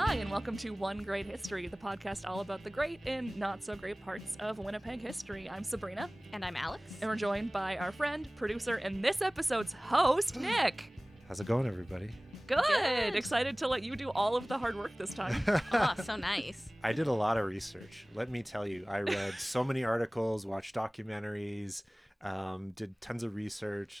Hi, and welcome to One Great History, the podcast all about the great and not so great parts of Winnipeg history. I'm Sabrina, And I'm Alex. and we're joined by our friend, producer, and this episode's host, Nick. How's it going, everybody? Good. Good. Excited to let you do all of the hard work this time. oh, so nice. I did a lot of research. Let me tell you, I read so many articles, watched documentaries, um, did tons of research.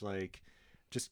Like, just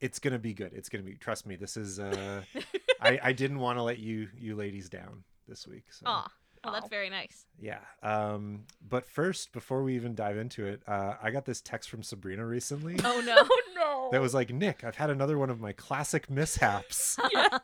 it's gonna be good. It's gonna be. Trust me. This is. Uh, I I didn't want to let you you ladies down this week. So Oh, well, that's very nice. yeah. Um, but first, before we even dive into it, uh, I got this text from Sabrina recently. Oh no. oh no. That was like, Nick, I've had another one of my classic mishaps. yeah.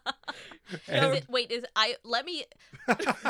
Is it, wait, is I let me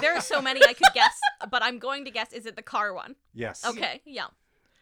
There are so many I could guess, but I'm going to guess is it the car one? yes. Okay, yeah.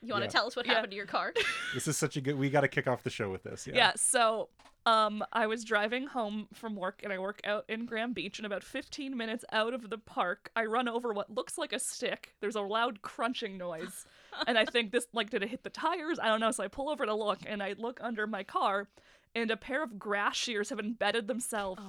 You want to Yeah. tell us what Yeah. happened to your car? This is such a good. We got to kick off the show with this. Yeah. Yeah, so um I was driving home from work and I work out in Grand Beach and about 15 minutes out of the park I run over what looks like a stick. There's a loud crunching noise. and I think this like did it hit the tires? I don't know. So I pull over to look and I look under my car and a pair of grass shears have embedded themselves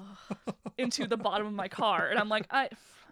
into the bottom of my car and I'm like I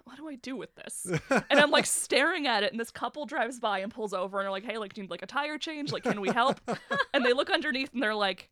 what do I do with this? And I'm like staring at it, and this couple drives by and pulls over, and are like, "Hey, like, do you need like a tire change? Like, can we help?" and they look underneath, and they're like,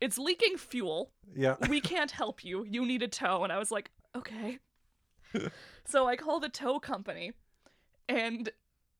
"It's leaking fuel. Yeah. We can't help you. You need a tow." And I was like, "Okay." so I call the tow company, and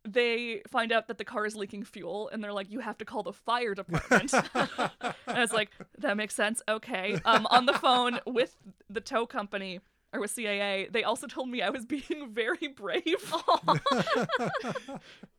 they find out that the car is leaking fuel, and they're like, "You have to call the fire department." and I was like, "That makes sense. Okay." Um, on the phone with the tow company. Or with CAA, they also told me I was being very brave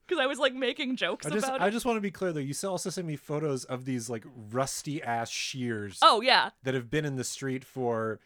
because I was like making jokes I just about I it. just want to be clear though. You also sent me photos of these like rusty ass shears Oh yeah. that have been in the street for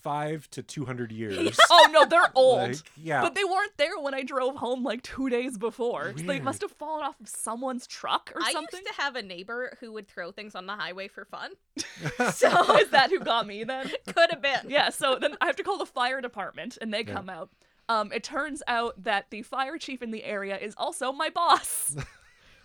five to two hundred years. Oh no, they're old. Like, yeah. But they weren't there when I drove home like two days before. So they must have fallen off of someone's truck or I something. used to have a neighbor who would throw things on the highway for fun. So is that who got me then? Could have been. Yeah, so then I have to call the fire department and they Yeah. come out. Um, it turns out that the fire chief in the area is also my boss.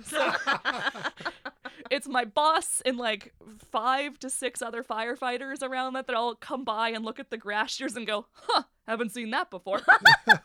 So it's my boss and like five to six other firefighters around that that all come by and look at the grass shears and go, huh, haven't seen that before.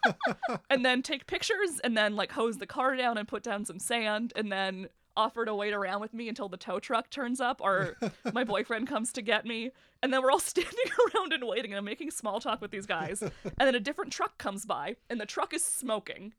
and then take pictures and then like hose the car down and put down some sand and then offer to wait around with me until the tow truck turns up or my boyfriend comes to get me. And then we're all standing around and waiting and I'm making small talk with these guys. And then a different truck comes by and the truck is smoking.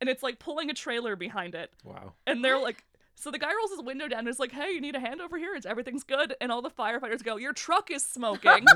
And it's like pulling a trailer behind it. wow. And they're like, so the guy rolls his window down and is like, hey, you need a hand over here? It's everything's good. And all the firefighters go, your truck is smoking.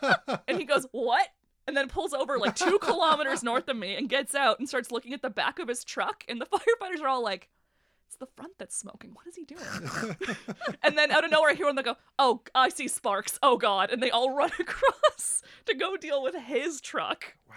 and he goes, what? And then pulls over like two kilometers north of me and gets out and starts looking at the back of his truck. And the firefighters are all like, it's the front that's smoking. What is he doing? and then out of nowhere, I hear them go, oh, I see sparks. Oh, God. And they all run across to go deal with his truck. Wow.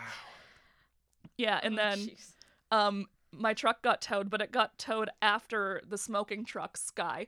Yeah. And Oh, then jeez. um my truck got towed but it got towed after the smoking truck's guy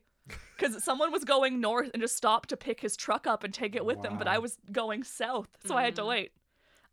because someone was going north and just stopped to pick his truck up and take it with them but i was going south so i had to Mm. wait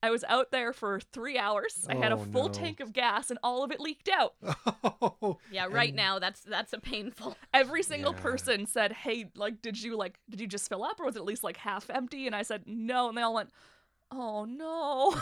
i was out there for three hours i had a Oh, full no. tank of gas and all of it leaked out Yeah, right And- now that's that's a painful. every single Yeah. person said hey like did you like did you just fill up or was it at least like half empty and i said no and they all went oh no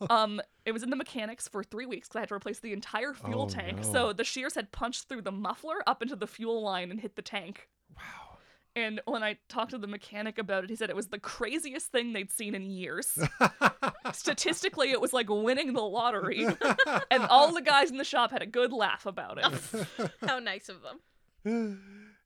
um it was in the mechanics for three weeks because i had to replace the entire fuel Oh, tank no. so the shears had punched through the muffler up into the fuel line and hit the tank wow. and when i talked to the mechanic about it he said it was the craziest thing they'd seen in years statistically it was like winning the lottery and all the guys in the shop had a good laugh about it How nice of them.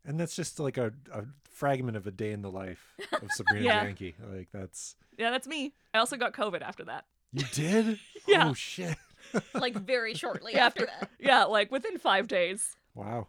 and that's just like a, a fragment of a day in the life of Sabrina Yeah. Yankee. Like that's yeah that's me i also got covid after that you did. Yeah. Oh shit. Like very shortly after after- that. yeah like within five days Wow.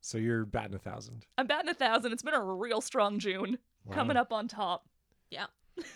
So you're batting a thousand. I'm batting a thousand. It's been a real strong June. Coming up on top. Yeah.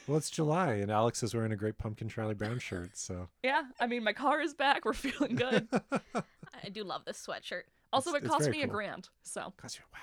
Well, it's July, and Alex is wearing a great pumpkin Charlie Brown shirt. So Yeah, I mean, my car is back. We're feeling good. I do love this sweatshirt. Also, It's- it cost very me a grand. So, Cost you wow.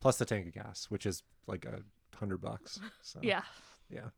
Plus the tank of gas, which is like a hundred bucks. So yeah. yeah.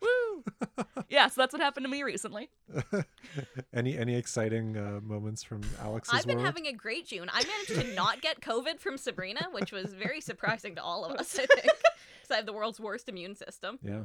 Woo! yeah, so that's what happened to me recently. any any exciting uh, moments from Alex's I've been world? having a great June. I managed to not get COVID from Sabrina, which was very surprising to all of us, I think. Because I have the world's worst immune system. Yeah.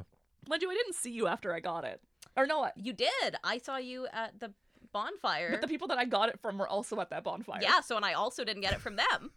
Mind you, I didn't see you after I got it. Or no, I- You did. I saw you at the bonfire. but the people that I got it from were also at that bonfire. Yeah, so and I also didn't get it from them.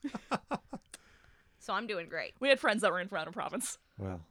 So I'm doing great. We had friends that were in Toronto province. Well,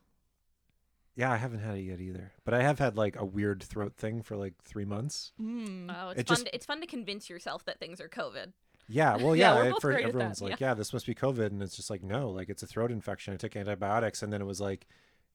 yeah, I haven't had it yet either. But I have had like a weird throat thing for like three months. Mm. Oh, it's It fun. just- To, it's fun to convince yourself that things are COVID. Yeah, well, Yeah, yeah. we're at both first great at that, everyone's like, yeah. this must be COVID, and it's just like, no, like it's a throat infection. I took antibiotics, and then it was like,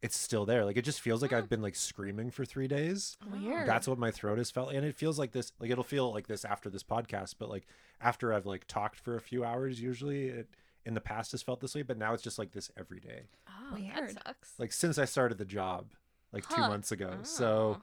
it's still there. Like it just feels like I've been like screaming for three days. Weird. That's what my throat has felt, and it feels like this. Like it'll feel like this after this podcast, but like after I've like talked for a few hours, usually it in the past has felt this way, but now it's just like this every day. Oh, Weird. that sucks. Like since I started the job, like two Huh. months ago. Oh. So Oh.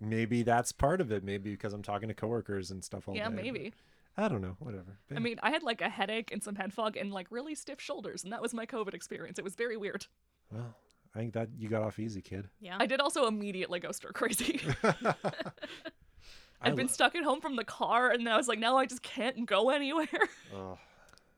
maybe that's part of it. Maybe because I'm talking to coworkers and stuff all yeah, day. but maybe. I don't know. Whatever. I mean, I had like a headache and some head fog and like really stiff shoulders, and that was my COVID experience. It was very weird. well, I think that you got off easy, kid. yeah. I did also immediately go stir crazy. I I'd been lo- stuck at home from the car, and then I was like, now I just can't go anywhere. Oh,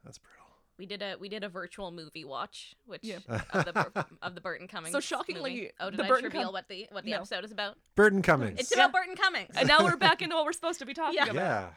that's brutal. We did a we did a virtual movie watch, which Yeah. of the of the Burton Cummings. So shockingly, movie. oh, did the I Burton reveal Cum- what the what the No. episode is about? Burton Cummings. It's about Burton Cummings. and now we're back into what we're supposed to be talking Yeah. about. yeah.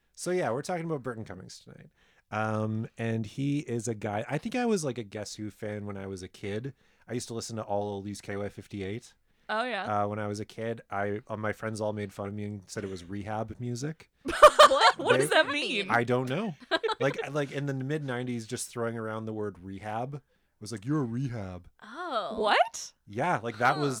So yeah, we're talking about Burton Cummings tonight. Um, and he is a guy. I think I was like a Guess Who fan when I was a kid. I used to listen to all Oldies KY58 Oh yeah. uh, when I was a kid. I uh, my friends all made fun of me and said it was rehab music. what? what does that mean? I don't know. like like in the mid '90s, just throwing around the word rehab was like you're a rehab. Oh. what? Yeah, like that Huh. was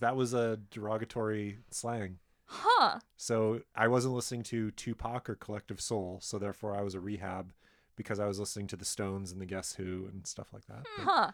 that was a derogatory slang. Huh. So I wasn't listening to Tupac or Collective Soul, so therefore I was a rehab because I was listening to the Stones and the Guess Who and stuff like that. But Huh.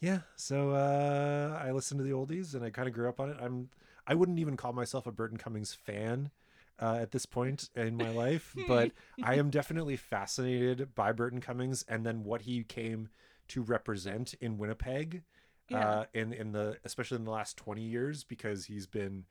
Yeah, so uh, I listened to the oldies and I kind of grew up on it. I'm I wouldn't even call myself a Burton Cummings fan uh, at this point in my life, but I am definitely fascinated by Burton Cummings and then what he came to represent in Winnipeg, Yeah. uh, in in the especially in the last twenty years because he's been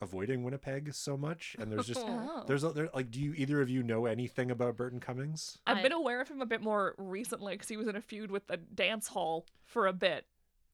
avoiding Winnipeg so much, and there's just Oh. there's a, there like do you either of you know anything about Burton Cummings? I've been aware of him a bit more recently because he was in a feud with the dance hall for a bit,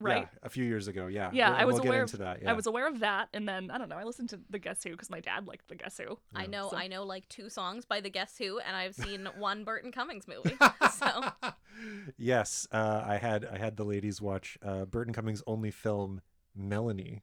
right? Yeah, a few years ago. Yeah. Yeah, We'll- I was we'll get aware. into that. Yeah. I was aware of that, and then I don't know. I listened to the Guess Who because my dad liked the Guess Who. I know So- I know like two songs by the Guess Who, and I've seen one Burton Cummings movie. So yes, uh, I had I had the ladies watch uh, Burton Cummings' only film Melanie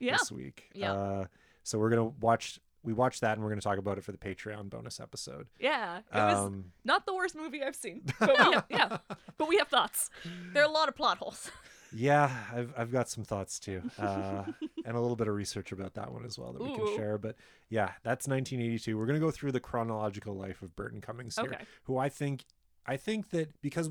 Yeah. this week. Yeah. Uh, so we're gonna watch. We watched that, and we're gonna talk about it for the Patreon bonus episode. Yeah. It was Um, not the worst movie I've seen. But we have, yeah. But we have thoughts. there are a lot of plot holes. yeah, I've I've got some thoughts too, uh, and a little bit of research about that one as well that we can share. But yeah, that's 1982. We're gonna go through the chronological life of Burton Cummings here. Okay. who I think I think that because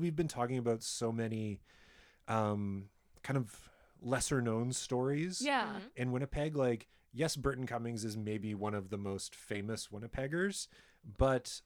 we've been talking about so many um kind of lesser known stories Yeah. Mhm. in Winnipeg like yes Burton Cummings is maybe one of the most famous Winnipeggers but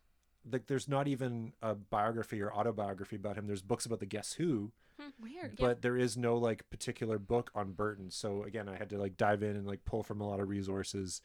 like there's not even a biography or autobiography about him there's books about the Guess Who Weird. but there is no like particular book on Burton. So again, I had to like dive in and like pull from a lot of resources.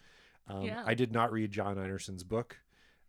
Um, Yeah. I did not read John Einarson's book,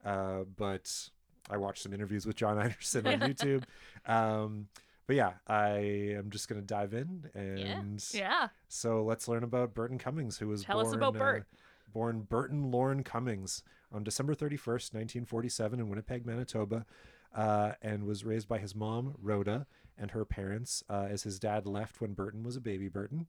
uh, but I watched some interviews with John Einarson on YouTube. Um, but yeah, I am just gonna dive in and Yeah. so let's learn about Burton Cummings, who was Tell born, us about Bert. uh, born Burton Lorne Cummings on December 31st, 1947 in Winnipeg, Manitoba, uh, and was raised by his mom, Rhoda, and her parents uh, as his dad left when Burton was a baby Burton.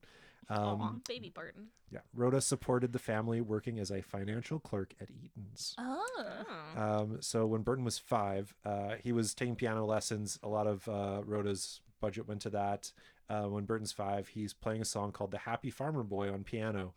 Um, Aw, baby Burton. yeah, Rhoda supported the family working as a financial clerk at Eaton's. Oh. Oh. Um, so when Burton was five, uh, he was taking piano lessons. A lot of uh, Rhoda's budget went to that. Uh, when Burton's five, he's playing a song called "The Happy Farmer Boy" on piano,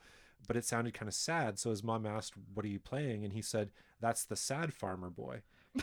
but it sounded kind of sad. So his mom asked, "What are you playing?" And he said, "That's the Sad Farmer Boy."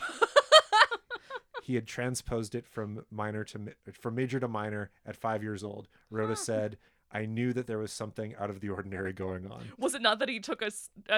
he had transposed it from minor to from major to minor at five years old. Rhoda said, "I knew that there was something out of the ordinary going on." Was it not that he took a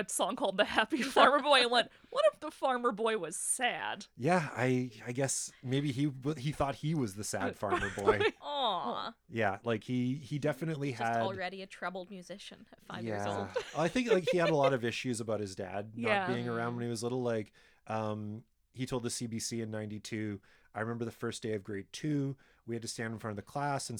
song called The Happy Farmer Boy and went, What if the farmer boy was sad? Yeah, I I guess maybe he he thought he was the sad farmer boy. Aw. yeah, like he he definitely Just had already a troubled musician at five years yeah. old. I think like he had a lot of issues about his dad not Yeah. being around when he was little. Like, um, he told the CBC in '92. I remember the first day of grade two. We had to stand in front of the class and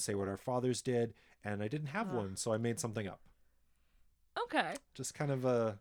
say what our fathers did, and I didn't have one, so I made something up. Okay. just kind of a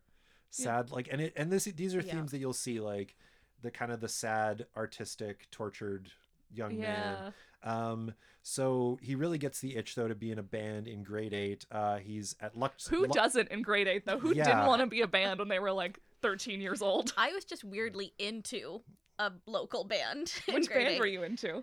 sad like and it and this these are Yeah. themes that you'll see like the kind of the sad artistic tortured young man Yeah. um so he really gets the itch though to be in a band in grade eight uh he's at lux Who Lu- doesn't in grade eight though? Who Yeah. didn't want to be a band when they were like 13 years old? I was just weirdly into a local band. Which band eight. were you into?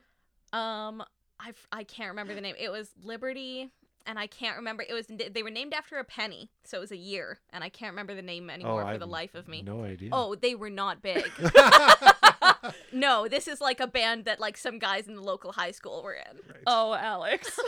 Um, I I can't remember the name. It was Liberty, and I can't remember. It was they were named after a penny, so it was a year, and I can't remember the name anymore I for the life of me. no idea Oh, they were not big. no, this is like a band that like some guys in the local high school were in. right. Oh, Alex.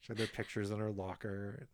She had their pictures in her locker and,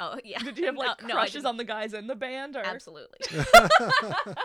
Oh yeah. Did you have like No, no, crushes didn't. on the guys in the band or Absolutely. like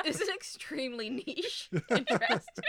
this is extremely niche interest.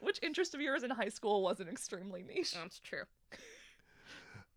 which interest of yours in high school wasn't extremely niche? That's true.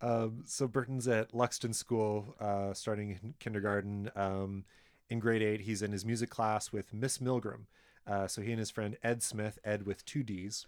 Um, so Burton's at Luxton School, uh, starting in kindergarten. Um, in grade eight, he's in his music class with Miss Milgram. Uh, so he and his friend Ed Smith, Ed with two D's,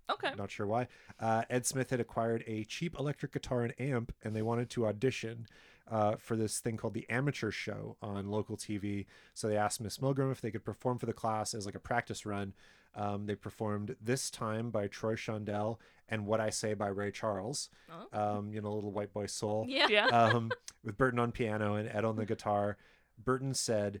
Okay. not sure why. Uh, Ed Smith had acquired a cheap electric guitar and amp, and they wanted to audition uh, for this thing called the Amateur Show on local TV. So they asked Miss Milgram if they could perform for the class as like a practice run. Um, they performed "This Time" by Troy Shondell and "What I Say" by Ray Charles. Oh. Um, you know, little white boy soul Yeah. Yeah. um, with Burton on piano and Ed on the guitar. Burton said,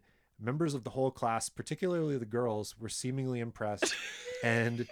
Members of the whole class, particularly the girls, were seemingly impressed, and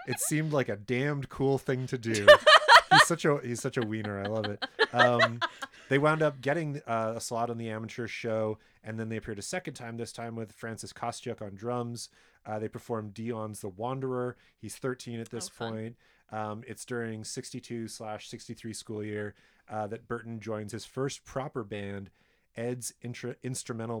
it seemed like a damned cool thing to do. He's such a he's such a wiener. I love it. Um, they wound up getting uh, a slot on the amateur show, and then they appeared a second time. This time with Francis Kostyuk on drums. Uh, they performed Dion's "The Wanderer." He's 13 at this Oh, point. Um, it's during 62 slash 63 school year uh, that Burton joins his first proper band, Ed's intra- instrumental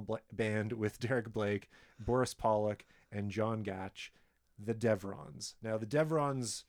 bl- band with Derek Blake, Boris Pollock, and John Gatch, the Devrons. Now, the Devrons.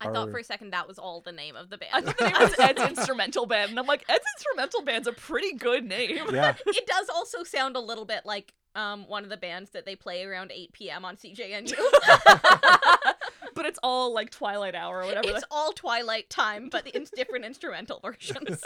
I thought for a second that was all the name of the band. I thought the name was Ed's instrumental band, and I'm like, Ed's instrumental band's a pretty good name. Yeah, it does also sound a little bit like um one of the bands that they play around 8 p.m. on CJNU. but it's all like Twilight Hour or whatever. it's all Twilight time, but in different instrumental versions.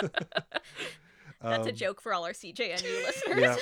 That's a um, joke for all our CJNU listeners. Yeah,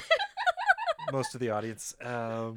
most of the audience. Um,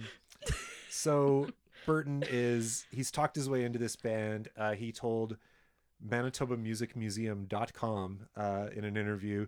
so Burton is he's talked his way into this band. Uh, he told ManitobaMusicMuseum.com uh, in an interview.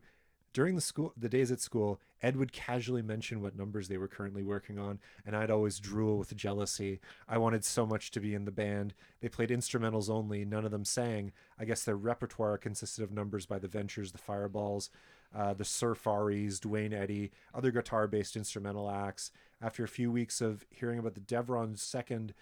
During the school the days at school ed would casually mention what numbers they were currently working on and i'd always drool with jealousy. I wanted so much to be in the band. They played instrumentals only. None of them sang. I guess their repertoire consisted of numbers by the ventures the fireballs uh, the surfaris duane eddy other guitar based instrumental acts after a few weeks of hearing about the devron's second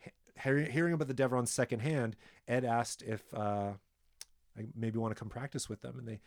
he- hearing about the devron's second hand ed asked if uh, i maybe want to come practice with them and they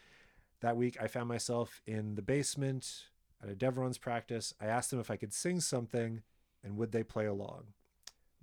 that week, I found myself in the basement at a Devron's practice. I asked them if I could sing something and would they play along.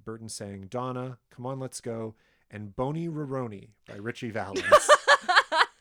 Burton sang Donna, Come On, Let's Go, and Boney Roroni by Ritchie Valens.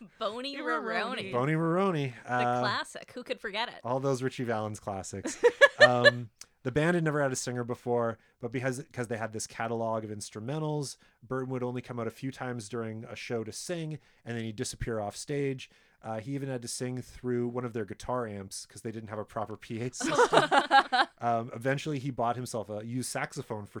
Boney Roroni. Roroni. Boney Roroni. The uh, classic. Who could forget it? all those Ritchie Valens classics. um, the band had never had a singer before, but because because they had this catalog of instrumentals, Burton would only come out a few times during a show to sing, and then he'd disappear off stage. Uh, he even had to sing through one of their guitar amps because they didn't have a proper PA system. um, eventually, he bought himself a used saxophone for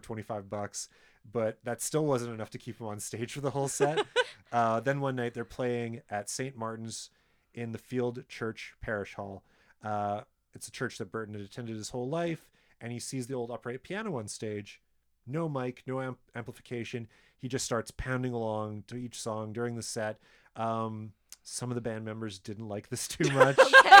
twenty five bucks, but that still wasn't enough to keep him on stage for the whole set. uh, then one night, they're playing at St. Martin's in the Field Church Parish Hall. Uh, it's a church that Burton had attended his whole life, and he sees the old upright piano on stage. No mic, no amp- amplification. He just starts pounding along to each song during the set. Um, some of the band members didn't like this too much. Okay,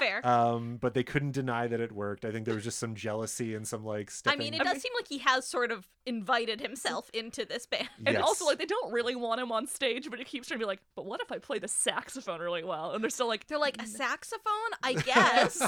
fair. Um, but they couldn't deny that it worked. I think there was just some jealousy and some like I mean, it I does mean- seem like he has sort of invited himself into this band. And also, like, they don't really want him on stage, but he keeps trying to be like, but what if I play the saxophone really well? And they're still like, They're like, a saxophone? I guess.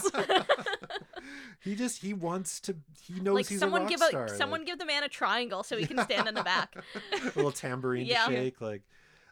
he just he wants to. He knows like he's someone a rock give star. a someone like- give the man a triangle so he can stand in the back. a little tambourine Yeah. to shake like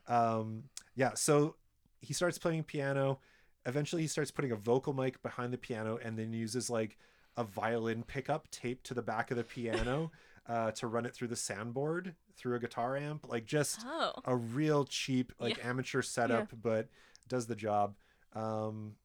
um yeah so he starts playing piano eventually he starts putting a vocal mic behind the piano and then uses like a violin pickup taped to the back of the piano uh to run it through the soundboard through a guitar amp like just Oh. a real cheap like amateur setup but does the job um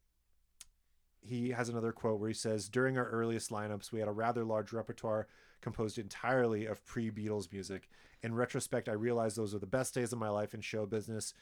he has another quote where he says, During our earliest lineups, we had a rather large repertoire composed entirely of pre Beatles music. In retrospect, I realized those were the best days of my life in show business.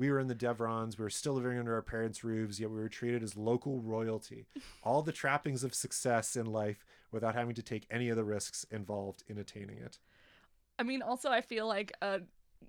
We were in the Devrons. We were still living under our parents' roofs, yet we were treated as local royalty. All the trappings of success in life without having to take any of the risks involved in attaining it. I mean, also, I feel like a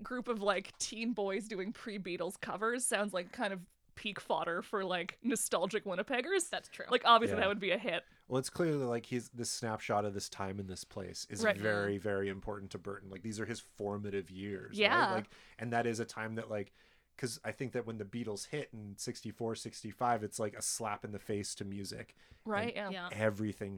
group of like teen boys doing pre Beatles covers sounds like kind of peak fodder for like nostalgic Winnipeggers. That's true. Like, obviously, Yeah. that would be a hit. Well, it's clearly like he's this snapshot of this time in this place is Right. very, very important to Burton. Like these are his formative years. right? Yeah. Like, and that is a time that like, because I think that when the Beatles hit in 64, 65, it's like a slap in the face to music. Right? Yeah. yeah. Everything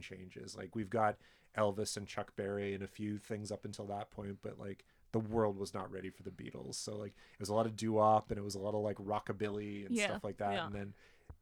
changes. Like we've got Elvis and Chuck Berry and a few things up until that point, but like the world was not ready for the Beatles. So like it was a lot of doo wop and it was a lot of like rockabilly and Yeah. stuff like that. Yeah. And then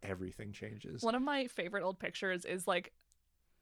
everything changes. One of my favorite old pictures is like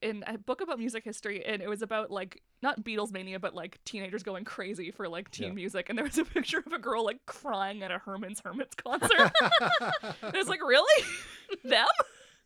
in a book about music history, and it was about like not Beatles mania, but like teenagers going crazy for like teen Yeah. music. And there was a picture of a girl like crying at a Herman's Hermits concert. it was like, really? Them?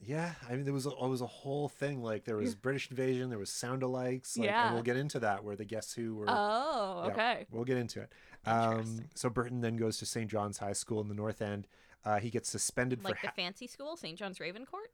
Yeah, I mean there was a, it was a whole thing. Like there was British Invasion, there was sound alikes. Like, Yeah. and we'll get into that where the Guess Who were. Oh, yeah, okay. we'll get into it. Um, so Burton then goes to St. John's High School in the North End. Uh, he gets suspended Like for. the Ha- fancy school, St. John's Ravencourt?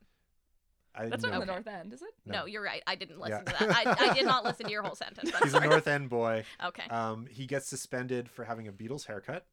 I, That's no, not in the North End, is it? No, No. you're right. I didn't Yeah. listen to that. I, I did not listen to your whole sentence. I'm He's a sorry. North End boy. Okay. Um, he gets suspended for having a Beatles haircut.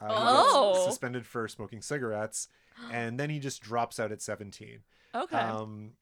Uh, he Oh. gets suspended for smoking cigarettes, and then he just drops out at 17. Okay. Um,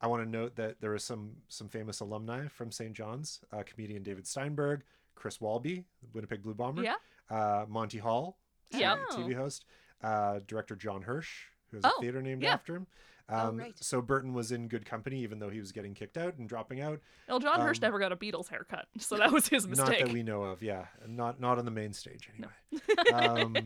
I want to note that there are some some famous alumni from St. John's. Uh, comedian David Steinberg, Chris Walby, Winnipeg Blue Bomber, yeah. uh, Monty Hall, Yep. a TV host, uh, director John Hirsch, who has Oh, a theater named yeah. after him. Oh, Um, right. So Burton was in good company, even though he was getting kicked out and dropping out. Well, John Hirsch um, never got a Beatles haircut, so that was his mistake. Not that we know of, yeah, not not on the main stage anyway. um,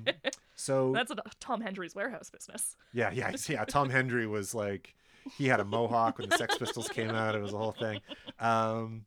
so That's a Tom Hendry's warehouse business. Yeah, yeah, yeah. Tom Hendry was like, he had a mohawk when the Sex Pistols came out. It was a whole thing. Um,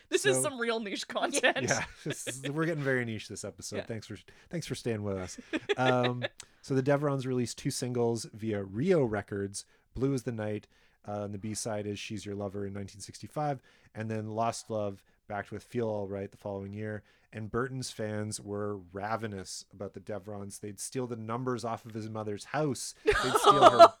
This is some real niche content. yeah, is- we're getting very niche this episode. Yeah. Thanks for thanks for staying with us. Um, so the Devrons released two singles via Reo Records. Blue is the Night, uh, and the B side is She's Your Lover in 1965, and then Lost Love backed with Feel All Right the following year. And Burton's fans were ravenous about the Devrons. They'd steal the numbers off of his mother's house. They'd steal her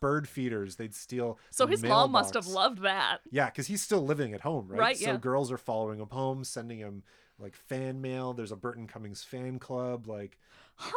bird feeders. They'd steal. So his mom must have loved that. Yeah, because he's still living at home, right? Right, So yeah. girls are following him home, sending him like fan mail. There's a Burton Cummings fan club, like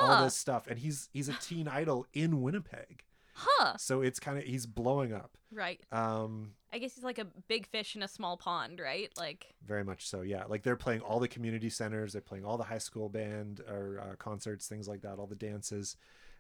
all this stuff, and he's he's a teen idol in Winnipeg. Huh. So it's kind of he's blowing up. Right. Um, I guess he's like a big fish in a small pond, right? Like, very much so. Yeah, like they're playing all the community centers. They're playing all the high school band or uh, concerts, things like that. All the dances.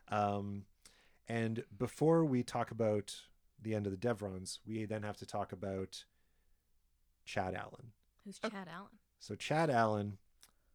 Um, and before we talk about the end of the Devrons, we then have to talk about Chad Allen. who's Okay. Chad Allen? So Chad Allen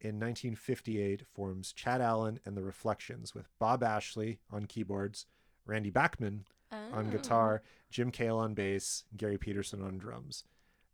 in 1958 forms Chad Allen and the Reflections with Bob Ashley on keyboards, Randy Bachman on Oh. guitar, Jim Kale on bass, Gary Peterson on drums.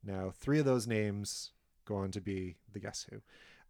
Now, three of those names go on to be the Guess Who.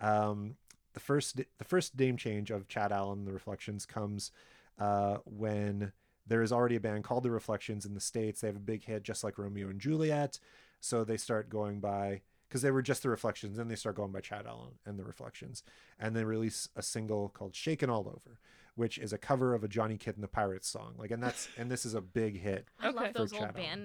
Um, the first the first name change of Chad Allen and the Reflections comes uh, when there is already a band called the Reflections in the states. They have a big hit, just like Romeo and Juliet. So they start going by because they were just the Reflections, then they start going by Chad Allen and the Reflections, and they release a single called "Shakin' All Over," which is a cover of a Johnny Kidd and the Pirates song. Like, and that's and this is a big hit. I Okay. love those For old Chad band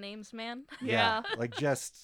names, man. Yeah. like just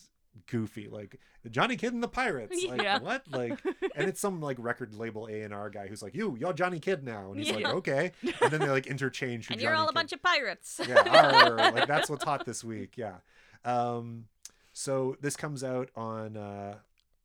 goofy, like Johnny Kidd and the Pirates. Like Yeah. what? Like, and it's some like record label A and R guy who's like, "You, you're Johnny Kidd now," and he's like, "Okay," and then they like interchange. Who And you're Johnny all a bunch of pirates. yeah, arr, like that's what's hot this week. Yeah. Um, so this comes out on uh,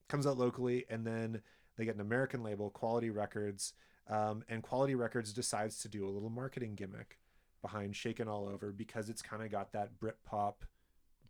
comes out locally, and then they get an American label, Quality Records, um, and Quality Records decides to do a little marketing gimmick behind Shakin' All Over because it's kind of got that Britpop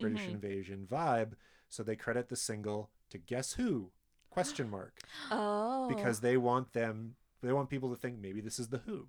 British Mhm. invasion vibe. So they credit the single to Guess Who? Question mark Oh. because they want them they want people to think maybe this is the Who.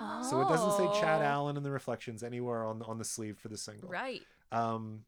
Oh. So it doesn't say Chad Oh. Allen and the Reflections anywhere on the, on the sleeve for the single. Right. Um,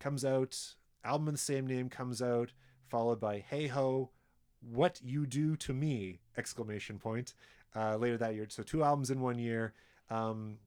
comes out, album of the same name comes out, followed by Hey Ho, What You Do to Me! Exclamation point. Uh, later that year. So two albums in one year. Um,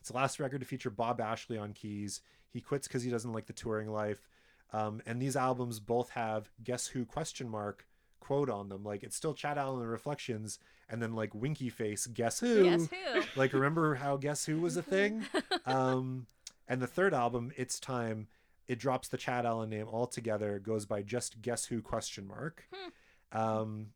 It's the last record to feature Bob Ashley on keys. He quits because he doesn't like the touring life. Um, and these albums both have "Guess Who?" question mark quote on them. Like it's still Chad Allen and Reflections, and then like winky face, "Guess who?" Guess who? like remember how Guess Who was a thing? um, and the third album, It's Time, it drops the Chad Allen name altogether. Goes by just Guess Who question mark. Hmm. Um,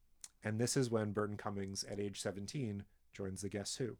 and this is when Burton Cummings, at age 17, joins the Guess Who.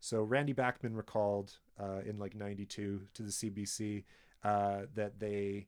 So Randy Bachman recalled uh, in like 92 to the CBC uh, that they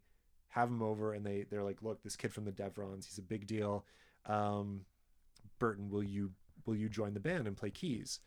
have him over and they, they're like, look, this kid from the Devrons, he's a big deal. Um, Burton, will you will you join the band and play keys?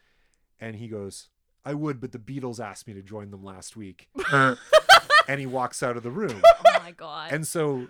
And he goes, I would, but the Beatles asked me to join them last week. and he walks out of the room. Oh my god. And so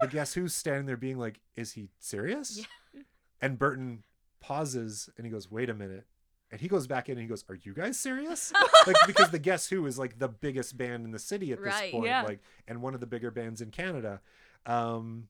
the guess who's standing there being like, Is he serious? Yeah. And Burton pauses and he goes, Wait a minute. And he goes back in and he goes, Are you guys serious? like because the Guess Who is like the biggest band in the city at this Right. point. Yeah. Like and one of the bigger bands in Canada. Um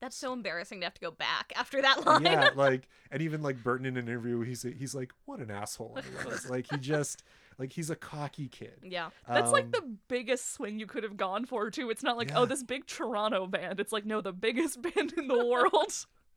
That's so embarrassing to have to go back after that line. yeah, like and even like Burton in an interview, he's he's like, What an asshole I was. like he just like he's a cocky kid. Yeah. That's like Um, the biggest swing you could have gone for too. It's not like, Yeah. oh, this big Toronto band. It's like, no, the biggest band in the world.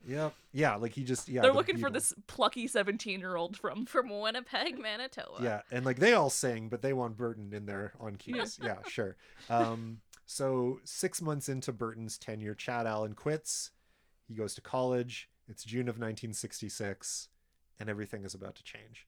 Yep. Yeah, like he just yeah. They're the looking for this plucky 17 year old from. From Winnipeg, Manitoba. Yeah, and like they all sing, but they want Burton in there on keys. Yeah, sure. Um, so six months into Burton's tenure, Chad Allen quits. He goes to college. It's June of 1966, and everything is about to change.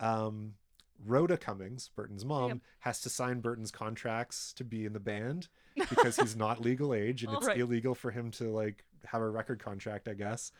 Um, Rhoda Cummings, Burton's mom, Yep. has to sign Burton's contracts to be in the band because he's not legal age and it's Alright. illegal for him to like have a record contract, I guess.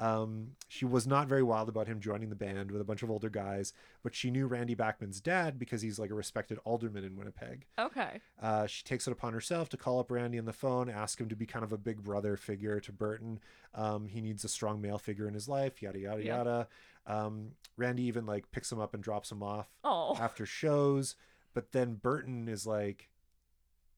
Um, she was not very wild about him joining the band with a bunch of older guys, but she knew Randy Bachman's dad because he's like a respected alderman in Winnipeg. Okay. Uh, she takes it upon herself to call up Randy on the phone, ask him to be kind of a big brother figure to Burton. Um, he needs a strong male figure in his life, yada yada Yeah. yada. Um, Randy even like picks him up and drops him off Oh. after shows, but then Burton is like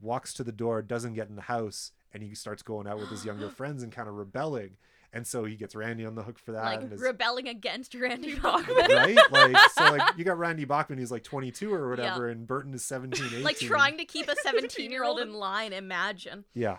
walks to the door, doesn't get in the house, and he starts going out with his younger friends and kind of rebelling. And so he gets Randy on the hook for that. Like and is- rebelling against Randy Bachman. Bachman. right? Like so like you got Randy Bachman, he's like 22 or whatever, and Burton is 17, 18. like trying to keep a 17 year old in line, imagine. Yeah.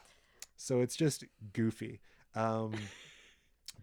So it's just goofy. Um,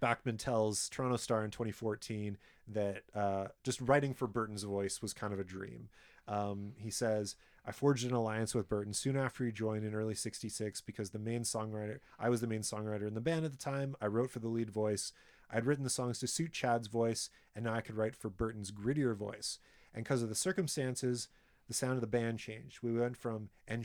Bachman tells Toronto Star in 2014 that uh, just writing for Burton's voice was kind of a dream. Um, he says, I forged an alliance with Burton soon after he joined in early 66 because the main songwriter, I was the main songwriter in the band at the time. I wrote for the lead voice. I'd written the songs to suit Chad's voice, and now I could write for Burton's grittier voice. And because of the circumstances, the sound of the band changed. We went from And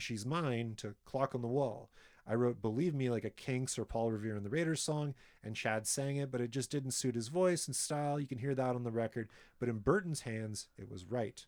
She's Mine to Clock on the Wall. I wrote Believe Me like a Kinks or Paul Revere in the Raiders song, and Chad sang it, but it just didn't suit his voice and style. You can hear that on the record. But in Burton's hands, it was right.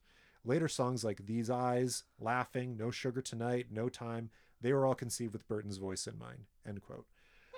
Later songs like These Eyes, Laughing, No Sugar Tonight, No Time, they were all conceived with Burton's voice in mind. End quote.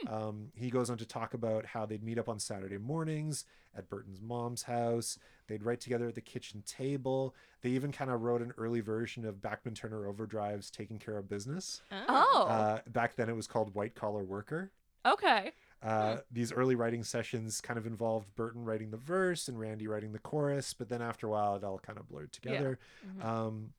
Um, he goes on to talk about how they'd meet up on Saturday mornings at Burton's mom's house. They'd write together at the kitchen table. They even kind of wrote an early version of Bachman Turner Overdrive's Taking Care of Business. Oh. Uh, back then it was called White Collar Worker. okay. Uh, These early writing sessions kind of involved Burton writing the verse and Randy writing the chorus, but then after a while it all kind of blurred together. Mhm. Um,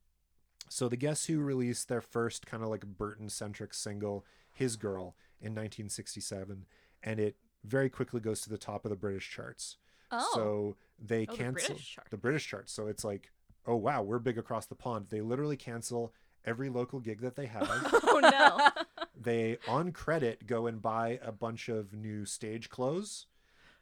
so the Guess Who released their first kind of like Burton centric single, His Girl, in 1967, and it very quickly goes to the top of the British charts. Oh. So they Oh, the cancel British the British charts. So it's like, oh wow, we're big across the pond. They literally cancel every local gig that they have. Oh no. they on credit go and buy a bunch of new stage clothes.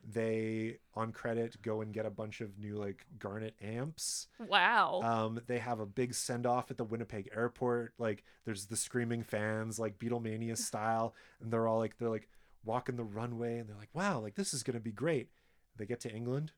They on credit go and get a bunch of new like garnet amps. wow. Um, they have a big send off at the Winnipeg airport. Like there's the screaming fans, like Beatlemania style, and they're all like they're like walking the runway, and they're like, wow, like this is gonna be great. They get to England,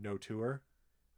no tour,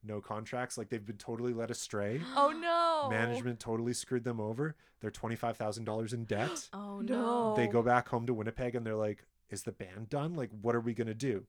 no contracts. Like they've been totally led astray. oh no. Management totally screwed them over. They're twenty five thousand dollars in debt. Oh No. no. They go back home to Winnipeg and they're like, is the band done? Like, what are we going to do?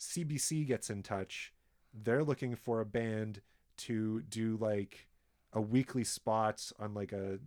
CBC gets in touch. They're looking for a band to do like a weekly spot on like a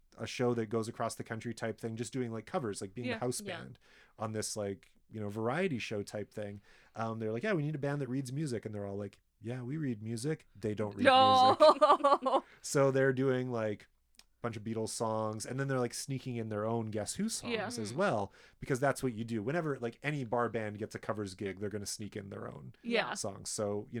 a show that goes across the country type thing, just doing like covers, like being Yeah. a house Yeah. band on this like, you know, variety show type thing. Um, they're like, yeah, we need a band that reads music. And they're all like, yeah, we read music. They don't read music. So they're doing like a bunch of Beatles songs and then they're like sneaking in their own Guess Who songs Yeah. as well because that's what you do. Whenever like any bar band gets a covers gig, they're going to sneak in their own yeah. songs. So, you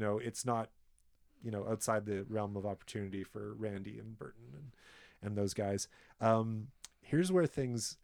know, it's not you know, outside the realm of opportunity for Randy and Burton and and those guys. Um here's where things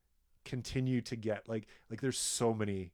continue to get like like there's so many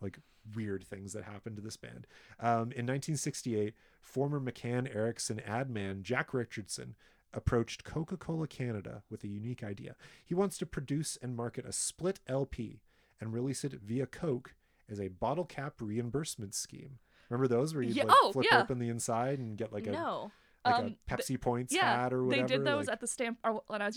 like weird things that happened to this band. Um, in 1968, former McCann Erickson ad man Jack Richardson approached Coca Cola Canada with a unique idea. He wants to produce and market a split LP and release it via Coke as a bottle cap reimbursement scheme. Remember those where you Yeah, like oh, flip yeah. open the inside and get like a no. like Um, a th- Pepsi points yeah, hat or whatever? They did those like- at the stamp or when I was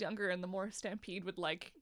younger, and the more Stampede would like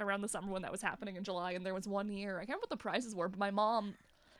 around the summer when that was happening in July. And there was one year I can't remember what the prizes were, but my mom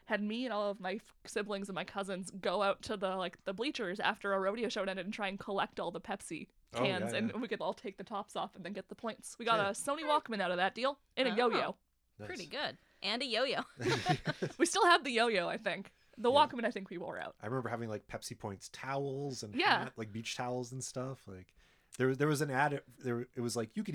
had me and all of my siblings and my cousins go out to the like the bleachers after a rodeo show ended and try and collect all the Pepsi Oh, yeah, cans, and yeah. we could all take the tops off and then get the points. We got Yeah. a Sony Walkman out of that deal and a Oh. yo-yo. Nice. Pretty good. And a yo-yo. We still have the yo-yo, I think. The Yeah. Walkman, I think we wore out. I remember having like Pepsi Points towels and Yeah. hat- like beach towels and stuff. Like there was there was an ad there it was like you could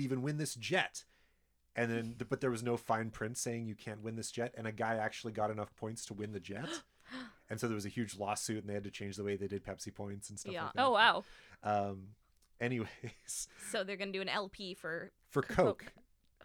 even win this jet. And then but there was no fine print saying you can't win this jet and a guy actually got enough points to win the jet. And so there was a huge lawsuit and they had to change the way they did Pepsi points and stuff Yeah. like that. Oh wow. Um anyways, so they're gonna do an LP for for Coke,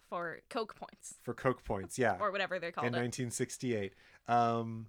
for Coke points for Coke points, yeah. or whatever they're called. in it. 1968. Um,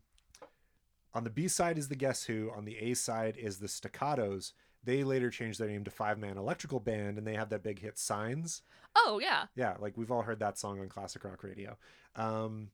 on the B side is the Guess Who. On the A side is the Staccatos. They later changed their name to Five Man Electrical Band, and they have that big hit "Signs." Oh yeah. Yeah, like we've all heard that song on classic rock radio. Um,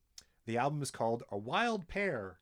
the album is called "A Wild Pair,"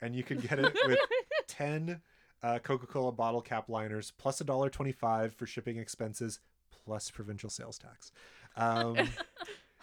and you can get it with ten uh, Coca-Cola bottle cap liners plus a dollar twenty-five for shipping expenses plus provincial sales tax. Um,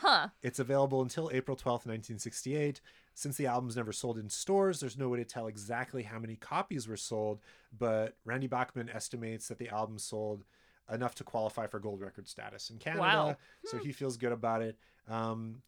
Huh. it's available until April 12th, 1968. Since the album's never sold in stores, there's no way to tell exactly how many copies were sold, but Randy Bachman estimates that the album sold enough to qualify for gold record status in Canada, Wow. so he feels good about it. Um,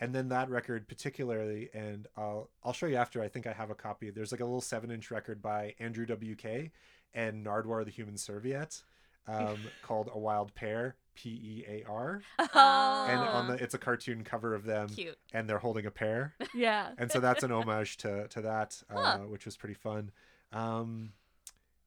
and then that record particularly, and I'll I'll show you after. I think I have a copy. There's like a little seven-inch record by Andrew WK and Nardwuar the Human Serviette, um, called "A Wild Pair," P E A R and on the it's a cartoon cover of them Cute. and they're holding a pair yeah. and so that's an homage to to that uh, Huh. which was pretty fun um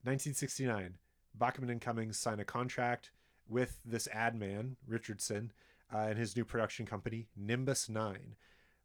1969 bachman and cummings sign a contract with this ad man richardson uh, and his new production company nimbus 9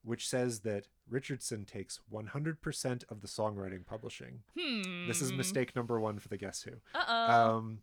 which says that richardson takes 100% of the songwriting publishing Hmm. this is mistake number one for the guess who Uh oh. um,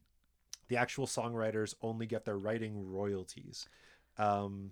the actual songwriters only get their writing royalties. Um,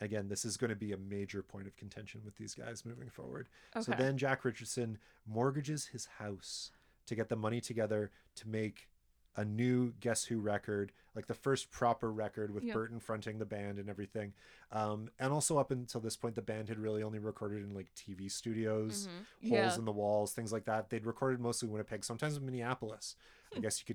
again, this is going to be a major point of contention with these guys moving forward. So then Jack Richardson mortgages his house to get the money together to make a new Guess Who record, like the first proper record with Yeah. Burton fronting the band and everything. Um, and also up until this point, the band had really only recorded in like TV studios Mhm. holes Yeah. in the walls, things like that. They'd recorded mostly Winnipeg, sometimes in Minneapolis. I guess you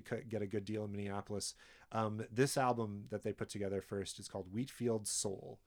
could get a good deal in Minneapolis. Um, this album that they put together first is called Wheatfield Soul.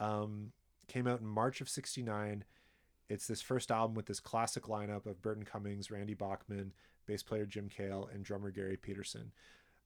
Um, came out in March of '69. It's this first album with this classic lineup of Burton Cummings, Randy Bachman, bass player Jim Kale, and drummer Gary Peterson.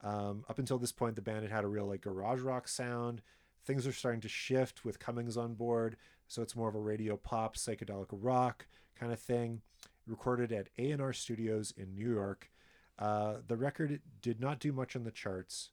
Um, up until this point, the band had had a real like garage rock sound. Things are starting to shift with Cummings on board, so it's more of a radio pop, psychedelic rock kind of thing. Recorded at A&R Studios in New York. Uh, the record did not do much on the charts,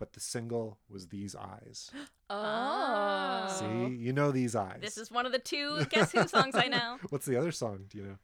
but the single was "These Eyes." Oh. See, you know "These Eyes." This is one of the two Guess Who songs I know. What's the other song? Do you know?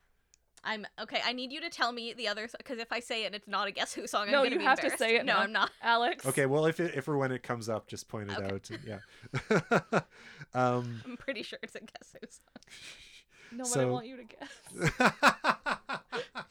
I'm okay. I need you to tell me the other because if I say it, and it's not a Guess Who song. I'm No, gonna you be have to say it No, now. I'm not. Alex. Okay, well, if it, if or when it comes up, just point it Okay. out. and- yeah. um, I'm pretty sure it's a Guess Who song. No, but I want you to guess.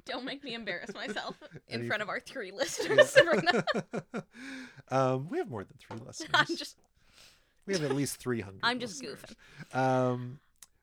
Don't make me embarrass myself in Any- front of our three listeners right now. um, we have more than three listeners. I'm just, We have at least three hundred. I'm just goofing. Um,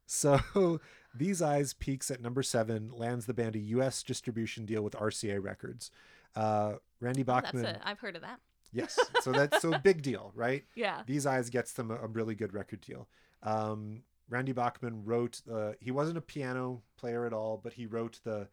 so these eyes peaks at number seven, lands the band a U.S. distribution deal with RCA Records. Uh, Randy Oh, That's Bachman, it. I've heard of that. yes. So that's so big deal, right? Yeah. These eyes gets them a, a really good record deal. Um, Randy Bachman wrote. Uh, he wasn't a piano player at all, but he wrote the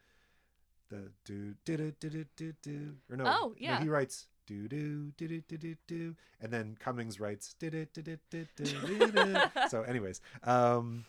The do do do do do do. Or no. Oh, no, yeah. he writes do do do do do do do, and then Cummings writes do do do do do. do. So, anyways, um,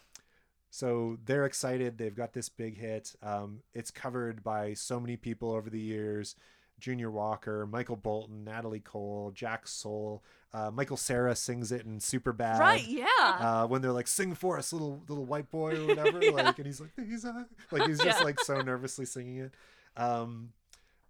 so they're excited. They've got this big hit. Um, it's covered by so many people over the years. Junior Walker, Michael Bolton, Natalie Cole, Jack Soul, uh, Michael Cera sings it in Superbad. Right, yeah. Uh, when they're like, "Sing for us, little little white boy" or whatever, like, and he's like, "He's a-" like he's just Yeah. like so nervously singing it. Um,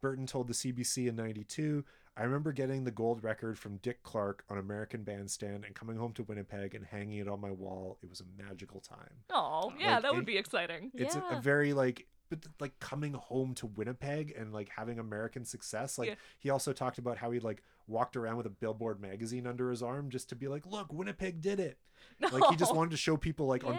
Burton told the CBC in '92, "I remember getting the gold record from Dick Clark on American Bandstand and coming home to Winnipeg and hanging it on my wall. It was a magical time." oh, yeah, like, that would it- be exciting. It's a, a very like, but like coming home to Winnipeg and like having American success. Like Yeah. he also talked about how he like walked around with a Billboard magazine under his arm just to be like, "Look, Winnipeg did it." Like he just wanted to show people like on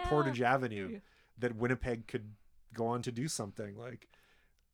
Portage Avenue that Winnipeg could go on to do something like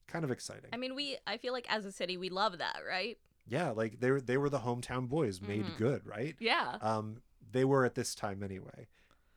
kind of exciting. I mean, we. I feel like as a city, we love that, right? Yeah, like they were they were the hometown boys made Mhm. good, right? Yeah. Um they were at this time anyway.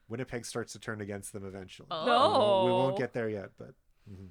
Winnipeg starts to turn against them eventually. Oh. We won't- we won't get there yet, but mhm.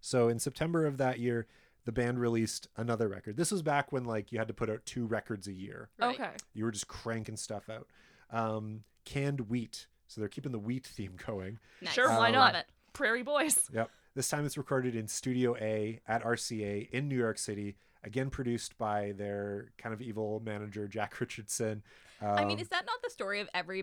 So in September of that year, the band released another record. This was back when like you had to put out two records a year. Right. Okay. You were just cranking stuff out. Um, canned wheat. So they're keeping the wheat theme going. Nice. Sure, why Um, not? Prairie Boys. Yep. This time it's recorded in Studio A at RCA in New York City. Again, produced by their kind of evil manager Jack Richardson. Um, I mean, is that not the story of every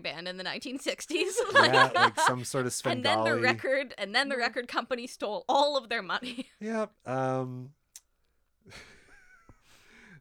band in the 1960s? yeah, like some sort of Svengali. and then the record, and then the record company stole all of their money. Yep. Um,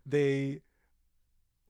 they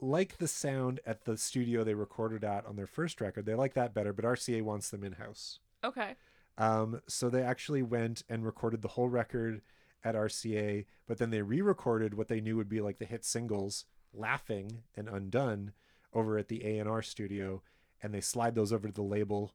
like the sound at the studio they recorded at on their first record. They like that better, but RCA wants them in house. Okay. Um, so they actually went and recorded the whole record at RCA, but then they re-recorded what they knew would be like the hit singles, "Laughing" and "Undone," over at the A&R studio, and they slide those over to the label.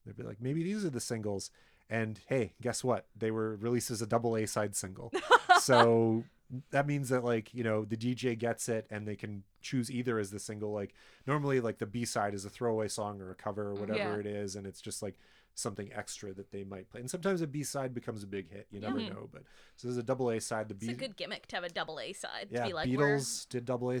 They'd be like, maybe these are the singles. And hey, guess what? They were released as a double A side single. so that means that like you know the DJ gets it and they can choose either as the single. Like normally, like the B side is a throwaway song or a cover or mm, whatever Yeah. it is, and it's just like something extra that they might play. And sometimes a B side becomes a big hit. You never Mhm. know. But so there's a double A side. The It's a good gimmick to have a double A side. yeah, to be like, Beatles did double A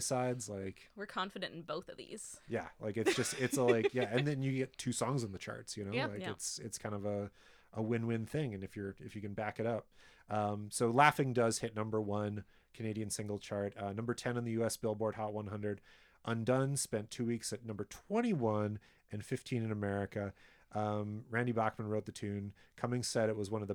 sides. Like we're, confident in both of these. yeah, like it's just it's a like yeah, and then you get two songs in the charts. You know, Yeah. like Yeah. it's it's kind of a a win-win thing. And if you're if you can back it up, um, so laughing does hit number one Canadian single chart, uh, number ten on the U.S. Billboard Hot 100. Undone spent two weeks at number 21 and 15 in America. Um, Randy Bachman wrote the tune. Cummings said it was one of the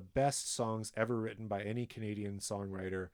best songs ever written by any Canadian songwriter.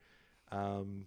Um,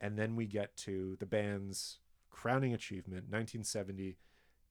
and then we get to the band's crowning achievement, 1970.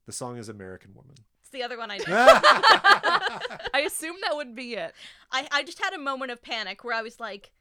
The song is American Woman. It's the other one I know. I assume that would be it. I, I just had a moment of panic where I was like,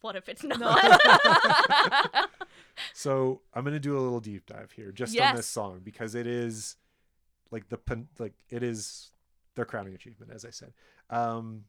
what if it's not? So I'm gonna do a little deep dive here, just on this song, because it is like the like it is their crowning achievement, as I said. Um,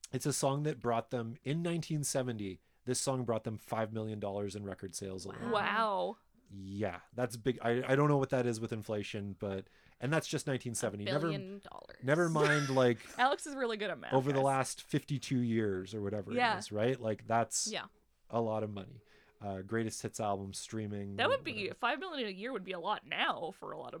it's a song that brought them in 1970. This song brought them five million dollars in record sales alone. wow. Yeah, that's big. I, I don't know what that is with inflation, but and that's just 1970. Never Billion dollars. never mind like Alex is really good at math. over the last 52 years or whatever Yeah. it is, right? Like that's Yeah. a lot of money. Uh, greatest hits album streaming. That would be whatever. five million a year would be a lot now for a lot of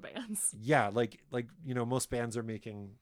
bands. Yeah, like like you know most bands are making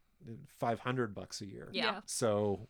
500 bucks a year. Yeah. So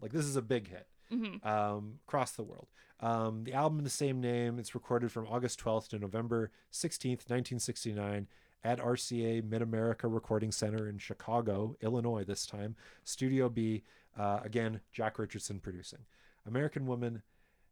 like this is a big hit hmm um, across the world. Um, the album, in the same name, it's recorded from August 12th to November 16th, 1969, at RCA Mid America Recording Center in Chicago, Illinois, this time. Studio B, uh, again, Jack Richardson producing. American Woman,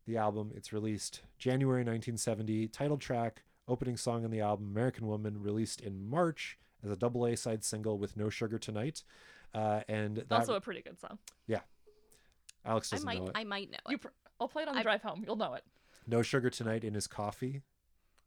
the album, it's released January 1970. Title track, opening song on the album, American Woman, released in March as a double A side single with No Sugar Tonight. Uh, and that, Also a pretty good song. Yeah, Alex I doesn't might know it. I might know You it. pr- I'll play it on the I- drive home. You'll know it. No sugar tonight in his coffee.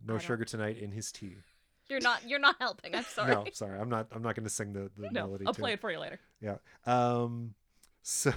No sugar tonight in his tea. You're not you're not helping. I'm sorry. No, sorry, I'm not. I'm not going to sing the, the No, melody. I'll to play it for you later. Yeah. Um. So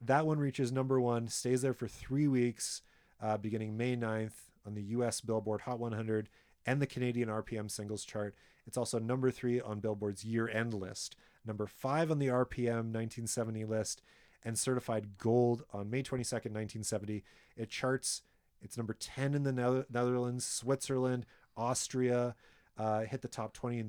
that one reaches number one, stays there for three weeks, uh, beginning May 9th on the U.S. Billboard Hot 100 and the Canadian RPM singles chart. It's also number three on Billboard's year-end list, number five on the RPM 1970 list, and certified gold on May 22nd, 1970. It charts, it's number 10 in the Netherlands, Switzerland, Austria, uh, hit the top 20 in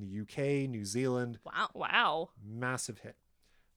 the UK, New Zealand. Wow. Wow. Massive hit.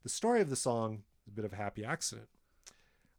The story of the song is a bit of a happy accident.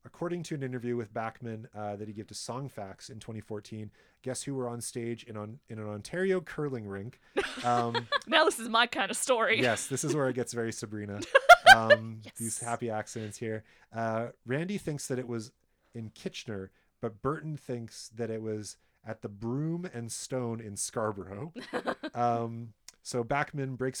According to an interview with Bachman uh, that he gave to Songfacts in 2014, guess who were on stage in, on, in an Ontario curling rink? Um, Now this is my kind of story. yes, this is where it gets very Sabrina. Um, These happy accidents here. Uh, Randy thinks that it was in Kitchener, but Burton thinks that it was at the Broom and Stone in Scarborough. um, so Bachman breaks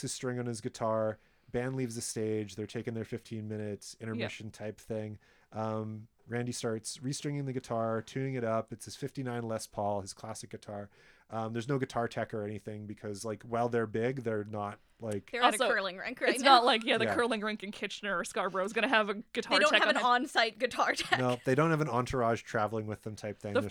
his string on his guitar. Band leaves the stage. They're taking their 15 minutes intermission type thing. Um, Randy starts restringing the guitar, tuning it up. It's his 59 Les Paul, his classic guitar. Um, there's no guitar tech or anything because, like, while they're big, they're not like They're at a curling rink right it's now. not like yeah, the Yeah. curling rink in Kitchener or Scarborough is gonna have a guitar they don't tech have an on on-site guitar tech. no, they don't have an entourage traveling with them type thing. The They're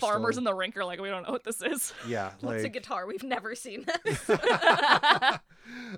farmers still- in the rink are like, we don't know what this is. yeah, What's a guitar? We've never seen this.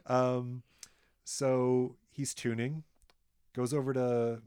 um, so he's tuning, goes over to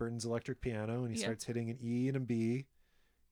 Burton's electric piano, and he Yeah. starts hitting an E and a B.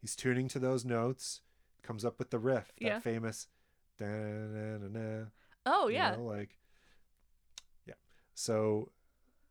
He's tuning to those notes, comes up with the riff, that Yeah. famous. Da-na-na-na, Oh you yeah. know, like yeah. So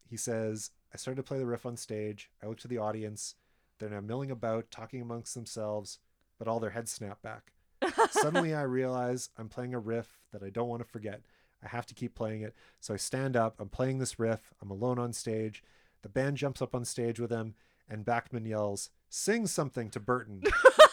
he says, I started to play the riff on stage. I look to the audience. They're now milling about, talking amongst themselves, but all their heads snap back. Suddenly I realize I'm playing a riff that I don't want to forget. I have to keep playing it. So I stand up. I'm playing this riff. I'm alone on stage. The band jumps up on stage with him, and Bachman yells, Sing something to Burton.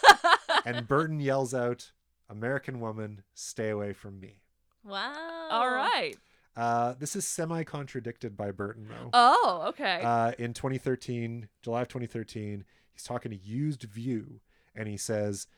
and Burton yells out, American woman, stay away from me. wow. All right. Uh, this is semi contradicted by Burton, though. Oh, okay. Uh, in 2013, July of 2013, he's talking to Used View, and he says,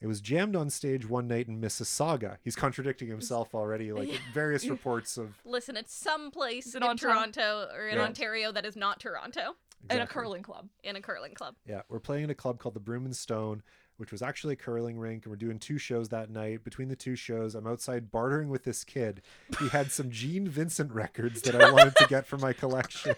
it was jammed on stage one night in Mississauga. He's contradicting himself already, like various reports of Listen, it's some place in in, Toronto or in Yeah. Ontario that is not Toronto In a curling club. in a curling club. Yeah, we're playing in a club called the Broom and Stone, which was actually a curling rink, and we're doing two shows that night. Between the two shows, I'm outside bartering with this kid. He had some Gene Vincent records that I wanted to get for my collection.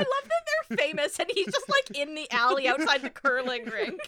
I love that they're famous and he's just like in the alley outside the curling rink.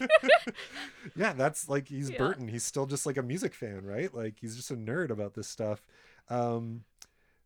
yeah, that's like he's Yeah. Burton. He's still just like a music fan, right? Like he's just a nerd about this stuff. Um,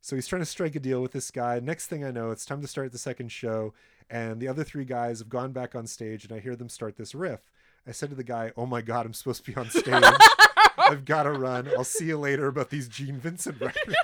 so he's trying to strike a deal with this guy. Next thing I know, it's time to start the second show, and the other three guys have gone back on stage, and I hear them start this riff. I said to the guy, "Oh my god, I'm supposed to be on stage. I've got to run. I'll see you later about these Gene Vincent records."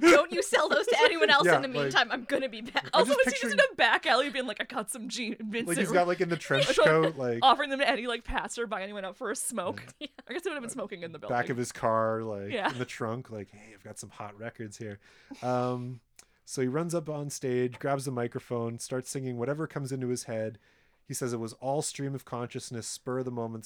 Don't you sell those to anyone else Yeah, in the like- meantime. I'm gonna be back. I'm Also, is he just in a back alley being like, I got some Vincent, like he's got like in the trench coat, like offering them to any like passerby anyone out for a smoke. I guess they would have been smoking in the building. back of his car, like Yeah. in the trunk, like, hey, I've got some hot records here. Um, so he runs up on stage, grabs the microphone, starts singing whatever comes into his head. He says it was all stream of consciousness, spur of the moment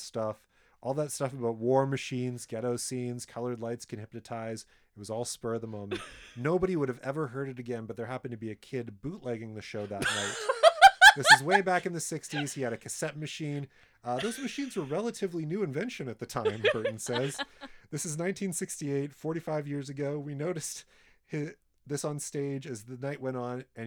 stuff. All that stuff about war machines, ghetto scenes, colored lights can hypnotize. It was all spur of the moment. Nobody would have ever heard it again, but there happened to be a kid bootlegging the show that night. this is way back in the 60s. He had a cassette machine. Uh, those machines were relatively new invention at the time, Burton says. This is 1968, 45 years ago. We noticed hi this on stage as the night went on, and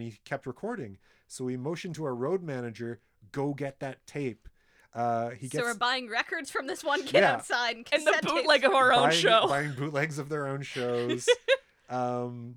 he kept recording. So we motioned to our road manager, go get that tape. Uh, he so we're buying records from this one kid Yeah. outside and, and the bootleg of our own buying, show. buying bootlegs of their own shows. um,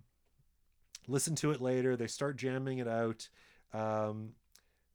listen to it later. They start jamming it out. Um,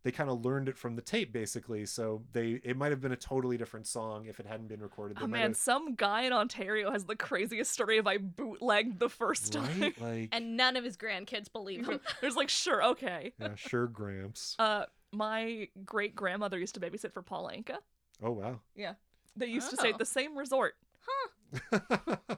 they kind of learned it from the tape, basically. So they it might have been a totally different song if it hadn't been recorded. They Oh man, have- some guy in Ontario has the craziest story of I bootlegged the first time. right? Like, and none of his grandkids believe him. There's like, sure, okay. yeah, sure, Gramps. Uh, my great grandmother used to babysit for Paul Anka. Oh wow. Yeah, they used to stay Oh. at the same resort. Huh.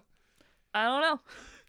I don't know.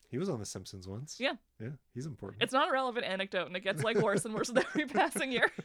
he was on The Simpsons once. Yeah. Yeah, he's important. It's not a relevant anecdote, and it gets like worse and worse with every passing year.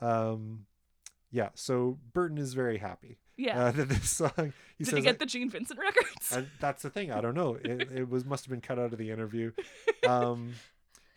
Um, yeah. So Burton is very happy Yeah. uh, that this song. He Did says he get the Gene Vincent records? And that's the thing. I don't know. It, it was must have been cut out of the interview. Um,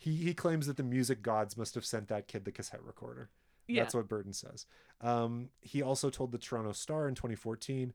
he he claims that the music gods must have sent that kid the cassette recorder. yeah. That's what Burton says. Um, he also told the Toronto Star in 2014,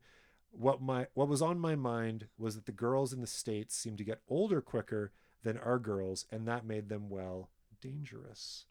"What my what was on my mind was that the girls in the states seem to get older quicker than our girls, and that made them well dangerous.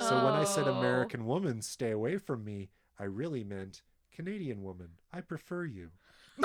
So when I said Oh. American woman, stay away from me, I really meant Canadian woman. I prefer you.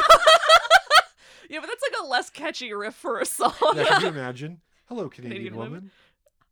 Yeah, but that's like a less catchy riff for a song. Now, can you imagine? Hello, Canadian, Canadian women. woman.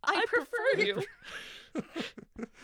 I, prefer you.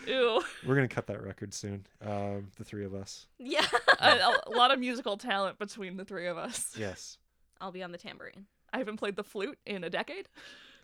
Ew. We're gonna cut that record soon. Um, the three of us. Yeah. a, a lot of musical talent between the three of us. Yes. I'll be on the tambourine. I haven't played the flute in a decade.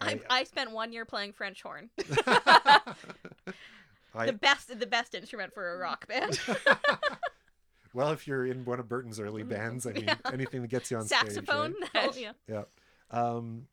I, I spent one year playing French horn. I, the best the best instrument for a rock band. well, if you're in one of Burton's early bands, I mean, Yeah. anything that gets you on Saxophone. stage. No, Right? yeah. Yeah. Um,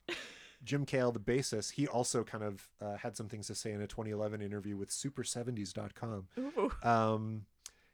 Jim Kale, the bassist, he also kind of uh, had some things to say in a 2011 interview with Super70s.com. Ooh. Um,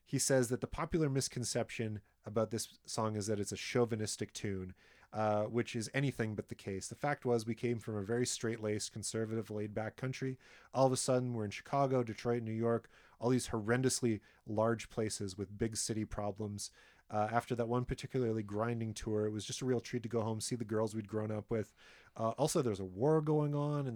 he says that the popular misconception about this song is that it's a chauvinistic tune, uh, which is anything but the case. The fact was, we came from a very straight laced, conservative, laid back country. All of a sudden, we're in Chicago, Detroit, New York, all these horrendously large places with big city problems. Uh, after that one particularly grinding tour, it was just a real treat to go home, see the girls we'd grown up with. Uh, also, there's a war going on, and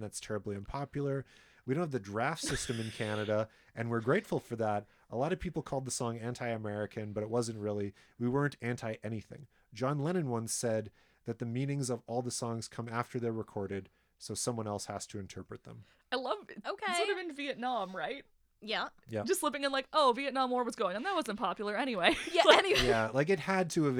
that's terribly unpopular. We don't have the draft system in Canada, and we're grateful for that. A lot of people called the song anti American, but it wasn't really. We weren't anti anything. John Lennon once said that the meanings of all the songs come after they're recorded, so someone else has to interpret them. I love it. Okay. Sort of in Vietnam, right? Yeah. Yeah. Just slipping in like, oh, Vietnam War was going on. That wasn't popular anyway. Yeah. Like, Anyway. Yeah, like it had to have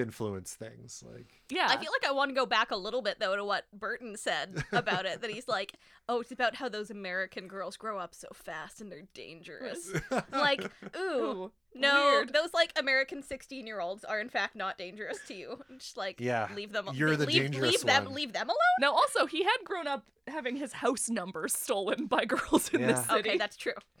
influenced things. Like, yeah. I feel like I want to go back a little bit though to what Burton said about it. That he's like, oh, it's about how those American girls grow up so fast and they're dangerous. like, ooh, Ooh, no, weird. those like American sixteen-year-olds are in fact not dangerous to you. Just like, Yeah, leave them. you're the leave, dangerous leave them. one. Leave them alone. Now, also, he had grown up having his house numbers stolen by girls in the Yeah. city. Okay, that's true.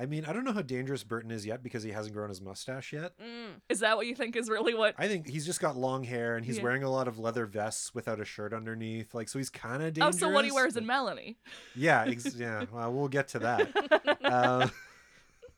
I mean, I don't know how dangerous Burton is yet because he hasn't grown his mustache yet. Mm. Is that what you think is really what? I think he's just got long hair and he's Yeah. wearing a lot of leather vests without a shirt underneath. Like, so he's kind of dangerous. Oh, so what he wears in Melanie. Yeah, ex- yeah. Well, we'll get to that. Um,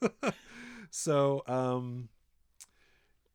so, um,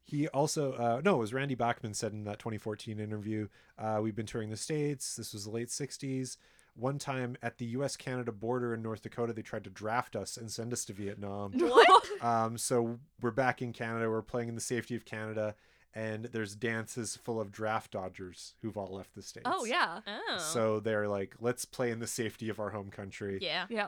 he also uh, no, it was Randy Bachman said in that 2014 interview. Uh, we've been touring the states. This was the late 60s. One time at the U.S. Canada border in North Dakota, they tried to draft us and send us to Vietnam. What? Um, so we're back in Canada. We're playing in the safety of Canada, and there's dances full of draft dodgers who've all left the states. oh yeah. Oh. So they're like, let's play in the safety of our home country. yeah. Yeah.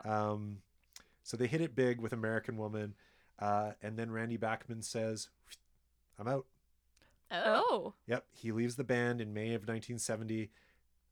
Um, so they hit it big with American Woman, uh, and then Randy Bachman says, "I'm out." Oh. Oh. Yep, he leaves the band in May of 1970.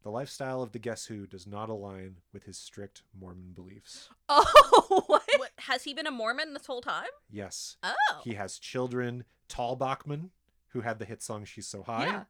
The lifestyle of the Guess Who does not align with his strict Mormon beliefs. Oh. What? What, has he been a Mormon this whole time? Yes, Oh. he has children. Tal Bachman, who had the hit song "She's So High." Yeah.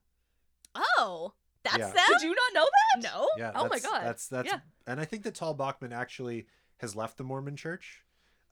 Oh. That's Yeah. them? Did you not know that? No. Yeah. Oh my God. That's that's Yeah. and I think that Tal Bachman actually has left the Mormon Church,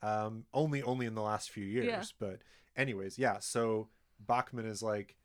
um, only only in the last few years. Yeah. But anyways, yeah. So Bachman is like,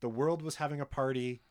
the world was having a party,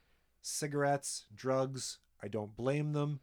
cigarettes, drugs. I don't blame them.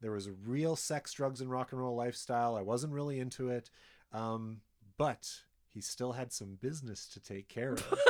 There was a real sex, drugs, and rock and roll lifestyle. I wasn't really into it, um, but he still had some business to take care of.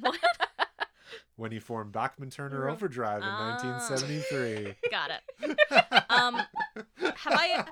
What? when he formed Bachman Turner Overdrive in Ah. 1973. Got it. Um, have I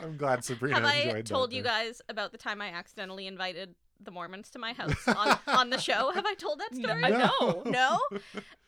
I'm glad Sabrina have I enjoyed told that you guys about the time I accidentally invited the Mormons to my house on, on the show? Have I told that story? No. know. no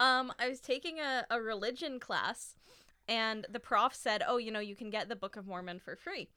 um i was taking a, a religion class and the prof said oh you know you can get the book of mormon for free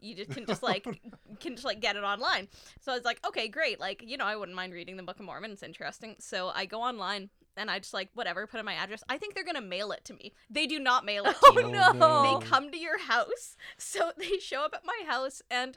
you just can just like can just like get it online so i was like okay great like you know i wouldn't mind reading the book of mormon it's interesting so i go online and i just like whatever put in my address i think they're gonna mail it to me they do not mail it Oh, you Oh, no. they come to your house so they show up at my house and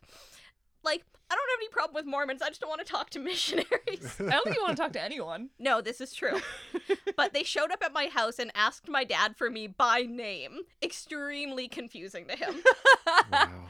like i don't have any problem with mormons i just don't want to talk to missionaries I don't think you want to talk to anyone. no, this is true. but they showed up at my house and asked my dad for me by name. Extremely confusing to him. wow.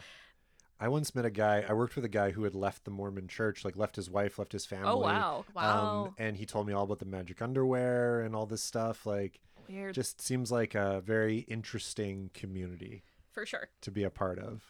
I once met a guy, I worked with a guy who had left the Mormon church, like left his wife, left his family. Oh wow. Wow. Um, and he told me all about the magic underwear and all this stuff. Like, Weird. just seems like a very interesting community For sure. to be a part of.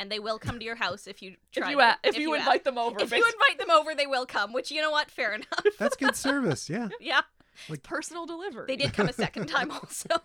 And they will come to your house if you if try you, to- a- if, you, ask. invite them over, If you invite them over, they will come, which you know what? Fair enough. That's good service. Yeah. yeah. Like personal delivery. They did come a second time also.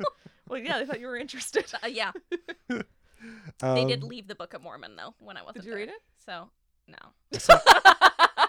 Well, yeah, they thought you were interested. Uh, yeah. They did Um, leave the Book of Mormon though when I wasn't Did you there. read it? So no. I saw,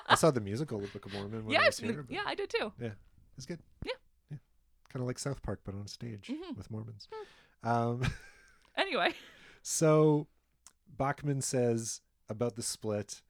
I saw the musical The Book of Mormon when yeah, I was here. yeah, I did too. Yeah, it's good. Yeah. Yeah. Kind of like South Park, but on stage Mhm. with Mormons. Um, Anyway, so Bachman says about the split,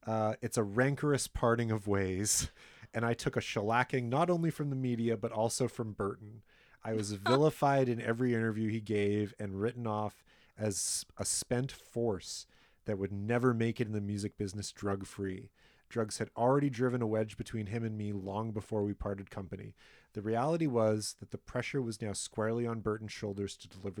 uh, it's a rancorous parting of ways. And I took a shellacking not only from the media, but also from Burton. I was vilified in every interview he gave and written off as a spent force that would never make it in the music business drug free. Drugs had already driven a wedge between him and me long before we parted company. The reality was that the pressure was now squarely on Burton's shoulders to deliver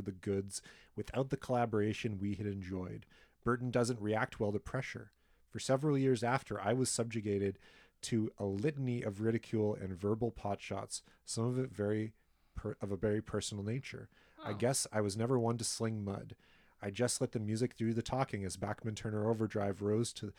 the goods without the collaboration we had enjoyed. Burton doesn't react well to pressure. For several years after, I was subjugated to a litany of ridicule and verbal potshots, some of it very per- of a very personal nature. I Oh. guess I was never one to sling mud. I just let the music do the talking as Bachman Turner Overdrive rose to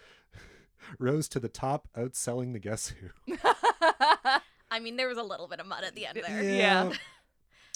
rose to the top, outselling the Guess Who. I mean, there was a little bit of mud at the end there. Yeah.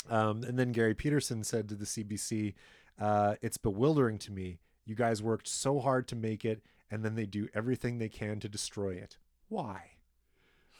Um, and then Garry Peterson said to the CBC, uh, "It's bewildering to me. You guys worked so hard to make it, and then they do everything they can to destroy it. Why?"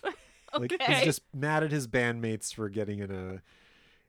Like Okay. he's just mad at his bandmates for getting in a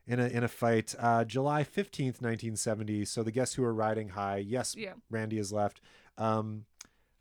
in a in a fight. Uh, July fifteenth, nineteen seventy. So the Guess Who are riding high. Yes, yeah. Randy has left. Um,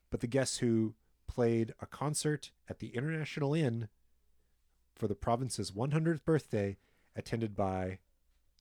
but the Guess Who played a concert at the International Inn for the province's 100th birthday, attended by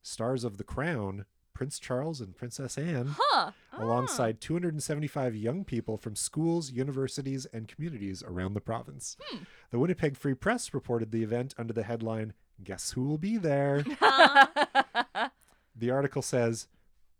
stars of The Crown, Prince Charles and Princess Anne, Huh. alongside 275 young people from schools, universities, and communities around the province. Hmm. The Winnipeg Free Press reported the event under the headline, Guess Who Will Be There? Ah. The article says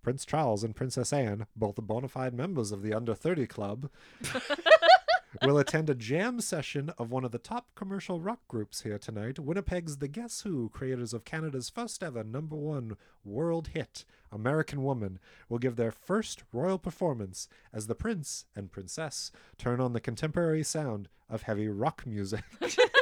Prince Charles and Princess Anne, both bona fide members of the Under 30 Club, will attend a jam session of one of the top commercial rock groups here tonight, Winnipeg's The Guess Who, creators of Canada's first ever number one world hit, American Woman, will give their first royal performance as the prince and princess turn on the contemporary sound of heavy rock music.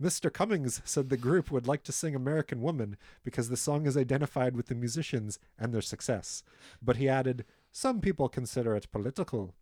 Mr. Cummings said the group would like to sing American Woman because the song is identified with the musicians and their success. But he added, Some people consider it political.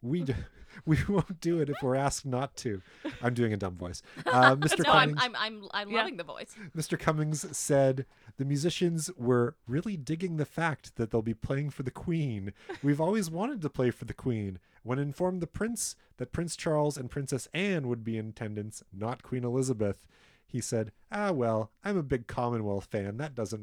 We, d- we won't do it if we're asked not to. I'm doing a dumb voice. Uh, Mr. No, I'm Cummings, I'm I'm I'm Yeah. loving the voice. Mr. Cummings said the musicians were really digging the fact that they'll be playing for the Queen. We've always wanted to play for the Queen. When informed the Prince that Prince Charles and Princess Anne would be in attendance, not Queen Elizabeth, he said, Ah, well, I'm a big Commonwealth fan. That doesn't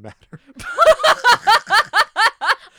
matter.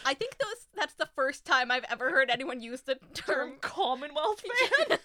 I think those that's the first time I've ever heard anyone use the Term term. Commonwealth fan.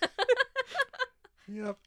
yep.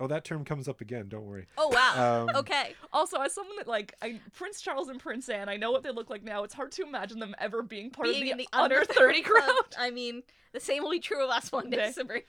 Oh, that term comes up again. Don't worry. oh wow. Um, okay. Also, as someone that like I, Prince Charles and Prince Anne, I know what they look like now. It's hard to imagine them ever being part Being of in the, the under thirty crowd. I mean, the same will be true of us one day, Okay. Sabrina.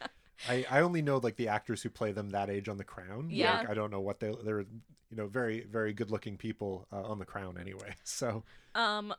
I, I only know like the actors who play them that age on The Crown. Yeah. Like, I don't know what they they're you know very very good looking people uh, on The Crown anyway. So Um,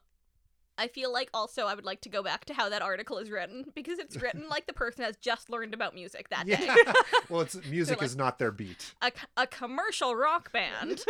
I feel like also I would like to go back to how that article is written because it's written like the person has just learned about music that day. yeah. well, it's music like- is not their beat. A commercial rock band.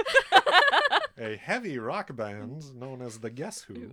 A heavy rock band known as the Guess Who.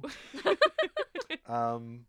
um,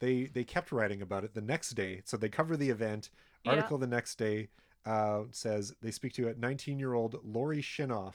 they they kept writing about it the next day. So they cover the event. Yeah. Article the next day uh, says they speak to a 19 year old Lori Shinoff,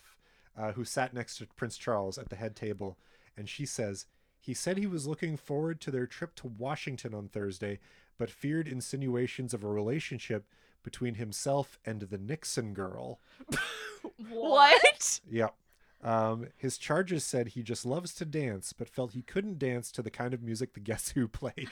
uh, who sat next to Prince Charles at the head table, and she says he said he was looking forward to their trip to Washington on Thursday, but feared insinuations of a relationship between himself and the Nixon girl. what? Yep. Um, his charges said he just loves to dance, but felt he couldn't dance to the kind of music the Guess Who played.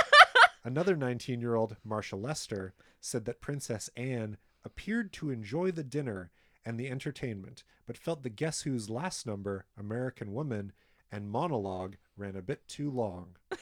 Another 19 year old, Marsha Lester, said that Princess Anne appeared to enjoy the dinner and the entertainment, but felt the Guess Who's last number, American Woman, and monologue ran a bit too long.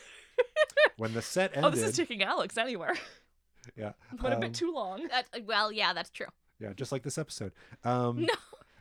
when the set ended, Oh, this is taking Alex anywhere. yeah, Went a um, bit too long. That, well, yeah, that's true. Yeah, just like this episode. Um, No.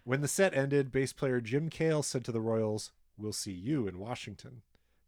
When the set ended, bass player Jim Kale said to the Royals, We'll see you in Washington.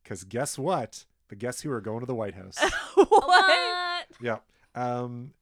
Because guess what? The Guess Who are going to the White House. what? What? yeah. Um,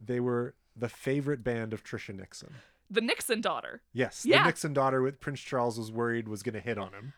they were the favorite band of Tricia Nixon. The Nixon daughter. Yes, Yeah. the Nixon daughter with Prince Charles was worried was going to hit on him.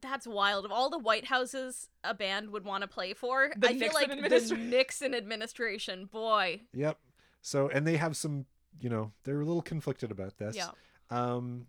That's wild. Of all the White Houses a band would want to play for, The I feel Nixon like administra- the Nixon administration, boy. Yep. So and they have some, you know, they're a little conflicted about this. Yeah. Um,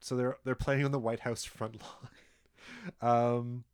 so they're they're playing on the White House front lawn. um,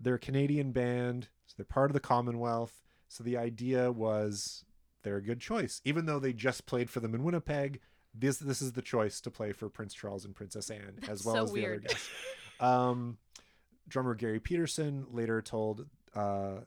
they're a Canadian band, so they're part of the Commonwealth. So the idea was they're a good choice, even though they just played for them in Winnipeg. This this is the choice to play for Prince Charles and Princess Anne as well so as the other weird. guests. Um, drummer Garry Peterson later told, uh,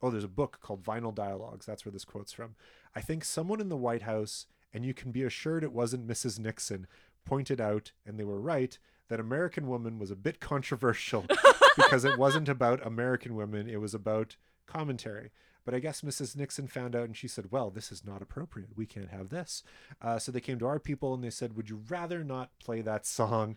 oh, there's a book called Vinyl Dialogues. That's where this quote's from. I think someone in the White House, and you can be assured it wasn't Mrs. Nixon, pointed out, and they were right, that American Woman was a bit controversial because it wasn't about American women, it was about commentary. But I guess Mrs. Nixon found out and she said, Well, this is not appropriate. We can't have this. Uh, so they came to our people and they said, Would you rather not play that song?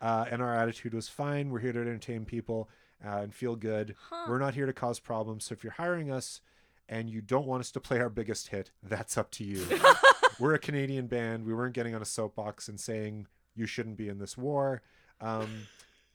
Uh, and our attitude was fine. We're here to entertain people uh, and feel good. Huh. We're not here to cause problems. So if you're hiring us and you don't want us to play our biggest hit, that's up to you. We're a Canadian band. We weren't getting on a soapbox and saying you shouldn't be in this war. Um,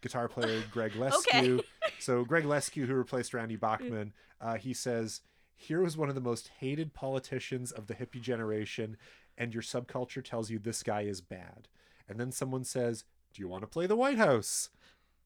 guitar player Greg Leskiw. so Greg Leskiw, who replaced Randy Bachman, uh, he says, "Here was one of the most hated politicians of the hippie generation, and your subculture tells you this guy is bad." And then someone says, "Do you want to play the White House?"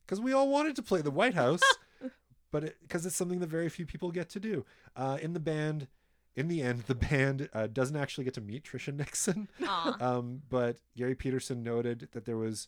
Because we all wanted to play the White House, but because it's something that very few people get to do. Uh, in the band, in the end, the band uh, doesn't actually get to meet Tricia Nixon. Um, but Garry Peterson noted that there was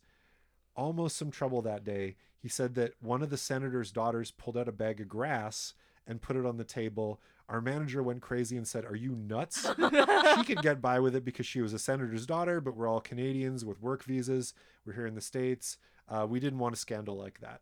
almost some trouble that day. He said that one of the senator's daughters pulled out a bag of grass and put it on the table. Our manager went crazy and said, Are you nuts? she could get by with it because she was a senator's daughter, but we're all Canadians with work visas. We're here in the States. Uh, we didn't want a scandal like that.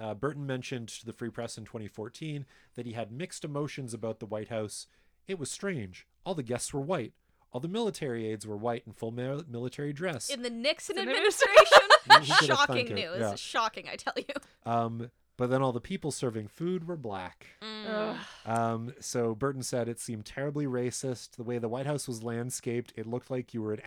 Uh, Burton mentioned to the Free Press in 2014 that he had mixed emotions about the White House. It was strange. All the guests were white. All the military aides were white in full mil- military dress. In the Nixon administration? Who could have Shocking news. Yeah. Shocking, I tell you. Um, but then all the people serving food were black. Mm. Um, so Burton said it seemed terribly racist. The way the White House was landscaped, it looked like you were in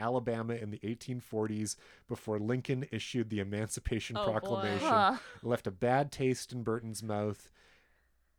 Alabama in the 1840s before Lincoln issued the Emancipation Oh. Proclamation. Huh. It left a bad taste in Burton's mouth.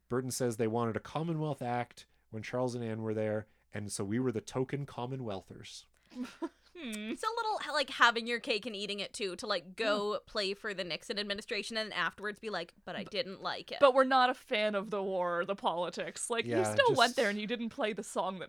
Burton says they wanted a Commonwealth Act when Charles and Anne were there, and so we were the token Commonwealthers. Hmm. It's a little like having your cake and eating it too, to like go play for the Nixon administration and then afterwards be like, but I didn't like it. But we're not a fan of the war or the politics. Like you Yeah, still went there and you didn't play the song that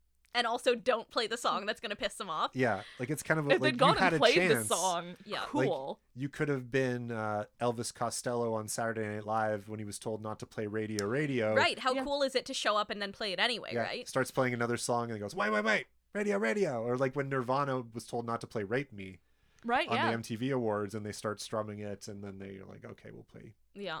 and also don't play the song that's gonna piss them off. Yeah, like it's kind of a, if like they'd you gone had and a played chance. the song. Yeah. Like, Cool. You could have been uh, Elvis Costello on Saturday Night Live when he was told not to play Radio Radio. Right. How Yeah. cool is it to show up and then play it anyway, Yeah, right? Starts playing another song and he goes, wait, wait, wait, Radio Radio. Or like when Nirvana was told not to play Rape Me right, on yeah. the MTV Awards and they start strumming it and then they're like, okay, we'll play Yeah.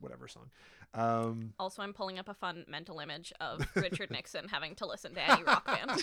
whatever song. Um, Also, I'm pulling up a fun mental image of Richard Nixon having to listen to any rock band.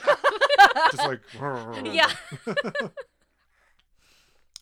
just like yeah.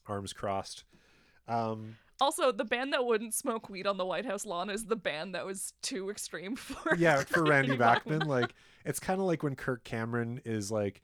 arms crossed. Um, Also, the band that wouldn't smoke weed on the White House lawn is the band that was too extreme for. yeah, for Randy Randy Bachman, like it's kind of like when Kirk Cameron is like,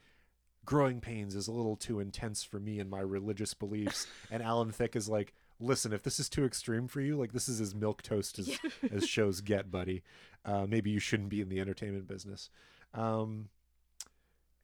"Growing pains is a little too intense for me and my religious beliefs," and Alan Thicke is like, "Listen, if this is too extreme for you, like this is as milk toast as as shows get, buddy. Uh, maybe you shouldn't be in the entertainment business." Um.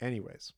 Anyways.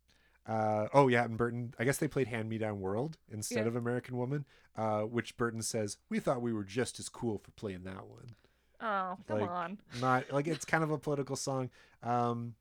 Uh, oh yeah, and Burton. I guess they played "Hand Me Down World" instead Yeah. of "American Woman," uh, which Burton says we thought we were just as cool for playing that one Oh, come Like- on. not like it's kind of a political song um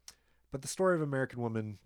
but the story of american woman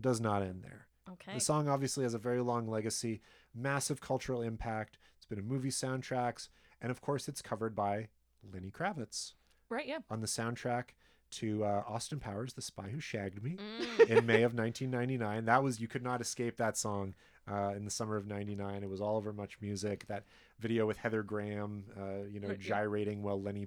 does not end there Okay. the song obviously has a very long legacy massive cultural impact it's been in movie soundtracks and of course it's covered by lenny kravitz Right, yeah. on the soundtrack to uh, austin powers the spy who shagged me Mm. in may of 1999 that was you could not escape that song uh, in the summer of 99 it was all over much music that video with heather graham uh, you know Right, yeah. gyrating while lenny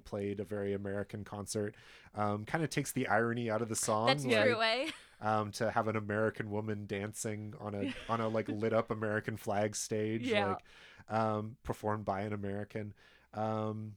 played a very american concert um, kind of takes the irony out of the song That's like, true, eh? um, to have an american woman dancing on a on a like lit up american flag stage Yeah. like um, performed by an american um,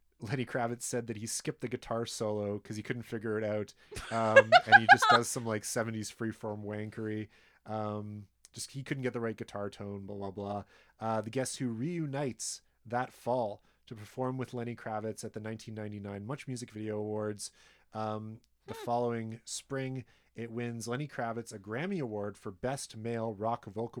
Lenny Kravitz said that he skipped the guitar solo because he couldn't figure it out, um, and he just does some like '70s freeform wankery. Um, just he couldn't get the right guitar tone. Blah blah blah. Uh, the Guess Who reunites that fall to perform with Lenny Kravitz at the 1999 Much Music Video Awards. Um, the following spring, it wins Lenny Kravitz a Grammy Award for Best Male Rock Vocal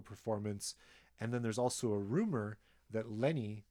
Performance. And then there's also a rumor that Lenny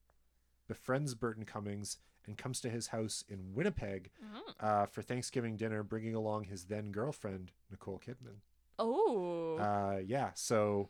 befriends Burton Cummings and comes to his house in Winnipeg Mhm. uh, for Thanksgiving dinner, bringing along his then girlfriend, Nicole Kidman. Oh. Uh, yeah, so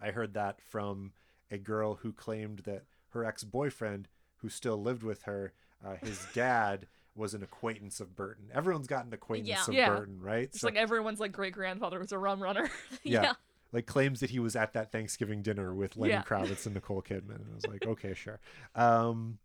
I heard that from a girl who claimed that her ex boyfriend, who still lived with her, uh, his dad was an acquaintance of Burton. Everyone's got an acquaintance Yeah. of Yeah. Burton, right? it's like everyone's like great grandfather was a rum runner. Yeah. yeah. like claims that he was at that Thanksgiving dinner with Lenny Yeah. Kravitz and Nicole Kidman. And I was like, okay, sure. Um,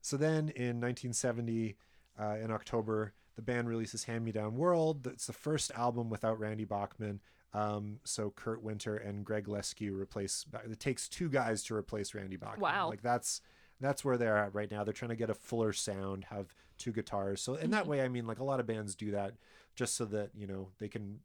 so then in 1970, uh, in October, the band releases Hand Me Down World. It's the first album without Randy Bachman. Um, so Kurt Winter and Greg Leskiw replace. It takes two guys to replace Randy Bachman. Wow. Like that's that's where they're at right now. They're trying to get a fuller sound, have two guitars. So in that Mhm. way, I mean, like a lot of bands do that just so that you know they can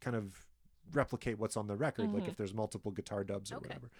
kind of replicate what's on the record like Mhm. if there's multiple guitar dubs or Okay. whatever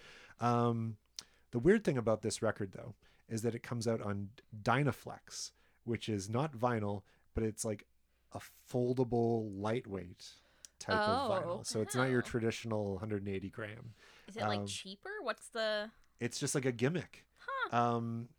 um, the weird thing about this record though is that it comes out on dynaflex which is not vinyl but it's like a foldable lightweight type of Oh. vinyl so it's not your traditional 180 gram Is it like Um, cheaper? What's the? it's just like a gimmick Huh. um,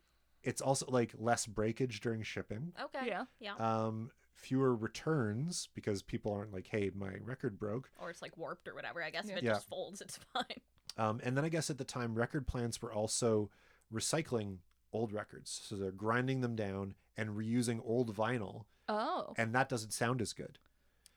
it's also like less breakage during shipping Okay. yeah. Yeah. um, fewer returns because people aren't like hey my record broke Or it's like warped or whatever. I guess Yeah. if it Yeah. just folds, it's fine. Um, and then I guess at the time, record plants were also recycling old records. So they're grinding them down and reusing old vinyl, Oh. and that doesn't sound as good.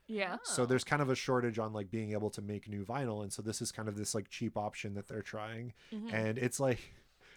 Yeah. So there's kind of a shortage on like being able to make new vinyl, and so this is kind of this like cheap option that they're trying. Mhm. And it's like,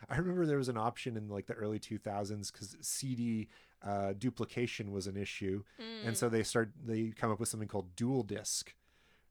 I remember there was an option in like the early 2000s because CD uh, duplication was an issue, and Mm. so they start they come up with something called dual disc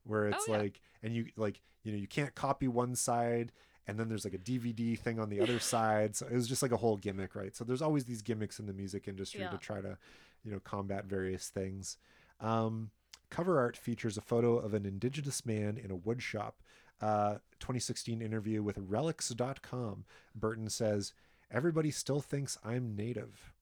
where it's Oh, yeah. like and you like you know you can't copy one side and then there's like a dvd thing on the other side. So it was just like a whole gimmick right? So there's always these gimmicks in the music industry to try to you know combat various things. Um, cover art features a photo of an indigenous man in a wood shop uh, 2016 interview with relix.com burton says everybody still thinks i'm native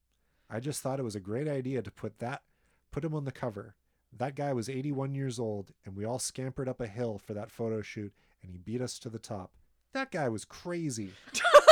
i just thought it was a great idea to put that put him on the cover. That guy was 81 years old, and we all scampered up a hill for that photo shoot, and he beat us to the top. That guy was crazy.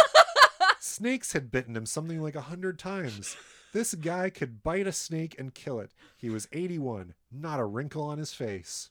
Snakes had bitten him something like a hundred times. This guy could bite a snake and kill it. He was 81, not a wrinkle on his face.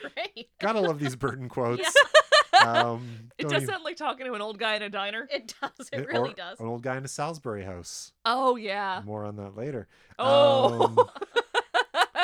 Great. Gotta love these Burton quotes. Um, It does even- sound like talking to an old guy in a diner. It does. It or really does. An old guy in a Salisbury house. Oh yeah. More on that later. Oh. Um,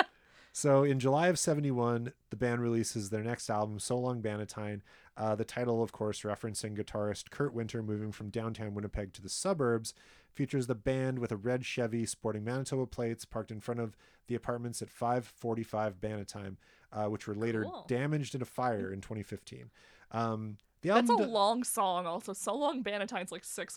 So in July of 71, the band releases their next album, So Long Bannatyne. Uh, the title, of course, referencing guitarist Kurt Winter moving from downtown Winnipeg to the suburbs, features the band with a red Chevy sporting Manitoba plates parked in front of the apartments at 545 Bannatyne, uh, which were later Cool. damaged in a fire in 2015. Um, the album That's a do- long song. Also, so long. Bannatyne's like six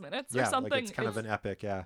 minutes or something. like it's kind of an epic, yeah.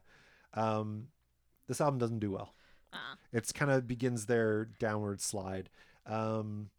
Um, this album doesn't do well. Ah. It's kind of begins their downward slide. Um,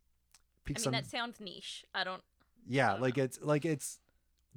I mean, on- that sounds niche. I don't. yeah, don't like it's like it's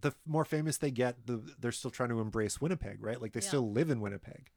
the more famous they get, the they're still trying to embrace Winnipeg, right? Like they Yeah. still live in Winnipeg.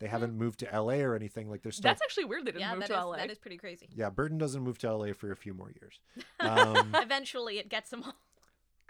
They haven't moved to LA or anything. Like they're still. That's actually weird. They didn't Yeah, move that to is LA. that is pretty crazy. yeah, Burton doesn't move to LA for a few more years. Um, Eventually, it gets them all.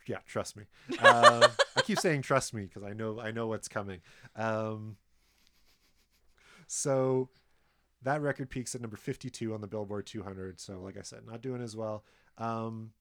yeah, trust me. Uh, I keep saying trust me because I know I know what's coming. Um, so that record peaks at number 52 on the Billboard 200. So like I said, not doing as well. Um,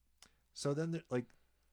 so then there- like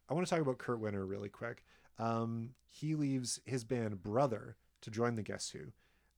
I want to talk about Kurt Winter really quick. Um, he leaves his band Brother to join the Guess Who,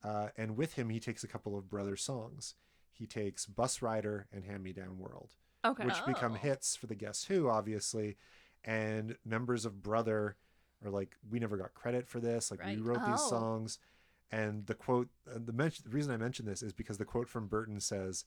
uh, and with him he takes a couple of Brother songs. He takes Bus Rider and Hand Me Down World okay. which become Oh. hits for the Guess Who, obviously. And members of Brother are like, we never got credit for this. Like, Right. we wrote these Oh. songs. And the quote, uh, the, mention, the reason I mention this is because the quote from Burton says,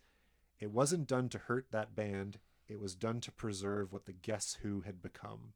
It wasn't done to hurt that band, it was done to preserve what the Guess Who had become.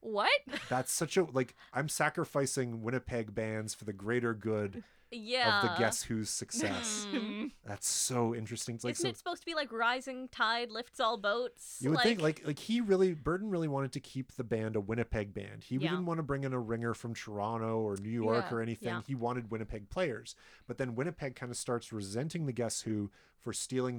what? That's such a, like, I'm sacrificing Winnipeg bands for the greater good Yeah. of the Guess Who's success. Mhm. That's so interesting. It's like Isn't so, it supposed to be like rising tide lifts all boats? you would think like like he really Burton really wanted to keep the band a Winnipeg band. He Yeah. didn't want to bring in a ringer from Toronto or New York Yeah. or anything. Yeah. He wanted Winnipeg players. But then Winnipeg kind of starts resenting the Guess Who for stealing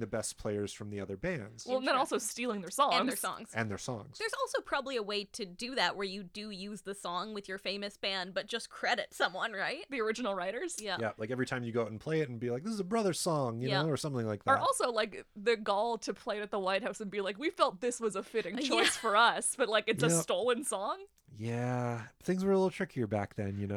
the best players from the other bands Well, and then also stealing their songs. and their songs. and their songs. There's also probably a way to do that where you do use the song with your famous band, but just credit someone, right? The original writers. Yeah. Yeah, like every time you go out and play it and be like, "This is a brother song," you Yeah. know, or something like that. Or also like the gall to play it at the White House and be like, we felt this was a fitting choice yeah. for us, but like it's a stolen song. Yeah, things were a little trickier back then, you know.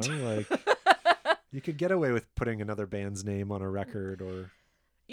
Like you could get away with putting another band's name on a record, or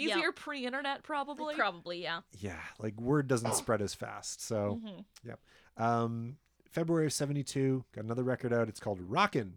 Yeah. Easier pre-internet, probably. Probably, yeah. yeah, like word doesn't spread as fast. So, Mhm. um, February of '72, got another record out. It's called Rockin'.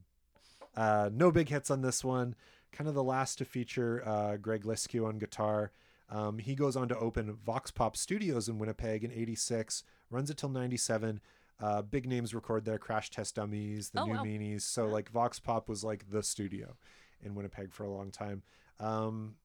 Uh, no big hits on this one. Kind of the last to feature uh, Greg Leskiw on guitar. Um, he goes on to open Vox Pop Studios in Winnipeg in '86. Runs it till '97. Uh, big names record there: Crash Test Dummies, the Oh, New wow. Meanies. So like Vox Pop was like the studio in Winnipeg for a long time. Um,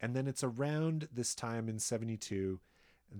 and then it's around this time in '72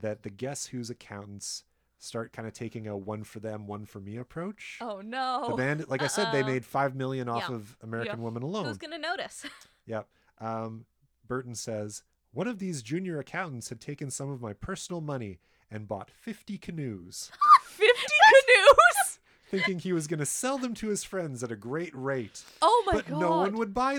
that the Guess Who's accountants start kind of taking a one for them, one for me approach. Oh no. The band, like I said, they made five million off Yeah. of American Woman Alone. Who's gonna notice? Yep. Um, Burton says one of these junior accountants had taken some of my personal money and bought fifty canoes, Fifty canoes. thinking he was going to sell them to his friends at a great rate, Oh my but god. But no one would buy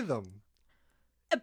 them.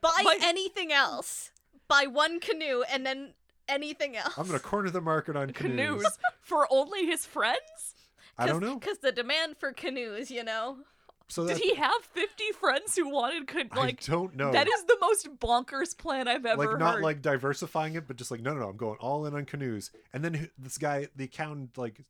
Buy My- anything else. Buy one canoe and then anything else. I'm going to corner the market on canoes. canoes for only his friends. I don't know. Because the demand for canoes, you know. So Did he have fifty friends who wanted con- like? I don't know. That is the most bonkers plan I've ever like not heard. like diversifying it, but just like no, no, no. I'm going all in on canoes. And then this guy, the accountant, like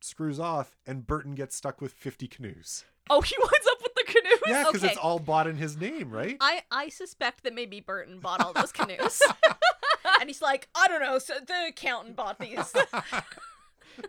screws off, and Burton gets stuck with 50 canoes. oh, he winds up with the canoes. Yeah, because Okay. it's all bought in his name, right? I I suspect that maybe Burton bought all those canoes. and he's like, I don't know, so the accountant bought these.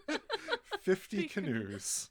50 canoes.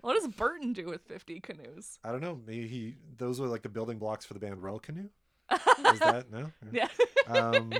What does Burton do with fifty canoes? I don't know. Maybe he those were like the building blocks for the band Royal Canoe. Is that no? Yeah. um,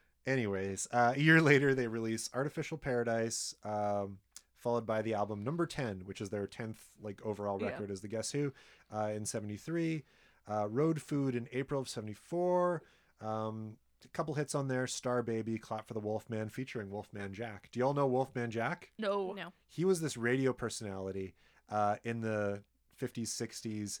anyways, uh, a year later, they release Artificial Paradise, um, followed by the album Number 10, which is their 10th like overall Yeah. record as the Guess Who uh, in 73. Uh, Road Food in April of 74. Um, a couple hits on there Star Baby, Clap for the Wolfman, featuring Wolfman Jack. Do y'all know Wolfman Jack? no. no. He was this radio personality uh, in the 50s, 60s.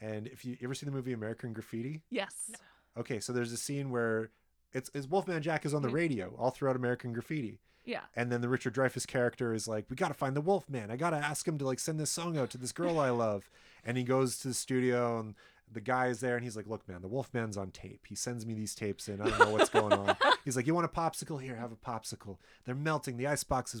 And if you, you ever see the movie American Graffiti, Yes. Okay, so there's a scene where it's, it's Wolfman Jack is on the Mhm. radio all throughout American Graffiti, Yeah. and then the Richard Dreyfuss character is like, "We got to find the Wolf Man. I got to ask him to like send this song out to this girl I love." And he goes to the studio, and the guy is there, and he's like, "Look, man, the Wolf Man's on tape. He sends me these tapes in. I don't know what's going on." He's like, "You want a popsicle? Here, have a popsicle. They're melting. The icebox is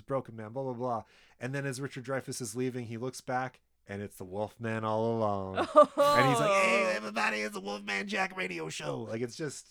broken, man. Blah blah blah." And then as Richard Dreyfuss is leaving, he looks back, and it's the Wolfman all along. And he's like, "Hey, oh. everybody, it's the Wolfman Jack radio show." Like it's just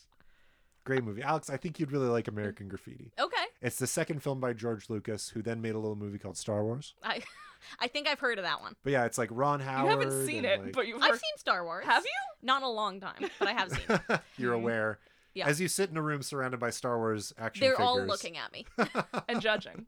great movie. Alex, I think you'd really like American Graffiti. Okay. It's the second film by George Lucas, who then made a little movie called Star Wars. I I think I've heard of that one. But yeah, it's like Ron Howard. You haven't seen it, like- but you've I've heard. seen Star Wars. Have you? Not in a long time, but I have seen it. you're aware. Yeah. As you sit in a room surrounded by Star Wars action They're figures. all looking at me. and judging.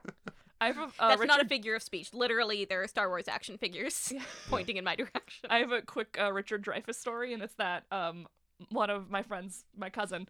I have a uh, That's Richard. not a figure of speech. Literally, there are Star Wars action figures pointing in my direction. I have a quick uh, Richard Dreyfuss story, and it's that um one of my friends, my cousin,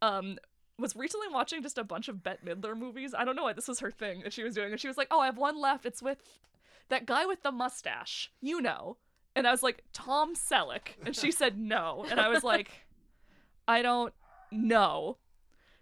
um was recently watching just a bunch of Bette Midler movies. I don't know why this was her thing that she was doing, and she was like, "Oh, I have one left. It's with that guy with the mustache, you know." And I was like, "Tom Selleck," and she said no, and I was like, "I don't know."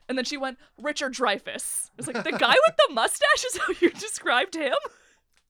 And then she went, Richard Dreyfuss. I was like, the guy with the mustache is how you described him?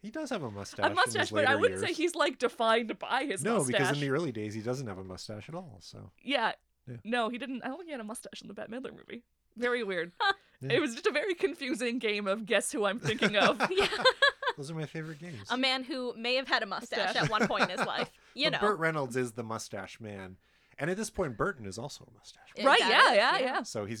He does have a mustache. A mustache, but I wouldn't say he's like defined by his No, mustache. because in the early days he doesn't have a mustache at all. So Yeah. Yeah. No, he didn't. I don't think he had a mustache in the Bette Midler movie. Very weird. Yeah. It was just a very confusing game of guess who I'm thinking of. yeah. those are my favorite games. A man who may have had a mustache Mustache. at one point in his life. You But know. Burt Reynolds is the mustache man, and at this point, Burton is also a mustache. man. right? That Yeah, yeah, yeah. So he's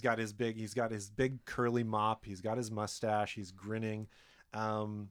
got his big, he's got his big curly mop. He's got his mustache. He's grinning. Um,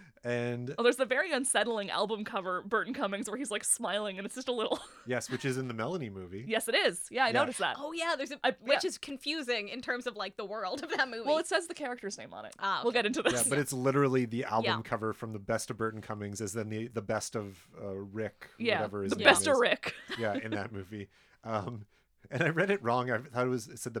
and Oh, there's the very unsettling album cover, Burton Cummings, where he's like smiling and it's just a little. yes, which is in the Melanie movie. yes, it is. Yeah, I Yeah. noticed that. Oh yeah, there's a I- which yeah. is confusing in terms of like the world of that movie. Well, it says the character's name on it. Ah, We'll get into this. Yeah, but it's literally the album Yeah. cover from the best of Burton Cummings, is then the the best of uh, Rick, Yeah, whatever his the name best of. Rick. Yeah, in that movie. Um, and I read it wrong. I thought it was it said the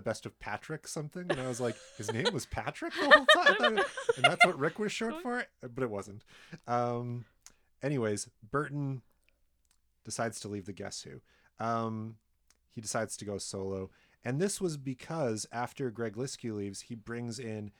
best of Patrick something, and I was like, his name was Patrick the whole time, it- and that's what Rick was short for, but it wasn't. Um, anyways, Burton decides to leave the Guess Who. Um, he decides to go solo, and this was because after Greg Leskiw leaves, he brings in,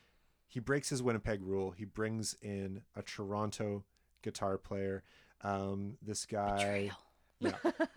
he breaks his Winnipeg rule. He brings in a Toronto guitar player. Um, this guy. Yeah.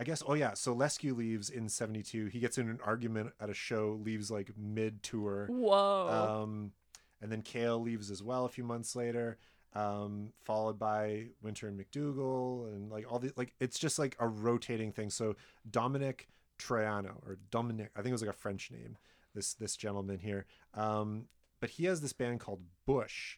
I guess. Oh yeah. So Leskiw leaves in '72. He gets in an argument at a show. Leaves like mid tour. Whoa. Um, and then Kale leaves as well a few months later. Um, followed by Winter and McDougal, and like all the like it's just like a rotating thing. So Dominic Troiano or Dominic, I think it was like a French name. This this gentleman here. Um, but he has this band called Bush.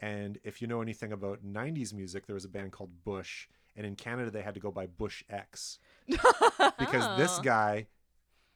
And if you know anything about 90s music, there was a band called Bush. And in Canada, they had to go by Bush X because this guy,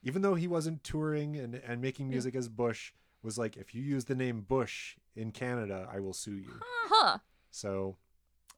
even though he wasn't touring and, and making music as Bush, was like, if you use the name Bush in Canada, I will sue you. huh. So,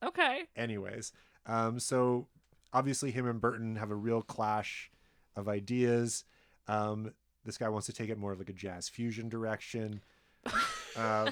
Okay. anyways, um, so obviously him and Burton have a real clash of ideas. Um, this guy wants to take it more of like a jazz fusion direction. Uh,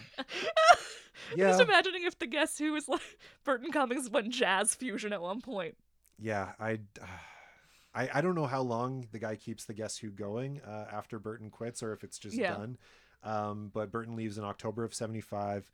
I'm just imagining if the Guess Who was like Burton Cummings went jazz fusion at one point. yeah. I, I, I don't know how long the guy keeps the Guess Who going uh, after Burton quits, or if it's just Yeah. done. Um, but Burton leaves in October of '75,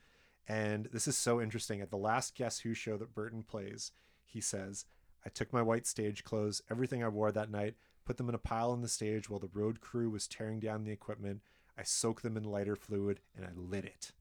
and this is so interesting. At the last Guess Who show that Burton plays, he says, "I took my white stage clothes, everything I wore that night, put them in a pile on the stage while the road crew was tearing down the equipment. I soaked them in lighter fluid and I lit it.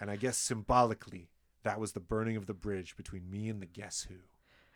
And I guess symbolically, that was the burning of the bridge between me and the Guess Who."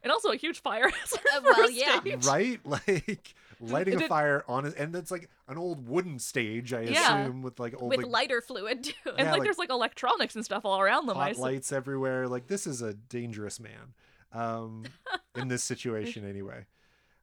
And also a huge fire hazard. Uh, for well, yeah. stage. right like lighting It a fire on it and it's like an old wooden stage i Yeah. assume with like old with like, lighter fluid too. And Yeah, like, like- there's like electronics and stuff all around them. I hot lights everywhere like this is a dangerous man um in this situation anyway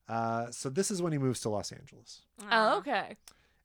uh so this is when he moves to los angeles Oh, okay.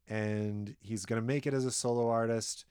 and he's gonna make it as a solo artist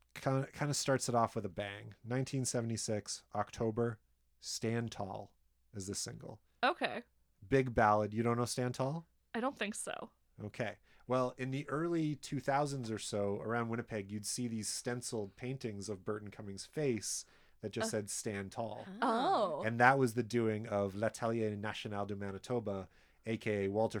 kind of kind of starts it off with a bang 1976 october stand tall is the single Okay. big ballad you don't know stand tall I don't think so. Okay. Well, in the early 2000s or so, around Winnipeg, you'd see these stenciled paintings of Burton Cummings' face that just Uh. said "Stand Tall," Oh. and that was the doing of L'Atelier National de Manitoba, aka Walter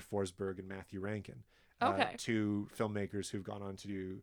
Forsberg and Matthew Rankin, uh, two filmmakers who've gone on to do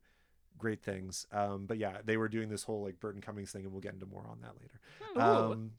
great things. Um, but yeah, they were doing this whole like Burton Cummings thing, and we'll get into more on that later. Ooh. Um,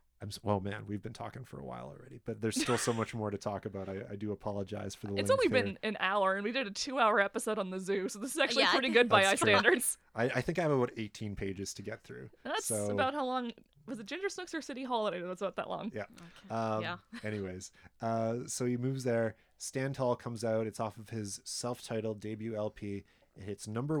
I'm s- well, man. We've been talking for a while already, but there's still so much more to talk about. I, I do apologize for the. it's only here. been an hour, and we did a two-hour episode on the zoo, so this is actually Yeah, pretty good by That's our standards. I, I think I have about 18 pages to get through. That's so, about how long was it? Ginger Snooks or City Holiday? That's about that long. Yeah. Okay. Um, yeah. Anyways, uh, so he moves there. Stand Tall comes out. It's off of his self-titled debut LP. It hits number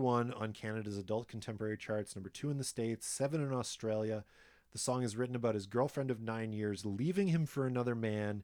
one on Canada's adult contemporary charts, number two in the States, seven in Australia. The song is written about his girlfriend of nine years leaving him for another man.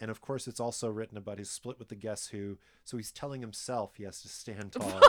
And of course, it's also written about his split with the Guess Who. So he's telling himself he has to stand tall.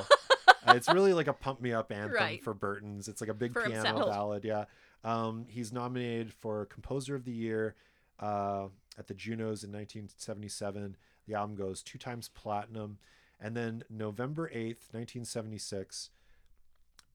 Uh, it's really like a pump me up anthem Right. for Burton's. It's like a big For piano himself. ballad. Yeah. Um, he's nominated for Composer of the Year uh, at the Junos in 1977. The album goes two times platinum. And then November 8th, 1976,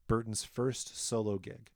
Burton's first solo gig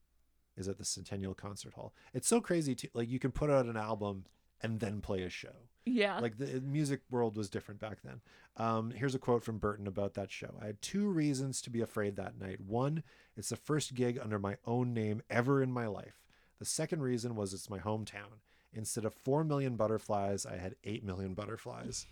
is at the Centennial Concert Hall. It's so crazy to like you can put out an album and then play a show. Yeah. Like the music world was different back then. Um, here's a quote from Burton about that show. I had two reasons to be afraid that night. One, it's the first gig under my own name ever in my life. The second reason was it's my hometown. Instead of 4 million butterflies, I had 8 million butterflies.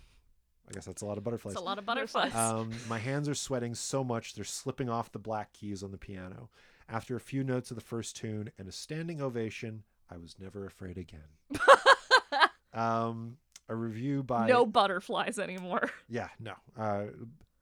I guess that's a lot of butterflies. It's a lot of Butterflies. butterflies. Um, my hands are sweating so much they're slipping off the black keys on the piano. After a few notes of the first tune and a standing ovation, I was never afraid again. um, a review by no butterflies anymore. yeah, no. Uh,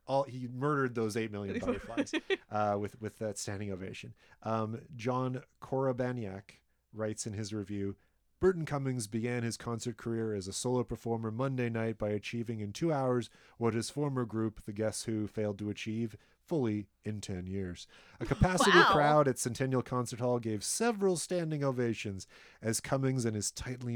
all he murdered those eight million butterflies uh, with with that standing ovation. Um, John Korobaniak writes in his review. Burton Cummings began his concert career as a solo performer Monday night by achieving in two hours what his former group, the Guess Who, failed to achieve fully in 10 years. A capacity Wow. crowd at Centennial Concert Hall gave several standing ovations as Cummings and his tightly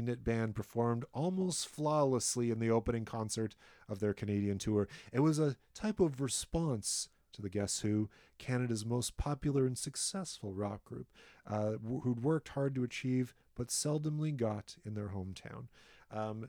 knit band performed almost flawlessly in the opening concert of their Canadian tour. It was a type of response to the Guess Who, Canada's most popular and successful rock group, uh, who'd worked hard to achieve but seldomly got in their hometown. Um,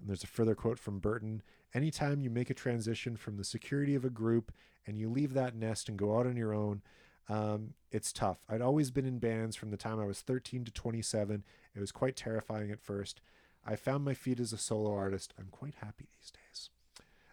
and there's a further quote from Burton Anytime you make a transition from the security of a group and you leave that nest and go out on your own, um, it's tough. I'd always been in bands from the time I was 13 to 27. It was quite terrifying at first. I found my feet as a solo artist. I'm quite happy these days.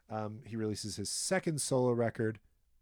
Um, he releases his second solo record,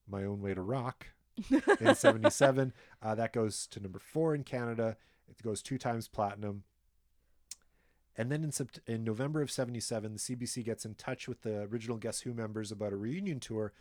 My Own Way to Rock, in 77. Uh, that goes to number four in Canada. It goes two times platinum. And then in, Sept- in November of 77, the CBC gets in touch with the original Guess Who members about a reunion tour,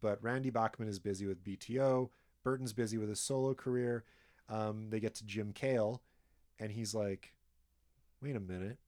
but Randy Bachman is busy with BTO. Burton's busy with his solo career. Um, they get to Jim Kale, and he's like, wait a minute.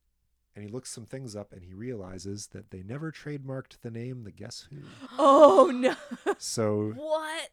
And he looks some things up and he realizes that they never trademarked the name The Guess Who. oh no. So What?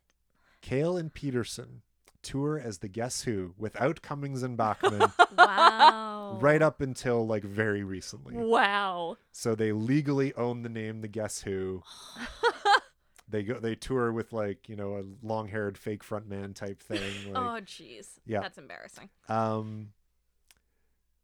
Kale and Peterson tour as The Guess Who without Cummings and Bachman Wow. right up until like very recently. Wow. So they legally own the name The Guess Who. they go they tour with like, you know, a long-haired fake frontman type thing like Oh, jeez. Yeah. That's embarrassing. um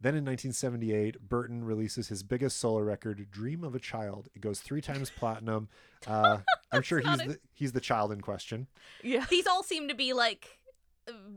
then in 1978, Burton releases his biggest solo record, "Dream of a Child." It goes three times platinum. Uh, I'm sure he's a- the he's the child in question. Yeah. These all seem to be like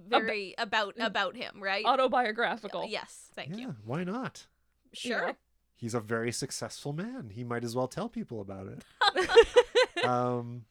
very about about him, right? Autobiographical. Yes. Thank yeah, you. why not? Sure. Yeah. He's a very successful man. He might as well tell people about it. um,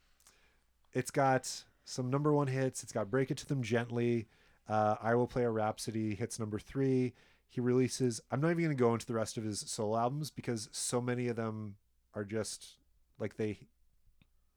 it's got some number one hits. It's got "Break It to Them Gently." Uh, "I Will Play a Rhapsody" hits number three. He releases. I'm not even going to go into the rest of his solo albums because so many of them are just like they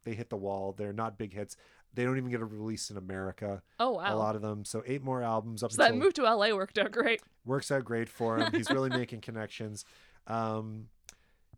they hit the wall. They're not big hits. They don't even get a release in America. Oh wow. A lot of them. So eight more albums up so that move to LA worked out great. works out great for him. He's really making connections. Um,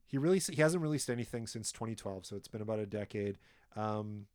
he released he hasn't released anything since 2012, so it's been about a decade. Um,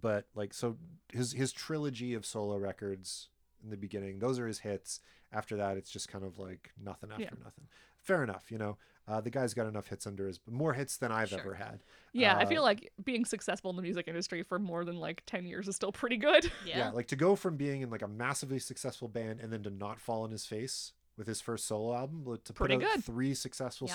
but like so his his trilogy of solo records in the beginning, those are his hits. After that, it's just kind of like nothing after Yeah. nothing. Fair enough, you know. Uh, the guy's got enough hits under his more hits than I've Sure. ever had. Yeah, I Uh, feel like being successful in the music industry for more than like 10 years is still pretty good. Yeah. yeah, like to go from being in like a massively successful band and then to not fall on his face with his first solo album like, to put Pretty out good. three successful Yeah.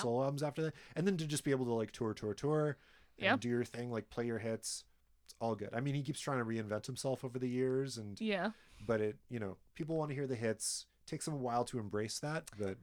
solo albums after that and then to just be able to like tour tour tour and Yeah. do your thing like play your hits it's all good i mean he keeps trying to reinvent himself over the years and Yeah. but it you know people want to hear the hits takes them a while to embrace that but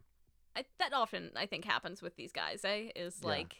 I, that often I think happens with these guys. Eh, is Yeah. like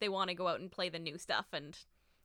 they want to go out and play the new stuff, and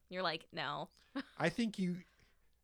you're like, no. i think you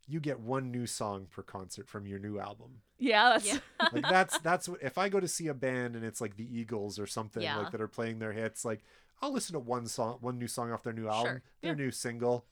you get one new song per concert from your new album Yeah, that's Yeah. like that's that's what if I go to see a band and it's like the Eagles or something Yeah. like that are playing their hits, like I'll listen to one song, one new song off their new album, Sure. their new single.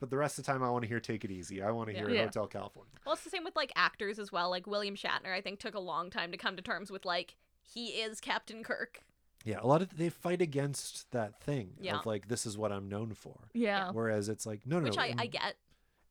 But the rest of the time, I want to hear "Take It Easy." I want to hear Yeah. "Hotel California." Well, it's the same with like actors as well. Like William Shatner, I think took a long time to come to terms with like he is Captain Kirk. Yeah, a lot of they fight against that thing Yeah. of like this is what I'm known for. yeah. Whereas it's like no, no, Which no, I, I get.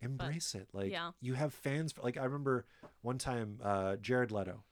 embrace it. Like yeah. you have fans. For, like I remember one time, uh, Jared Leto,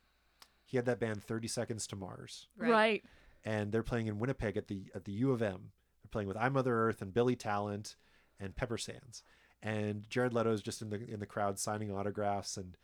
he had that band Thirty Seconds to Mars. Right. Right. and they're playing in Winnipeg at the at the U of M. They're playing with I Mother Earth and Billy Talent and Pepper Sands. And Jared Leto is just in the in the crowd signing autographs and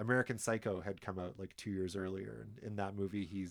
American Psycho had come out like 2 years earlier and in that movie he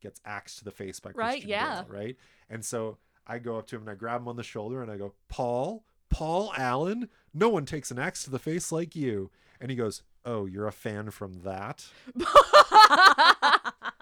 gets axed to the face by Right, Christian yeah. Bale, right? And so I go up to him and I grab him on the shoulder and I go, "Paul, Paul Allen, no one takes an axe to the face like you." And he goes, "Oh, you're a fan from that?"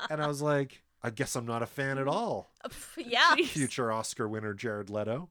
And I was like, "I guess I'm not a fan at all." yeah. Future Oscar winner Jared Leto,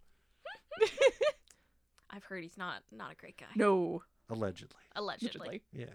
I've heard he's not not a great guy. No. allegedly. Allegedly. Allegedly. Yeah,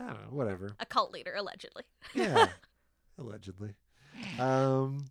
I don't know, whatever. A cult leader, allegedly. Yeah, allegedly. Um,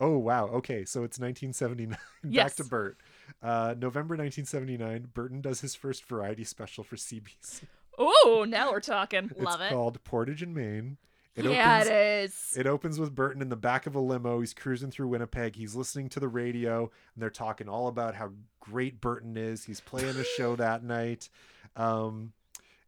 oh wow. Okay, so it's 1979. Back Yes. to Bert. Uh, November 1979, Burton does his first variety special for CBC. Oh, now we're talking. Love it's it. called Portage and Main. It yeah, opens, it is. It opens with Burton in the back of a limo. He's cruising through Winnipeg. He's listening to the radio, and they're talking all about how great Burton is. He's playing a show that night. Um,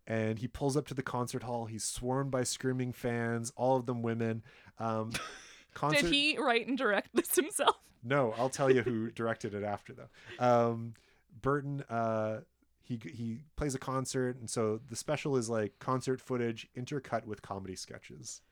and he pulls up to the concert hall. He's swarmed by screaming fans, all of them women. Um, concert... Did he write and direct this himself? No, I'll tell you who directed it after though. Um, Burton, uh, he he plays a concert, and so the special is like concert footage intercut with comedy sketches.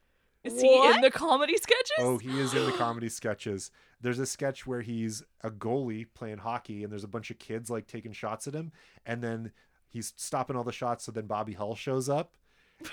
Is he in the comedy sketches? Oh, he is in the comedy sketches. There's a sketch where he's a goalie playing hockey, and there's a bunch of kids like taking shots at him, and then he's stopping all the shots. So then Bobby Hull shows up,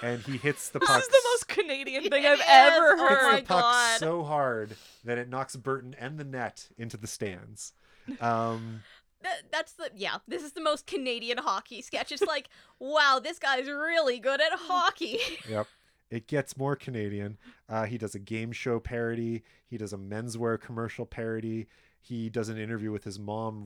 and he hits the this puck. is the most Canadian thing I've Yes, ever oh hits heard. my the puck God. so hard that it knocks Burton and the net into the stands. Um, Th- that's the yeah. This is the most Canadian hockey sketch. It's like, wow, this guy's really good at hockey. Yep. It gets more Canadian. Uh, he does a game show parody. He does a menswear commercial parody. He does an interview with his mom,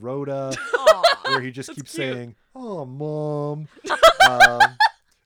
Rhoda, where he just keeps cute. saying, "Oh, mom," um,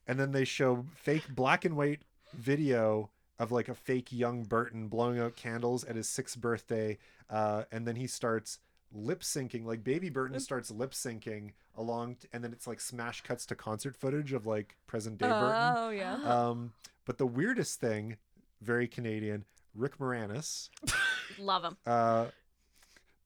and then they show fake black and white video of like a fake young Burton blowing out candles at his sixth birthday, uh, and then he starts lip syncing, like baby Burton starts lip syncing along, and then it's like smash cuts to concert footage of like present day Burton. Oh yeah. Um, but the weirdest thing, very Canadian, Rick Moranis Love him. uh,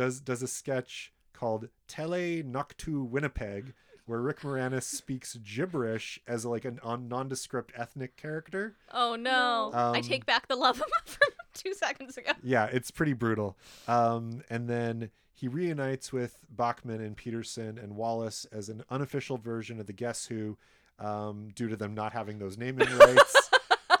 does does a sketch called Tele Noctu Winnipeg, where Rick Moranis speaks gibberish as like a non- nondescript ethnic character. Oh no. I Um, take back the love from two seconds ago. Yeah, it's pretty brutal. Um, and then he reunites with Bachman and Peterson and Wallace as an unofficial version of the Guess Who, um, due to them not having those naming rights.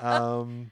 um,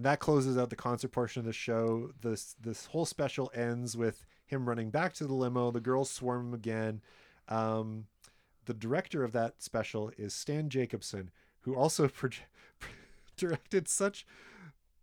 and that closes out the concert portion of the show. This this whole special ends with him running back to the limo. The girls swarm him again. Um, the director of that special is Stan Jacobson, who also proje- directed such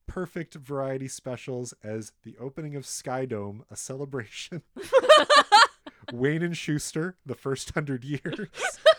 perfect variety specials as the opening of Skydome, a celebration, Wayne and Shuster, the first hundred years,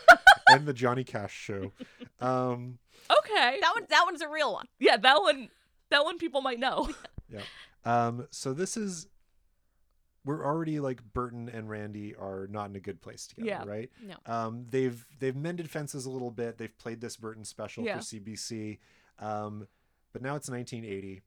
and the Johnny Cash show. Um, Okay. That one that one's a real one. yeah, that one. That one people might know. um, so this is we're already like Burton and Randy are not in a good place together, Yeah. right? No. Um, they've they've mended fences a little bit. They've played this Burton special Yeah. for CBC, um, but now it's 1980.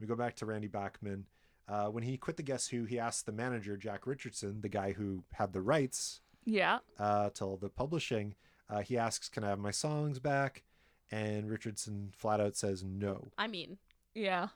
We go back to Randy Bachman. Uh, when he quit the Guess Who, he asked the manager Jack Richardson, the guy who had the rights yeah. uh, to all the publishing. Uh, he asks, "Can I have my songs back?" And Richardson flat out says no. I mean, Yeah.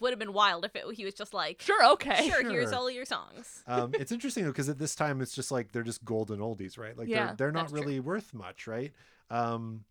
would have been wild if it, he was just like, Sure. Okay. sure, here's all your songs. um, it's interesting though because at this time it's just like they're just golden oldies, right? Like Yeah, they're they're not that's true. really worth much, right? Um,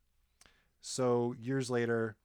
so years later,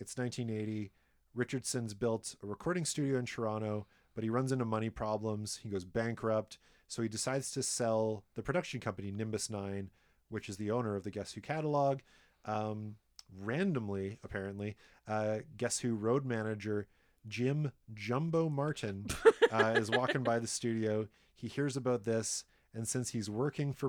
it's 1980. Richardson's built a recording studio in Toronto, but he runs into money problems. He goes bankrupt, so he decides to sell the production company Nimbus Nine, which is the owner of the Guess Who catalog. Um, randomly, apparently, uh, Guess Who road manager Jim Jumbo Martin uh, is walking by the studio. He hears about this, and since he's working for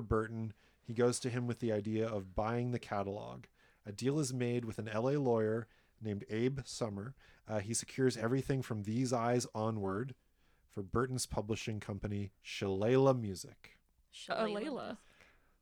Burton, he goes to him with the idea of buying the catalog. A deal is made with an LA lawyer named Abe Somer. Uh, he secures everything from These Eyes onward for Burton's publishing company, Shalala Music. Shalala.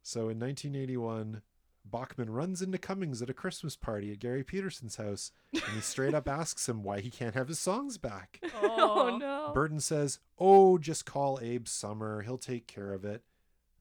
So in 1981, Bachman runs into Cummings at a Christmas party at Garry Peterson's house, and he straight up asks him why he can't have his songs back. Oh, oh no. Burton says, Oh, just call Abe Somer. He'll take care of it.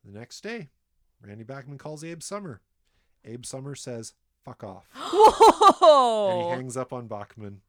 The next day, Randy Bachman calls Abe Somer. Abe Somer says, Fuck off. Whoa! And he hangs up on Bachman.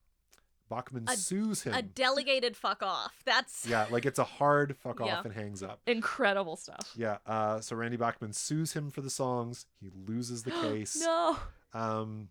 Bachman A- sues him. A delegated fuck off. That's yeah, like it's a hard fuck Yeah. off and hangs up. Incredible stuff. Yeah, uh, so Randy Bachman sues him for the songs. He loses the case. No. Um,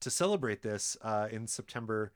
to celebrate this, uh, in September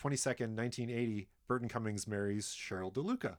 22nd, 1980, Burton Cummings marries Cheryl DeLuca.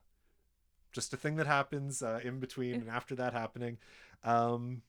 Just a thing that happens uh, in between and after that happening. Um,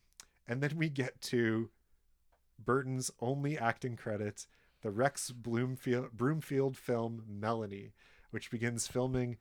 and then we get to Burton's only acting credit, the Rex Bloomfield, Broomfield film Melanie, which begins filming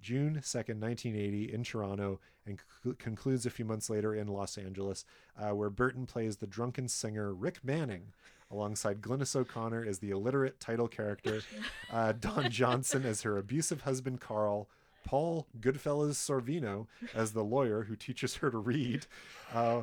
June 2nd, 1980, in Toronto, and c- concludes a few months later in Los Angeles, uh, where Burton plays the drunken singer Rick Manning. Alongside Glynis O'Connor as the illiterate title character, uh, Don Johnson as her abusive husband Carl, Paul Goodfellas Sorvino as the lawyer who teaches her to read, uh,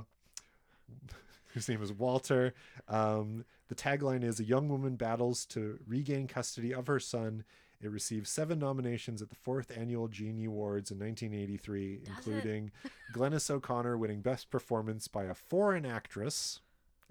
whose name is Walter. Um, the tagline is A young woman battles to regain custody of her son. It received seven nominations at the fourth annual Genie Awards in 1983, Does including Glynis O'Connor winning Best Performance by a Foreign Actress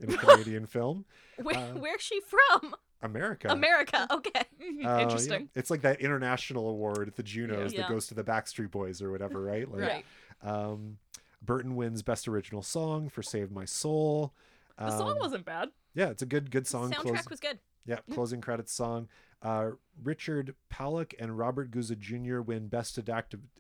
in a Canadian film. Where, Uh, where's she from? America. America. Okay. Uh, yeah. Interesting. It's like that international award at the Junos Yeah. that goes to the Backstreet Boys or whatever, right? Like, Right. Um, Burton wins Best Original Song for "Save My Soul." The song Um, wasn't bad. Yeah, it's a good good song. Soundtrack Close, was good. yeah, closing credits song. Uh, Richard Pollock and Robert Guza Jr. win Best Adapted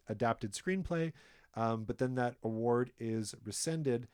Adapted Screenplay, um, but then that award is rescinded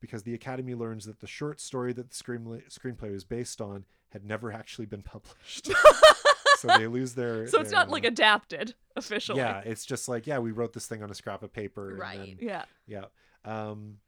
because the Academy learns that the short story that the screenplay screenplay was based on had never actually been published. so they lose their. So it's their, not like uh, adapted officially. Yeah, it's just like yeah, we wrote this thing on a scrap of paper. Right. then- Yeah. yeah. Um,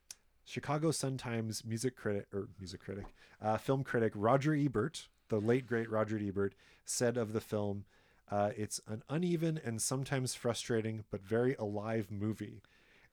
Chicago Sun Times music critic or music critic, uh, film critic Roger Ebert, the late great Roger Ebert, said of the film, uh, "It's an uneven and sometimes frustrating but very alive movie,"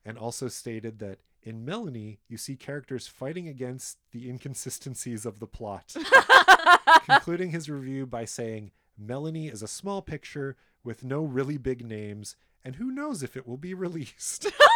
and also stated that in Melanie you see characters fighting against the inconsistencies of the plot. concluding his review by saying, "Melanie is a small picture with no really big names." And who knows if it will be released?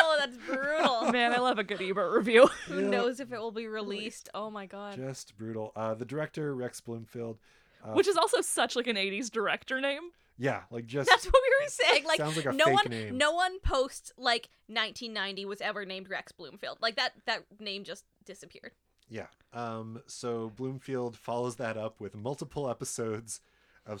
That's brutal. Man, I love a good Ebert review. Who Yeah. knows if it will be released? Oh my god. just brutal. Uh, the director Rex Bloomfield, uh, Which is also such like an 80s director name. yeah, like just That's what we were saying. Like Sounds like a no fake one, name. no one post like 1990 was ever named Rex Bloomfield. Like that, that name just disappeared. yeah. Um, so Bloomfield follows that up with multiple episodes of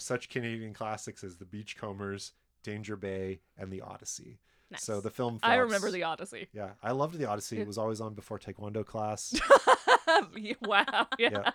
such Canadian classics as The Beachcombers, Danger Bay, and The Odyssey. Nice. So the film. I remember the Odyssey. Yeah, I loved The Odyssey. It was always on before Taekwondo class. wow. Yeah. yeah.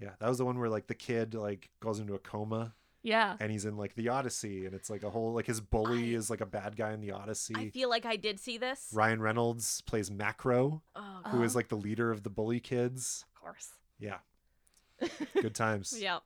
Yeah, that was the one where like the kid like goes into a coma Yeah. and he's in like the Odyssey and it's like a whole like his bully I- is like a bad guy in the Odyssey. I feel like I did see this. Ryan Reynolds plays Macro, Oh, who is like the leader of the bully kids. Of course. Yeah, good times. yeah.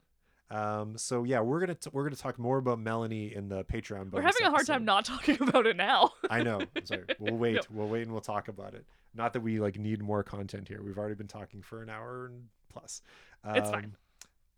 Um. So yeah, we're gonna t- we're gonna talk more about Melanie in the Patreon. We're having a hard episode. time not talking about it now. I know. Sorry. We'll wait. Yep. We'll wait and we'll talk about it. Not that we like need more content here. We've already been talking for an hour and plus. Um, It's fine.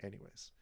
Anyways,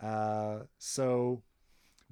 uh, so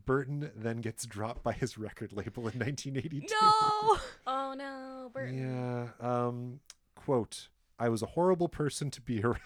Burton then gets dropped by his record label in 1982. no. Oh no, Burton. Yeah. Um. Quote: I was a horrible person to be around.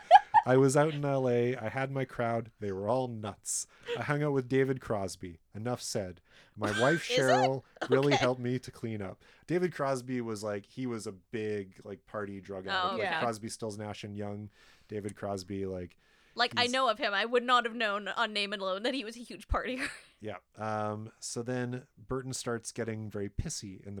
I was out in LA. I had my crowd. They were all nuts. I hung out with David Crosby. Enough said. My wife? Cheryl really helped me to clean up. David Crosby was like he was a big like party drug addict. Oh, like yeah. Crosby, Stills, Nash and Young. David Crosby, like Like I know of him. I would not have known on name and alone that he was a huge partier. Yeah. Um, so then Burton starts getting very pissy in the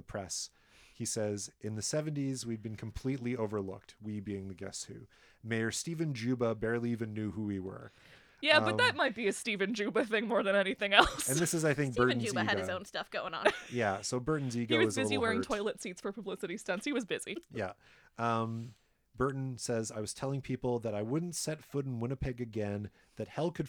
press. He says, In the 70s, we'd been completely overlooked, we being the Guess Who. Mayor Stephen Juba barely even knew who we were. Yeah, but Um, that might be a Stephen Juba thing more than anything else. And this is, I think, Stephen Burton's Juba ego. had his own stuff going on. Yeah, so Burton's ego he was is a busy wearing hurt. toilet seats for publicity stunts. He was busy. Yeah. Um, Burton says, I was telling people that I wouldn't set foot in Winnipeg again, that hell could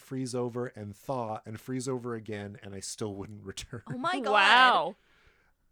freeze over and thaw and freeze over again, and I still wouldn't return. Oh my god. Wow.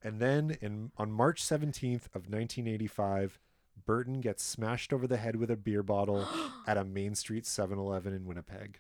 And then in on March 17th of 1985, Burton gets smashed over the head with a beer bottle at a Main Street 7-Eleven in Winnipeg.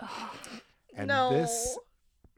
And no. this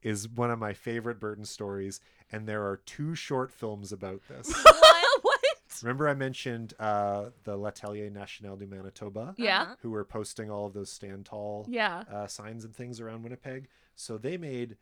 is one of my favorite Burton stories and there are two short films about this. what? what? Remember I mentioned uh, the L'Atelier National du Manitoba Yeah. Uh-huh. who were posting all of those stand tall Yeah. uh, signs and things around Winnipeg. So they made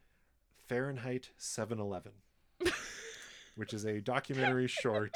Fahrenheit 711, which is a documentary short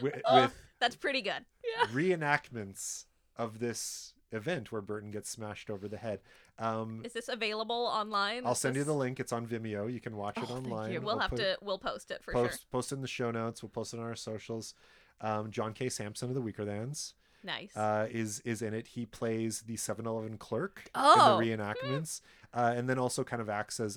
wi- Oh, with That's pretty good. Yeah. reenactments of this event where Burton gets smashed over the head. Um, Is this available online? I'll Is send you the link. It's on Vimeo. You can watch it Oh, thank online. you. We'll have put- to. We'll post it for post sure. post it in the show notes. We'll post it on our socials. Um, John K. Sampson of the Weakerthans Nice. uh, is is in it. He plays the 7-Eleven clerk Oh. in the reenactments, uh, and then also kind of acts as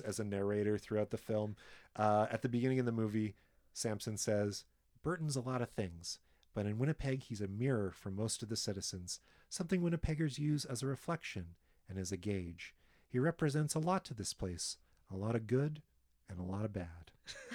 as a narrator throughout the film. Uh, at the beginning of the movie, Sampson says, "Burton's a lot of things, but in Winnipeg, he's a mirror for most of the citizens. Something Winnipeggers use as a reflection and as a gauge. He represents a lot to this place, a lot of good and a lot of bad."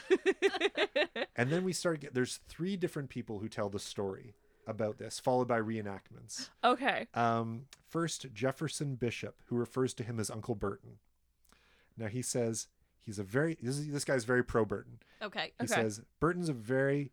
and then we start get there's three different people who tell the story about this followed by reenactments okay. um, first jefferson bishop who refers to him as uncle burton now he says he's a very this, is, this guy's very pro burton okay. he Okay. says burton's a very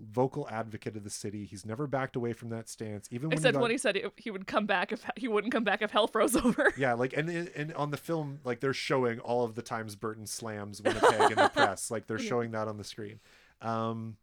vocal advocate of the city. He's never backed away from that stance even when he Except got, when he said he- he would come back if he wouldn't come back if hell froze over. yeah like and, and on the film like they're showing all of the times burton slams winnipeg in the press. Like they're Yeah. showing that on the screen. Um,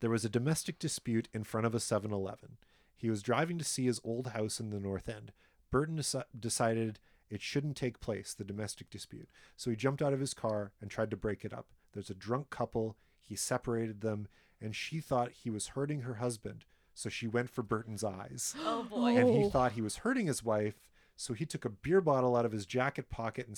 there was a domestic dispute in front of a 7-eleven he was driving to see his old house in the north end. Burton deci- decided it shouldn't take place the domestic dispute. So he jumped out of his car and tried to break it up. There's a drunk couple he separated them and she thought he was hurting her husband so she went for burton's eyes Oh boy. and he Oh. thought he was hurting his wife, so he took a beer bottle out of his jacket pocket and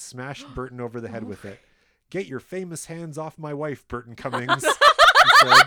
smashed Burton over the head with it. Get your famous hands off my wife, Burton Cummings. he said.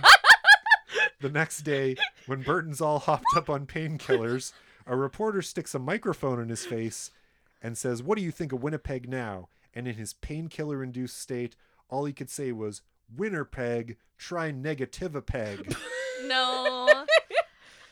The next day, when Burton's all hopped up on painkillers, a reporter sticks a microphone in his face and says, What do you think of Winnipeg now? And in his painkiller induced state, all he could say was, Winnerpeg, try negativipeg. No.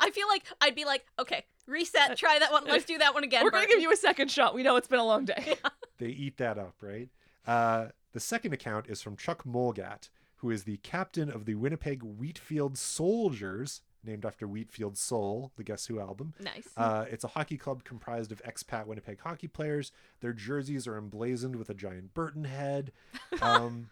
I feel like I'd be like, okay, reset, try that one. Let's do that one again. We're gonna Burton." give you a second shot. We know it's been a long day. they eat that up, right? Uh, the second account is from Chuck Molgat, who is the captain of the Winnipeg Wheatfield Soldiers, named after Wheatfield Soul, the Guess Who album. Nice. Uh, it's a hockey club comprised of expat Winnipeg hockey players. Their jerseys are emblazoned with a giant Burton head. Um,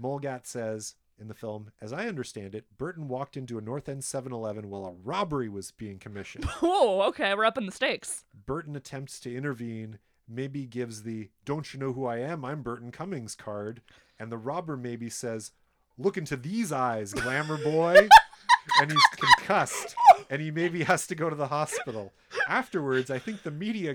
Molgat says in the film, as I understand it, Burton walked into a North End 7 Eleven while a robbery was being commissioned. Whoa, okay, we're up in the stakes. Burton attempts to intervene, maybe gives the "Don't you know who I am? I'm Burton Cummings" card, and the robber maybe says, "Look into these eyes, glamour boy," and he's concussed, and he maybe has to go to the hospital. Afterwards, I think the media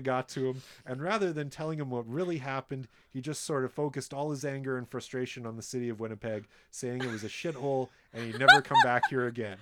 got to him, and rather than telling him what really happened, he just sort of focused all his anger and frustration on the city of Winnipeg, saying it was a shithole and he'd never come back here again.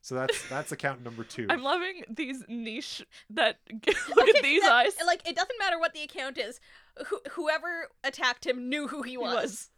So that's that's account number two. I'm loving these niche that look Okay, at these that- eyes. Like, it doesn't matter what the account is. Who whoever attacked him knew who he He was.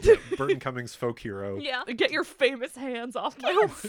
Yeah, Burton Cummings folk hero. Yeah. Get your famous hands off my wife.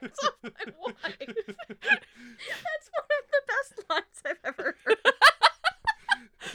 Hands off my wife. That's one of the best lines I've ever heard.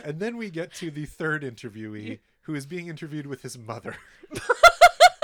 And then we get to the third interviewee who is being interviewed with his mother.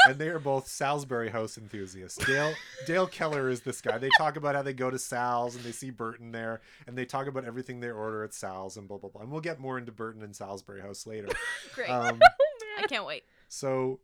and they are both Salisbury House enthusiasts. Dale Dale Keller is this guy. They talk about how they go to Sal's and they see Burton there, and they talk about everything they order at Sal's and blah blah blah. And we'll get more into Burton and Salisbury House later. Great. Um, I can't wait. so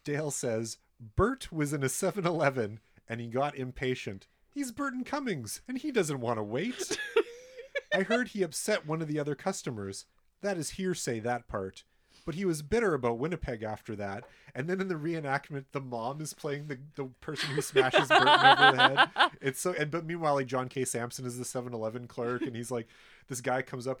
Dale says Bert was in a 7-Eleven and he got impatient. He's Burton Cummings and he doesn't want to wait. I heard he upset one of the other customers. That is hearsay, that part. But he was bitter about Winnipeg after that. And then in the reenactment, the mom is playing the, the person who smashes Burton over the head. It's so and but meanwhile, like John K. Sampson is the 7-Eleven clerk, and he's like, this guy comes up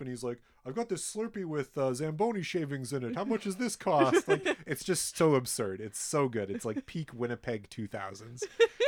and he's like, I've got this Slurpee with uh, Zamboni shavings in it. How much does this cost? Like, it's just so absurd. It's so good. It's like peak Winnipeg 2000s.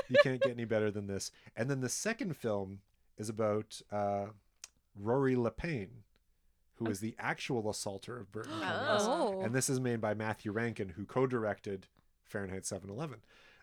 You can't get any better than this. And then the second film is about uh, Rory LePain, who is the actual assaulter of Burton Cummings. Oh. And this is made by Matthew Rankin, who co-directed Fahrenheit 7/11.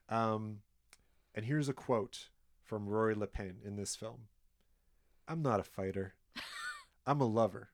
Um, and here's a quote from Rory LePain in this film: "I'm not a fighter. I'm a lover.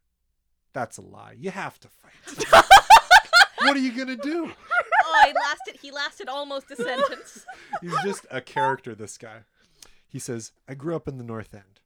That's a lie. You have to fight. what are you gonna do? Oh, he lasted. He lasted almost a sentence. He's just a character. This guy. He says, "I grew up in the North End.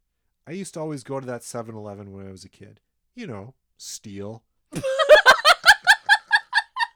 I used to always go to that 7-Eleven when I was a kid. You know, steal."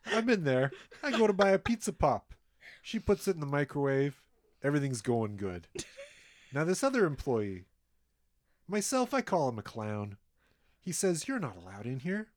I'm in there. I go to buy a pizza pop. She puts it in the microwave. Everything's going good. Now, this other employee, myself, I call him a clown. He says, You're not allowed in here.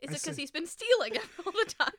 Is I it because he's been stealing it all the time?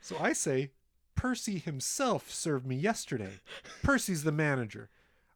So I say, Percy himself served me yesterday. Percy's the manager.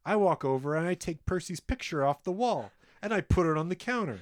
I walk over and I take Percy's picture off the wall and I put it on the counter.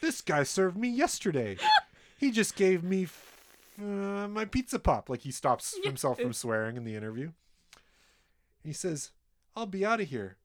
This guy served me yesterday. He just gave me f- uh, my pizza pop. Like he stops himself from swearing in the interview. He says, I'll be out of here.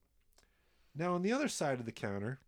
Now, on the other side of the counter,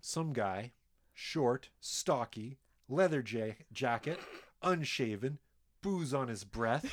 some guy, short, stocky, leather ja- jacket, unshaven, booze on his breath.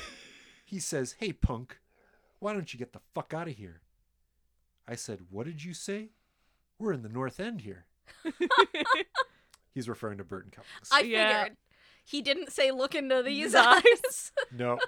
He says, Hey, punk, why don't you get the fuck out of here? I said, What did you say? We're in the North End here. He's referring to Burton Cummings. I Yeah. figured. He didn't say look into these These eyes. eyes. no.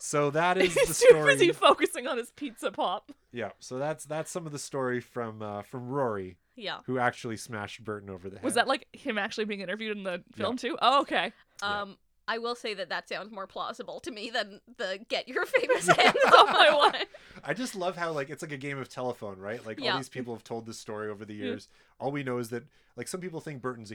So that is the He's too busy focusing on his pizza pop. Yeah. So that's that's some of the story from uh, from Rory, yeah. who actually smashed Burton over the head. Was that like him actually being interviewed in the film too? Oh, okay. Yeah. Um, I will say that that sounds more plausible to me than the get your famous hands off my wife. I just love how like it's like a game of telephone, right? Like all these people have told this story over the mm. years. All we know is that like some people think Burton's a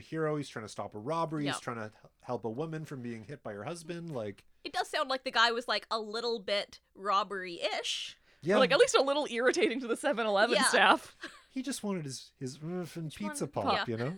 hero. He's trying to stop a robbery. Yeah. He's trying to help a woman from being hit by her husband. Like It does sound like the guy was like a little bit robbery-ish. yeah, Or like at least a little irritating to the 7-Eleven Yeah. staff, he just wanted his his mm, pizza wanted- pop, yeah. you know.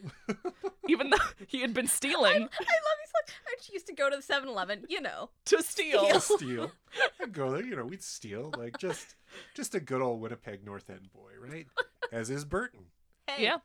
even though he had been stealing I love he's like I used to go to the 7-Eleven, you know. to steal. To steal. I'd go there, you know, we'd steal like just just a good old Winnipeg North End boy, right? As is Burton. Hey, Yeah.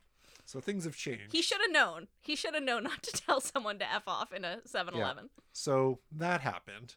So things have changed. He should have known. He should have known not to tell someone to f off in a 7-Eleven. So that happened.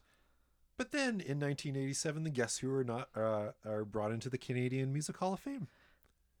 But then in 1987, the Guess Who are not uh, are brought into the Canadian Music Hall of Fame.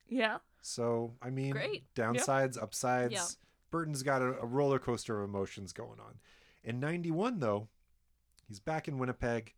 Yeah. So I mean, Great. downsides, upsides. Yeah. Burton's got a, a roller coaster of emotions going on. In '91, though, he's back in Winnipeg,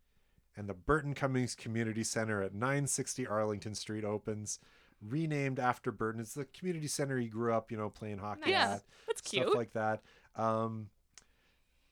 and the Burton Cummings Community Center at 960 Arlington Street opens, renamed after Burton. It's the community center he grew up, you know, playing hockey Yeah. at That's cute. stuff like that. Um,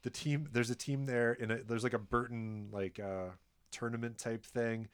the team, there's a team there, in a, there's like a Burton like uh, tournament type thing.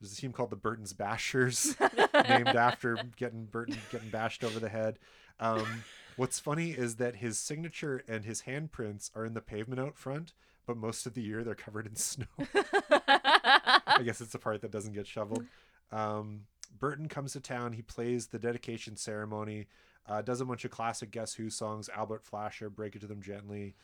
There's a team called the Burton's Bashers, named after getting Burton getting bashed over the head. Um, what's funny is that his signature and his handprints are in the pavement out front, but most of the year they're covered in snow. I guess it's the part that doesn't get shoveled. Um, Burton comes to town. He plays the dedication ceremony, uh, does a bunch of classic Guess Who songs, Albert Flasher, Break It to Them Gently,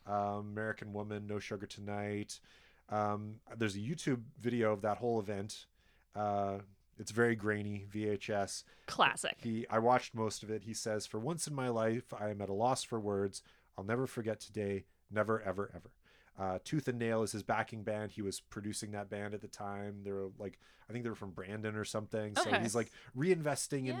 um, American Woman, No Sugar Tonight. Um, there's a YouTube video of that whole event. Uh, it's very grainy VHS. Classic. He, I watched most of it. He says, "For once in my life, I am at a loss for words. I'll never forget today. Never, ever, ever." Uh, Tooth and Nail is his backing band. He was producing that band at the time. They were like, I think they were from Brandon or something. So Okay. he's like reinvesting in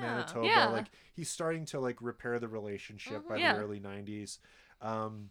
Manitoba. Yeah. Like he's starting to like repair the relationship Mhm. by Yeah. the early '90s. Um,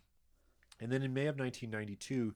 and then in May of 1992,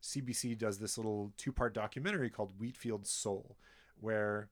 CBC does this little two-part documentary called Wheatfield Soul, where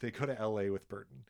they go to LA with Burton.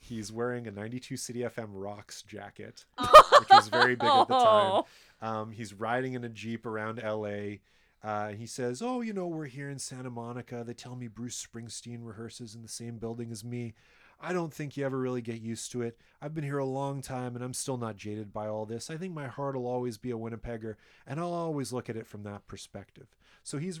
He's wearing a 92 CITI FM Rocks jacket, which was very big at the time. Oh. Um, he's riding in a Jeep around LA. Uh, he says, Oh, you know, we're here in Santa Monica. They tell me Bruce Springsteen rehearses in the same building as me. I don't think you ever really get used to it. I've been here a long time and I'm still not jaded by all this. I think my heart will always be a Winnipegger and I'll always look at it from that perspective. So he's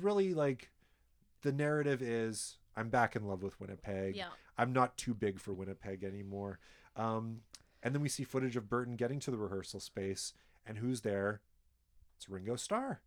really like, the narrative is, I'm back in love with Winnipeg. yeah. I'm not too big for Winnipeg anymore. Um, and then we see footage of Burton getting to the rehearsal space, and who's there? It's Ringo Starr.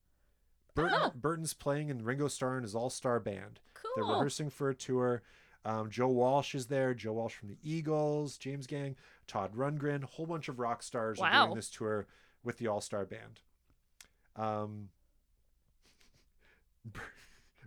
Burton, Oh. Burton's playing in Ringo Starr and his all star band. Cool. They're rehearsing for a tour. Um, Joe Walsh is there. Joe Walsh from the Eagles, James Gang, Todd Rundgren, whole bunch of rock stars are doing this tour with the all star band. Um,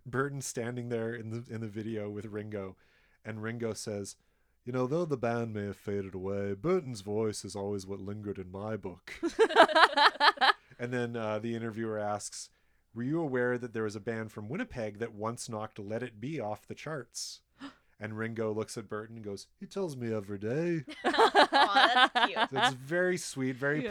Bur- Burton standing there in the in the video with Ringo, and Ringo says, "You know, though the band may have faded away, Burton's voice is always what lingered in my book." and then uh, the interviewer asks, "Were you aware that there was a band from Winnipeg that once knocked "Let It Be" off the charts?" And Ringo looks at Burton and goes, "He tells me every day." Aw, that's cute. So it's very sweet, very Yeah.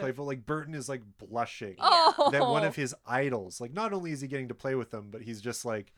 playful. Like Burton is like blushing Oh. that one of his idols. Like not only is he getting to play with them, but he's just like,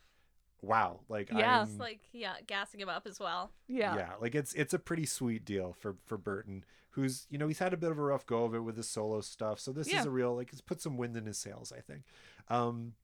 wow. Like Yeah. I'm, like yeah, gassing him up as well. yeah. yeah. like it's it's a pretty sweet deal for for Burton, who's you know he's had a bit of a rough go of it with his solo stuff. So this Yeah. is a real like it's put some wind in his sails, I think. Um,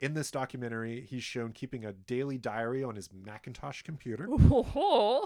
in this documentary, he's shown keeping a daily diary on his Macintosh computer.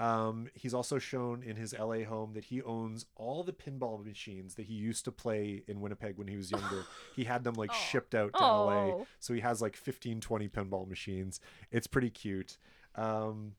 Um, he's also shown in his LA home that he owns all the pinball machines that he used to play in Winnipeg when he was younger. he had them like Aw. shipped out to LA. Oh. So he has like 15, 20 pinball machines. It's pretty cute. Um,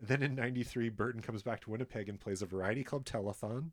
then in 93, Burton comes back to Winnipeg and plays a variety club telethon.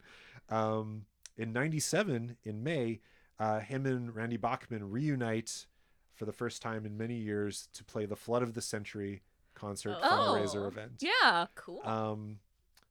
Um, in 97, in May, uh, him and Randy Bachman reunite for the first time in many years to play the Flood of the Century concert Oh. fundraiser event. yeah. Cool. Um,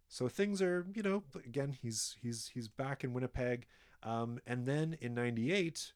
so things are, you know, again, he's he's he's back in Winnipeg, um, and then in '98,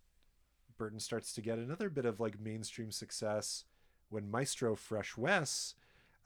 Burton starts to get another bit of like mainstream success when Maestro Fresh Wes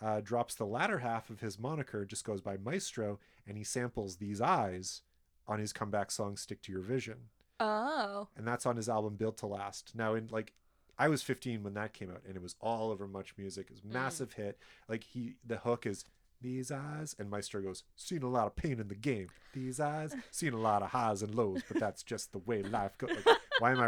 uh, drops the latter half of his moniker, just goes by Maestro, and he samples these eyes on his comeback song "Stick to Your Vision," Oh. and that's on his album "Built to Last." Now, in like. I was 15 when that came out, and it was all over Much Music. It was a Mm. massive hit. Like he, the hook is these eyes and maestro goes seen a lot of pain in the game these eyes seen a lot of highs and lows but that's just the way life goes like, why am i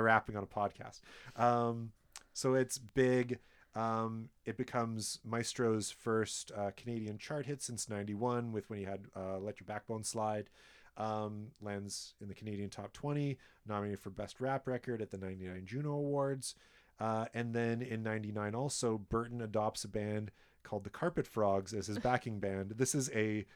rapping on a podcast um, so it's big um, it becomes maestro's first uh, canadian chart hit since 91 with when he had uh, let your backbone slide um, lands in the canadian top 20 nominated for best rap record at the 99 juno awards uh, and then in 99 also burton adopts a band called the Carpet Frogs as his backing band. This is a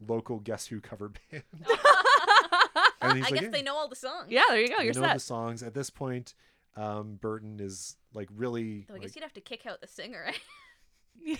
local Guess Who cover band. And he's I like, guess "Yeah, they know all the songs. Yeah, there you go. you You're know set. the songs. At this point, um, Burton is like really. Though I like- guess you'd have to kick out the singer, right?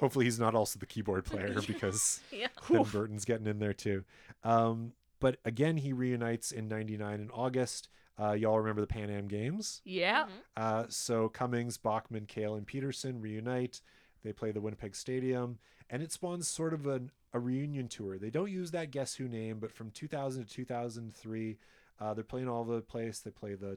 hopefully, he's not also the keyboard player because yeah. then Burton's getting in there too. Um, but again, he reunites in '99 in August. Uh, y'all remember the Pan Am Games? yeah. Mhm. Uh, so Cummings, Bachman, Kale, and Peterson reunite. They play the Winnipeg Stadium, and it spawns sort of an, a reunion tour. They don't use that Guess Who name, but from 2000 to 2003, uh, they're playing all over the place. They play the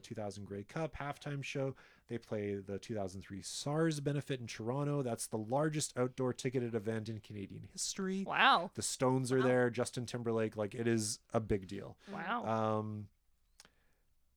2000 Grey Cup halftime show. They play the 2003 SARS benefit in Toronto. That's the largest outdoor ticketed event in Canadian history. Wow. The Stones are Wow. there. Justin Timberlake, like it is a big deal. Wow. Um,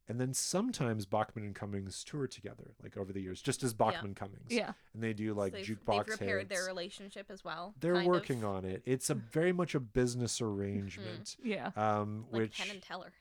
and then sometimes Bachman and Cummings tour together, like over the years, just as Bachman Cummings. yeah. And they do So like they've, jukebox they've repaired their relationship as well. They're kind working of. on it. It's a very much a business arrangement. Yeah. Um, like which Penn and Teller.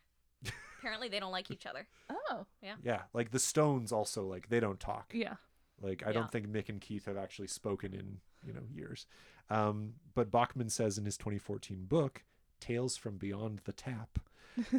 Apparently, they don't like each other. Oh. Yeah. Yeah, like the Stones also like they don't talk. Yeah. Like I Yeah. don't think Mick and Keith have actually spoken in you know years. Um, but Bachman says in his 2014 book, Tales from Beyond the Tap,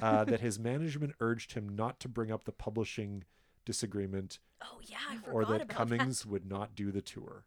uh, that his management urged him not to bring up the publishing disagreement Oh yeah, I forgot or that about Cummings would not do the tour.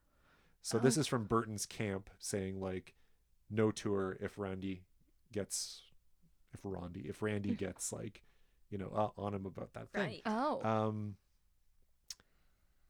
So this Oh. is from Burton's camp saying like no tour if Randy gets if Randy if Randy gets like you know uh, on him about that that. thing. Right. Oh. Um,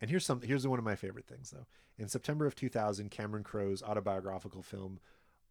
and here's some. Here's one of my favorite things, though. In September of 2000, Cameron Crowe's autobiographical film,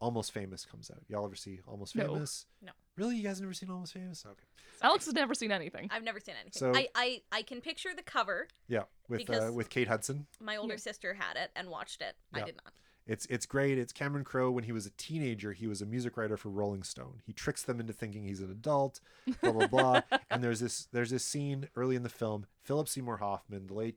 Almost Famous, comes out. Y'all ever see Almost No. Famous? No. Really, you guys never seen Almost Famous? Okay. Alex has never seen anything. I've never seen anything. So- I, I I can picture the cover. Yeah, with uh, Because- with Kate Hudson. My older Yeah. sister had it and watched it. Yeah. I did not. It's it's great. It's Cameron Crowe when he was a teenager. He was a music writer for Rolling Stone. He tricks them into thinking he's an adult. Blah blah blah. and there's this there's this scene early in the film. Philip Seymour Hoffman, the late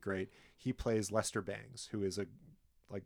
great, he plays Lester Bangs, who is a like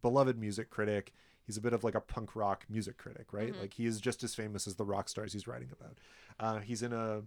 beloved music critic. He's a bit of like a punk rock music critic, right? Mhm. Like he is just as famous as the rock stars he's writing about. Uh, he's in a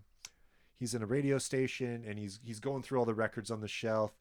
he's in a radio station and he's he's going through all the records on the shelf,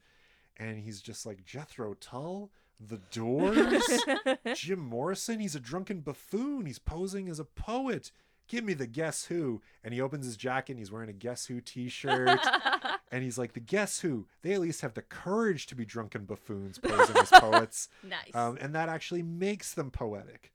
and he's just like Jethro Tull, The Doors. Jim Morrison, he's a drunken buffoon. He's posing as a poet. Give me the Guess Who. And he opens his jacket and he's wearing a Guess Who t shirt. and he's like, The Guess Who, they at least have the courage to be drunken buffoons posing as poets. Nice. Um, and that actually makes them poetic.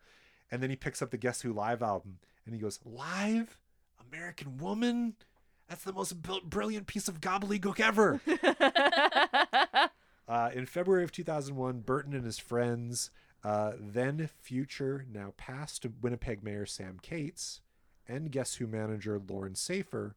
And then he picks up the Guess Who live album and he goes, Live? American Woman? That's the most br- brilliant piece of gobbledygook ever. Uh, in February of 2001, Burton and his friends, uh, then future, now past Winnipeg Mayor Sam Katz, and Guess Who manager Lorne Saifer,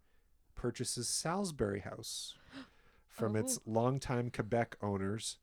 purchases Salisbury House from its longtime Quebec owners.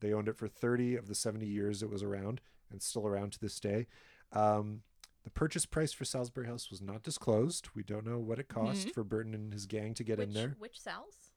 They owned it for 30 of the 70 years it was around and still around to this day. Um, the purchase price for Salisbury House was not disclosed. We don't know what it cost Mhm. for Burton and his gang to get which, in there. Which Sal's?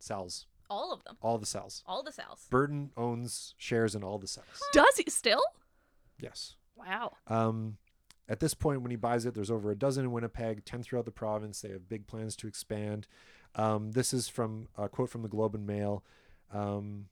Sal's. All of them. All the cells. All the cells. Burton owns shares in all the cells. Does he still? Yes. Wow. Um, at this point, when he buys it, there's over a dozen in Winnipeg, 10 throughout the province. They have big plans to expand. Um, this is from a quote from the Globe and Mail. Um,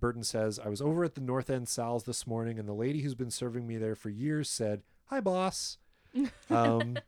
Burton says, I was over at the North End Sal's this morning, and the lady who's been serving me there for years said, Hi, boss. Um,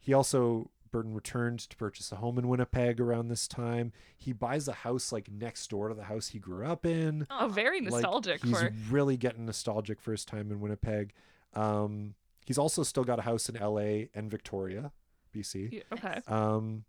he also, Burton returned to purchase a home in Winnipeg around this time. He buys a house like next door to the house he grew up in. Oh, very Like, nostalgic he's for. really getting nostalgic for his time in Winnipeg. Um, he's also still got a house in L.A. and Victoria, BC. Yeah, Okay. Um,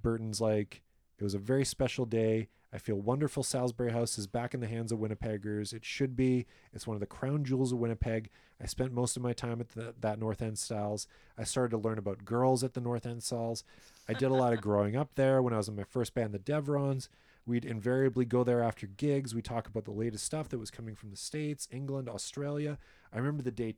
Burton's like, it was a very special day. I feel wonderful. Salisbury House is back in the hands of Winnipeggers. It should be. It's one of the crown jewels of Winnipeg. I spent most of my time at the, that North End Styles. I started to learn about girls at the North End Styles. I did a lot of growing up there when I was in my first band, the Deverons. We'd invariably go there after gigs. We talk about the latest stuff that was coming from the States, England, Australia. I remember the day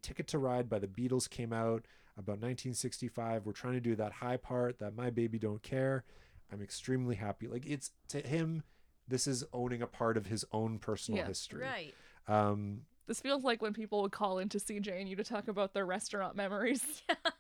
Ticket to Ride by the Beatles came out about 1965. We're trying to do that high part, that My Baby Don't Care. I'm extremely happy. Like it's to him, this is owning a part of his own personal Yeah. history. Right. Um, This feels like when people would call into CJNU to talk about their restaurant memories. Yeah.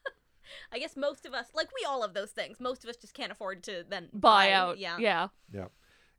I guess most of us, like we all have those things. Most of us just can't afford to then Buy out. Yeah. Yeah. yeah,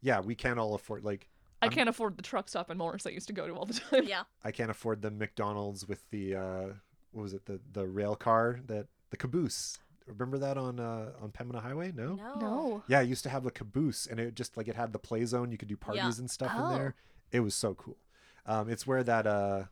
yeah. We can't all afford like I I'm- can't afford the truck stop in Morris I used to go to all the time. Yeah. I can't afford the McDonald's with the uh, what was it the the rail car that the caboose. Remember that on uh, on Pembina Highway? No. No. No. Yeah, I used to have a caboose, and it just like it had the play zone. You could do parties and stuff Oh. in there. It was so cool. Um, it's where that uh,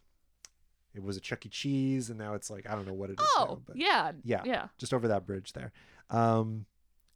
it was a Chuck E. Cheese, and now it's like I don't know what it is. Oh, now, but yeah. yeah, Yeah. just over that bridge there. Um,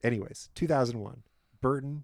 anyways, 2001, Burton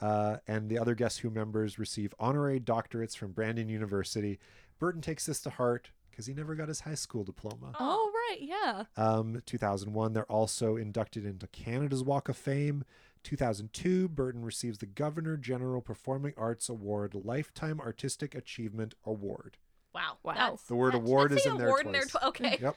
uh, and the other Guess Who members receive honorary doctorates from Brandon University. Burton takes this to heart because he never got his high school diploma. Oh, right. Yeah. Um, 2001, they're also inducted into Canada's Walk of Fame. 2002, Burton receives the Governor General Performing Arts Award Lifetime Artistic Achievement Award. Wow. Wow. That's- The word that- award is in there award in there twice. okay. Yep.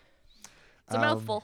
It's a Um, mouthful.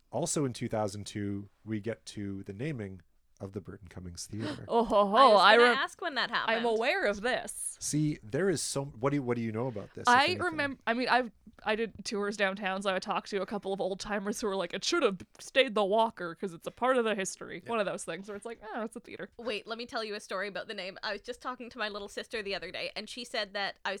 Also in 2002, we get to the naming of the Burton Cummings Theater. Oh, ho, ho. I was I, gonna rem- ask when that happened. I'm aware of this. See, there is so. What do you What do you know about this? I remember. I mean, I I did tours downtown, so I talked to a couple of old timers who were like, "It should have stayed the Walker because it's a part of the history." One of those things where it's like, "Oh, it's a theater." Wait, let me tell you a story about the name. I was just talking to my little sister the other day, and she said that I was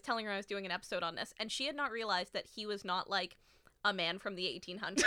telling her I was doing an episode on this, and she had not realized that he was not like a man from the 1800s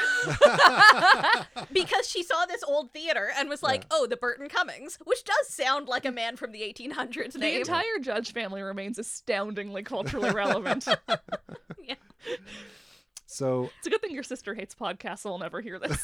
because she saw this old theater and was like, "Oh, the Burton Cummings," which does sound like a man from the 1800s The name. entire Judge family remains astoundingly culturally relevant. yeah. So It's a good thing your sister hates podcasts, I'll never hear this.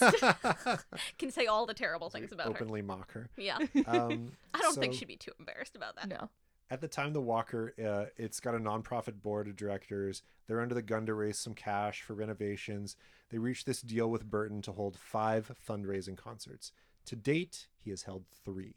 Can say all the terrible things about her. openly mock her. Yeah. Um, I don't think she'd be too embarrassed about that. no. At the time, the Walker, uh, it's got a nonprofit board of directors. They're under the gun to raise some cash for renovations. They reached this deal with Burton to hold five fundraising concerts. To date, he has held three.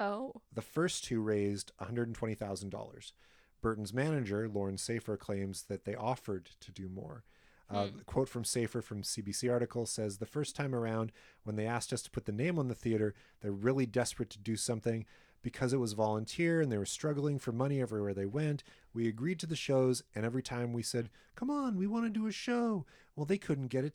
Oh. The first two raised $120,000. Burton's manager, Lorne Saifer, claims that they offered to do more. Uh, Hmm. quote from Saifer from CBC article says the first time around, when they asked us to put the name on the theater, they're really desperate to do something. Because it was volunteer and they were struggling for money everywhere they went, we agreed to the shows, and every time we said, Come on, we want to do a show. Well, they couldn't get it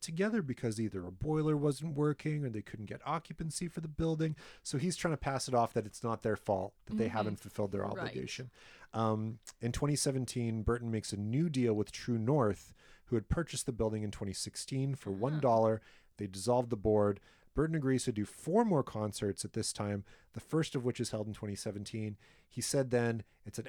together because either a boiler wasn't working or they couldn't get occupancy for the building. So he's trying to pass it off that it's not their fault, that they Mhm. haven't fulfilled their Right. obligation. Um, in 2017, Burton makes a new deal with True North, who had purchased the building in 2016 for $1. dollar. They dissolved the board. Burton agrees to do four more concerts at this time, the first of which is held in 2017. He said then, It's an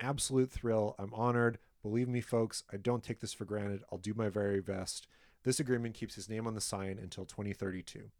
absolute thrill. I'm honored. Believe me, folks, I don't take this for granted. I'll do my very best. This agreement keeps his name on the sign until 2032.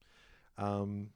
Um,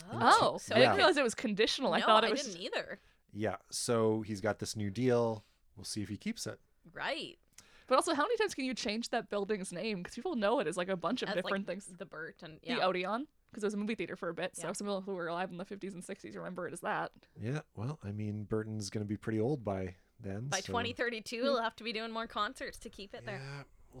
Oh. so I didn't realize it was conditional. I thought it I was. didn't either. yeah, so he's got this new deal. We'll see if he keeps it. Right. But also, how many times can you change that building's name? Because people know it as like a bunch of As, different like, things. The Burt and yeah. The Odeon, because it was a movie theater for a bit. So Yeah. some people who were alive in the 50s and 60s remember it as that. Yeah, well, I mean, Burton's going to be pretty old by then. By so- 2032, we'll have to be doing more concerts to keep it there. Yeah, we'll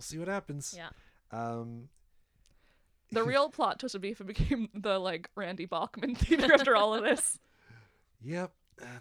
see what happens. Yeah. Um, The real plot twist would be if it became the like Randy Bachman theater after all of this. Yep.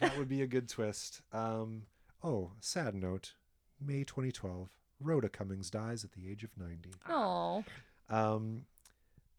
That would be a good twist. Um, oh, sad note. May 2012. Rhoda Cummings dies at the age of 90. Oh. Um,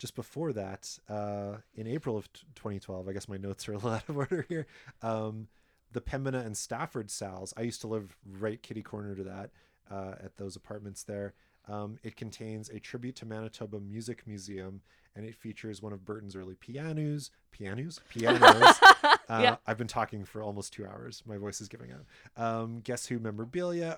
just before that, uh, in April of t- 2012, I guess my notes are a little out of order here. Um, the Pembina and Stafford Sal's. I used to live right kitty corner to that uh, at those apartments there. Um, it contains a tribute to Manitoba Music Museum, and it features one of Burton's early pianos. Pianos? Pianos. Uh, Yeah. I've been talking for almost two hours. My voice is giving out. Um, Guess Who memorabilia,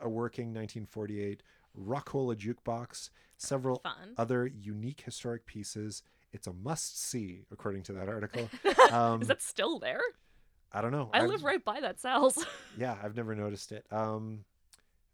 a working 1948 Rockola jukebox, several Fun. other unique historic pieces. It's a must see, according to that article. Um, Is that still there? I don't know. I I've- live right by that Sal's. Yeah, I've never noticed it. Um,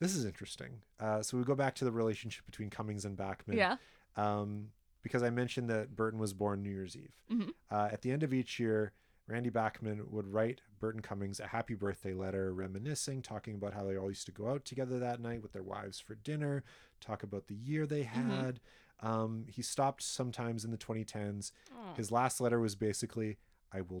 this is interesting. Uh, so we go back to the relationship between Cummings and Bachman. yeah. Um, because I mentioned that Burton was born New Year's Eve. Mhm. Uh, at the end of each year, Randy Bachman would write Burton Cummings a happy birthday letter, reminiscing, talking about how they all used to go out together that night with their wives for dinner, talk about the year they Mhm. had. Um, he stopped sometimes in the 2010s. Oh. His last letter was basically, I will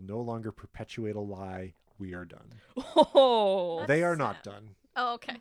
no longer perpetuate a lie. We are done. Oh. They are not done. Oh, okay.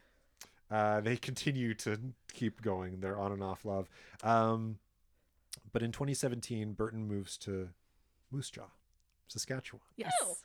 Uh, they continue to keep going. They're on and off love. Um, but in 2017, Burton moves to Moose Jaw, Saskatchewan. Yes. Oh.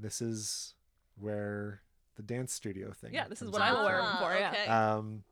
This is where the dance studio thing. Yeah, this is what I'm into aware for, yeah. Okay. Um,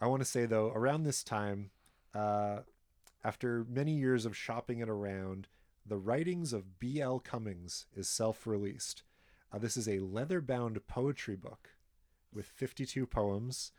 I want to say though, around this time, uh, after many years of shopping it around, the writings of B.L. Cummings is self-released. Uh, this is a leather-bound poetry book with 52 poems.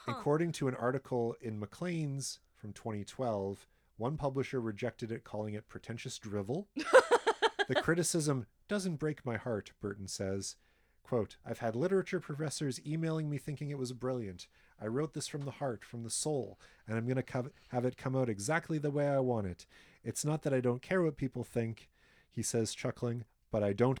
Huh. According to an article in Maclean's from 2012, one publisher rejected it, calling it pretentious drivel. the criticism doesn't break my heart, Burton says. Quote, I've had literature professors emailing me thinking it was brilliant. I wrote this from the heart, from the soul, and I'm going to co- have it come out exactly the way I want it. It's not that I don't care what people think, he says, chuckling, but I don't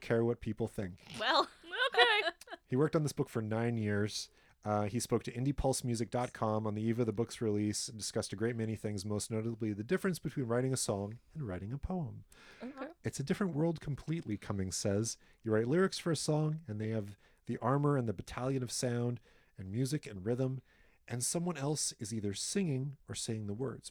care what people think. well, Okay. He worked on this book for nine years. Uh, he spoke to IndiePulseMusic.com on the eve of the book's release and discussed a great many things, most notably the difference between writing a song and writing a poem. okay. It's a different world completely, Cummings says. You write lyrics for a song, and they have the armor and the battalion of sound and music and rhythm, and someone else is either singing or saying the words.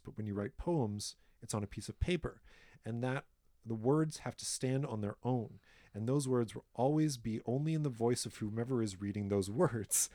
But when you write poems, it's on a piece of paper, and that the words have to stand on their own, and those words will always be only in the voice of whomever is reading those words.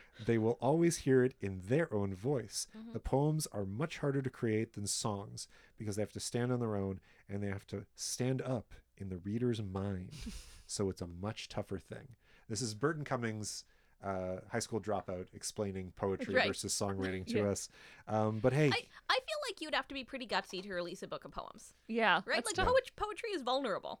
They will always hear it in their own voice. The poems are much harder to create than songs because they have to stand on their own and they have to stand up in the reader's mind. so it's a much tougher thing. This is Burton Cummings, uh, high school dropout, explaining poetry Right. versus songwriting to Yeah. us. Um, but hey, I, I feel like you'd have to be pretty gutsy to release a book of poems, Yeah. right? Like tough. poetry is vulnerable.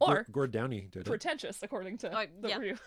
Gor- Or Gord Downie did it. pretentious, according to Oh, the yeah. review.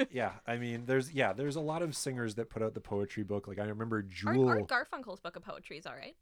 Yeah, I mean, there's yeah, there's a lot of singers that put out the poetry book. Like I remember Art, Jewel. Art Garfunkel's book of poetry is all right.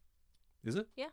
is it? Yeah.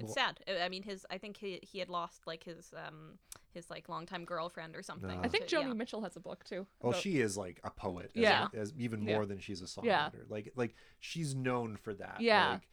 It's Well- sad. I- I mean, his. I think he he had lost like his um his like longtime girlfriend or something. No. I think Joni yeah. Mitchell has a book too. Well, about- she is like a poet, as, Yeah. as even Yeah. more than she's a songwriter. Yeah. Like, like she's known for that. Yeah. Like,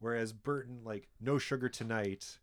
whereas Burton, like, No Sugar Tonight,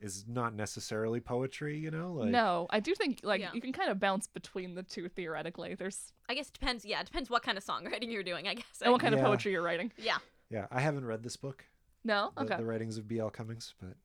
is not necessarily poetry. You know, like, no, I do think like Yeah. you can kind of bounce between the two theoretically. There's I guess it depends. Yeah, it depends what kind of songwriting you're doing. I guess. and what kind Yeah. of poetry you're writing. yeah. yeah, I haven't read this book, No, the, okay. the writings of B.L. Cummings, but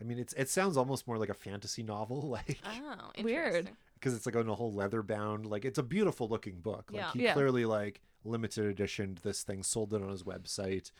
I mean, it's it sounds almost more like a fantasy novel, like Oh, Weird. because it's like on a whole leather bound. Like, it's a beautiful looking book. Like, Yeah. he Yeah. clearly like limited editioned this thing, sold it on his website,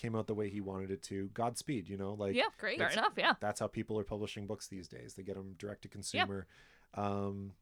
came out the way he wanted it to. Godspeed, you know, like yeah, Great. Fair enough. Yeah. that's how people are publishing books these days. They get them direct to consumer. Um,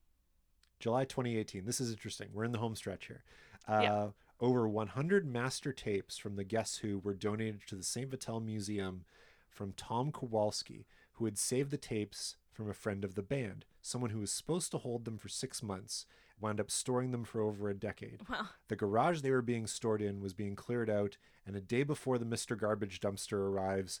July 2018. This is interesting. We're in the home stretch here. Uh, Yeah. Over 100 master tapes from the Guess Who were donated to the St. Vital Museum from Tom Kowalski, who had saved the tapes from a friend of the band. Someone who was supposed to hold them for six months wound up storing them for over a decade. Wow. The garage they were being stored in was being cleared out, and a day before the Mr. Garbage dumpster arrives,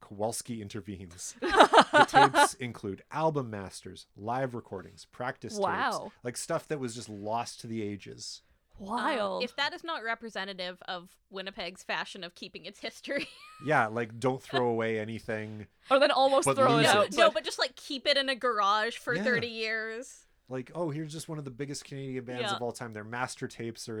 Kowalski intervenes. the tapes include album masters, live recordings, practice tapes, like stuff that was just lost to the ages. Um, Wild. if that is not representative of Winnipeg's fashion of keeping its history, Yeah, like don't throw away anything. or then almost throw it no, out. it. no, but- but just like keep it in a garage for Yeah. 30 years. Like, oh, here's just one of the biggest Canadian bands Yeah. of all time. Their master tapes are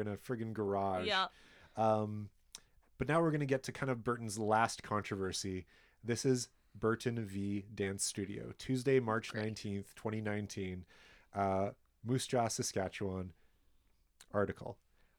in a friggin' garage. Yeah. Um, but now we're going to get to kind of Burton's last controversy. This is Burton v. Dance Studio, Tuesday, March Great. 19th, 2019. Uh, Moose Jaw, Saskatchewan article.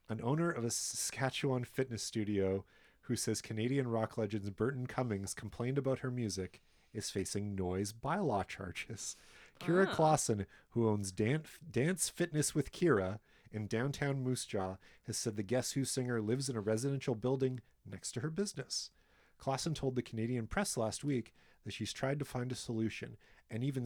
An owner of a Saskatchewan fitness studio who says Canadian rock legends Burton Cummings complained about her music is facing noise bylaw charges. Kira Ah. Clausen, who owns Dan- Dance Fitness with Kira in downtown Moose Jaw, has said the Guess Who singer lives in a residential building next to her business. Clausen told the Canadian press last week that she's tried to find a solution and even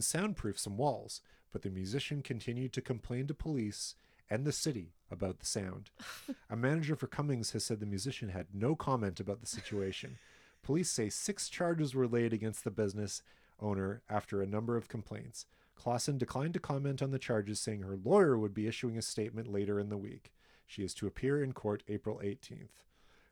soundproof some walls, but the musician continued to complain to police and the city about the sound. a manager for Cummings has said the musician had no comment about the situation. Police say six charges were laid against the business owner after a number of complaints. Clausen declined to comment on the charges, saying her lawyer would be issuing a statement later in the week. She is to appear in court April 18th.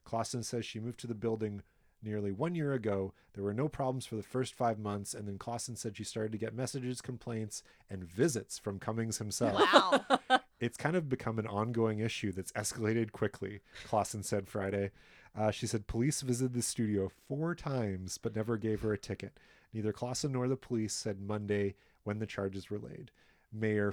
Clausen says she moved to the building nearly one year ago. There were no problems for the first five months, and then Clausen said she started to get messages, complaints, and visits from Cummings himself. Wow. It's kind of become an ongoing issue that's escalated quickly, Clausen said Friday. Uh, she said police visited the studio four times but never gave her a ticket. Neither Clausen nor the police said Monday when the charges were laid. Mayor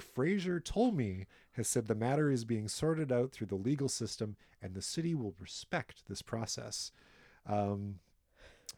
Fraser Tolmie has said the matter is being sorted out through the legal system and the city will respect this process. Um,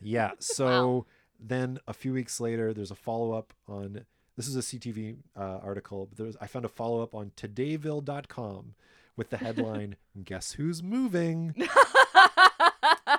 yeah, so then a few weeks later, there's a follow up on this is a CTV uh, article, but there's I found a follow up on todayville.com with the headline "Guess who's moving?"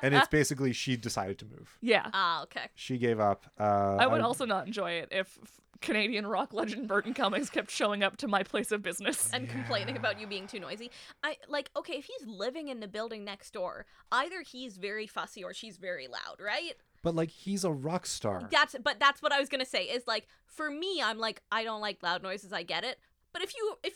and it's basically she decided to move. yeah. ah, okay. She gave up. Uh, I would also not enjoy it if Canadian rock legend Burton Cummings kept showing up to my place of business. And complaining about you being too noisy. I like okay, if he's living in the building next door, either he's very fussy or she's very loud, right? But like he's a rock star. That's but that's what I was gonna say. Is like for me, I'm like I don't like loud noises. I get it. But if you if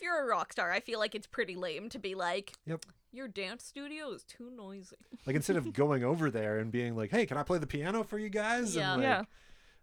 you're a rock star, I feel like it's pretty lame to be like, Yep. your dance studio is too noisy. Like instead of going over there and being like, "Hey, can I play the piano for you guys?" Yeah. And like, yeah.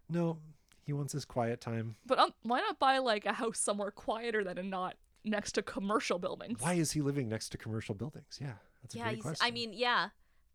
No, he wants his quiet time. But um, why not buy like a house somewhere quieter than and not next to commercial buildings? Why is he living next to commercial buildings? Yeah, that's a yeah, great he's, question. I mean, yeah.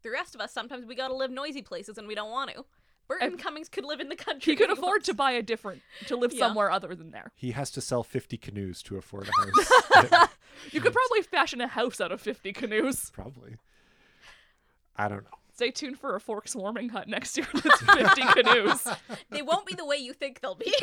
The rest of us sometimes we gotta live noisy places and we don't want to. Burton And- Cummings could live in the country. He could if afford to buy a different to live Yeah. somewhere other than there. he has to sell 50 canoes to afford a house. You could probably fashion a house out of 50 canoes. Probably. I don't know. Stay tuned for a Forks warming hut next year that's 50 canoes. They won't be the way you think they'll be.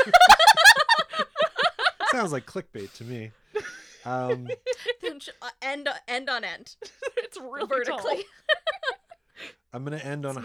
Sounds like clickbait to me. Um, Uh, end end on end, It's really vertically. Tall. I'm going to end on a,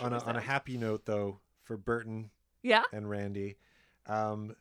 on, a, on a happy note, though, for Burton Yeah. and Randy. Um,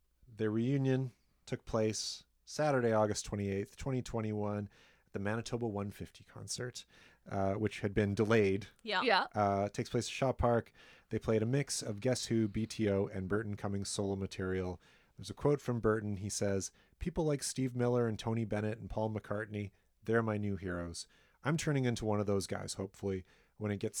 their reunion took place Saturday, August 28th, 2021, at the Manitoba 150 concert, uh, which had been delayed Yeah. Yeah. uh, takes place at Shaw Park. They played a mix of Guess Who, BTO, and Burton Cummings solo material. There's a quote from Burton. He says, People like Steve Miller and Tony Bennett and Paul McCartney, they're my new heroes. I'm turning into one of those guys, hopefully. When it gets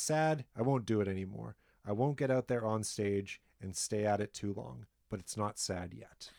sad, I won't do it anymore. I won't get out there on stage and stay at it too long, but it's not sad yet.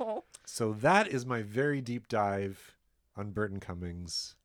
Oh. So that is my very deep dive on Burton Cummings.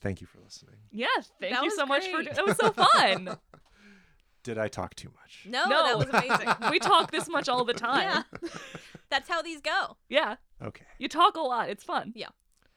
Thank you for listening. Yeah. Thank That you was so much for great. That was so fun. Did I talk too much? No, No. that was amazing. we talk this much all the time. yeah. That's how these go. Yeah. Okay. You talk a lot. It's fun. Yeah.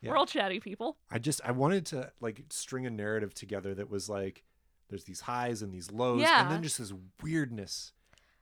Yeah. We're all chatty people. I just I wanted to like string a narrative together that was like there's these highs and these lows Yeah. and then just this weirdness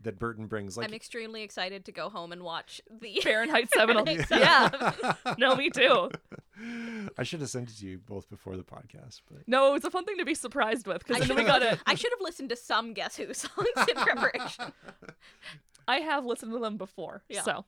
that Burton brings like I'm extremely excited to go home and watch the Fahrenheit 7. Yeah. No, me too. I should have sent it to you both before the podcast, but No, it was a fun thing to be surprised with because then we got it. I should have listened to some Guess Who songs in preparation. I have listened to them before. Yeah. So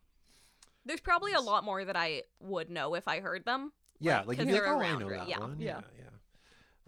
There's probably a lot more that I would know if I heard them. yeah, Like, like 'cause you'd be like, they're oh, I around, know right? that Yeah. one. Yeah. Yeah,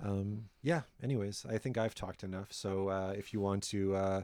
yeah. Um, yeah. Anyways, I think I've talked enough. So uh, if you want to uh,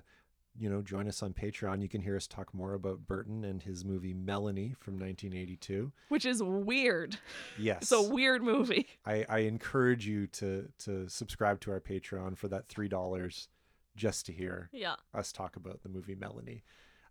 you know, join us on Patreon. You can hear us talk more about Burton and his movie Melanie from 1982. Which is weird. Yes. It's a weird movie. I, I encourage you to to subscribe to our Patreon for that three dollars just to hear Yeah. us talk about the movie Melanie.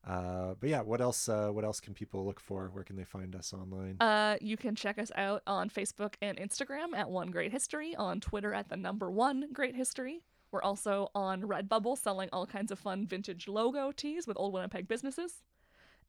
Uh, but yeah, what else? Uh, what else can people look for? Where can they find us online? Uh, you can check us out on Facebook and Instagram at One Great History, on Twitter at the number one Great History. We're also on Redbubble selling all kinds of fun vintage logo tees with old Winnipeg businesses.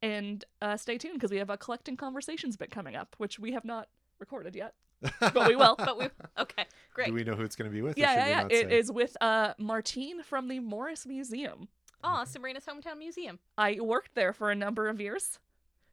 And uh, stay tuned because we have a collecting conversations bit coming up, which we have not recorded yet, but we will. But we okay, great. Do we know who it's going to be with? yeah, yeah, yeah. It say? is with uh Martine from the Morris Museum. Aw, Sabrina's hometown museum. I worked there for a number of years.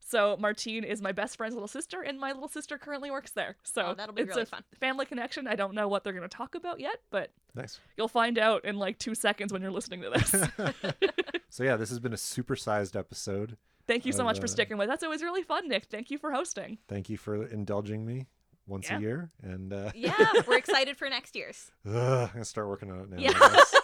So Martine is my best friend's little sister, and my little sister currently works there. So Oh, that'll be it's really a fun. family connection. I don't know what they're going to talk about yet, but Nice. you'll find out in like two seconds when you're listening to this. so yeah, this has been a supersized episode. Thank you so Of, much for uh, sticking with. That's always really fun, Nick. Thank you for hosting. Thank you for indulging me once Yeah. a year, and uh, Yeah, we're excited for next year's. ugh, I'm gonna start working on it now. I Yeah. guess.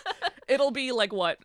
It'll be like what,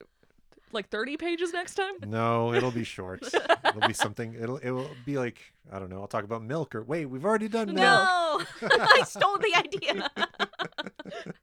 like 30 pages next time? No, it'll be short. it'll be something. It'll it will be like I don't know. I'll talk about milk or wait, we've already done milk. No, I stole the idea.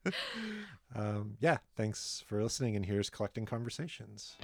um, yeah, thanks for listening. And here's collecting conversations.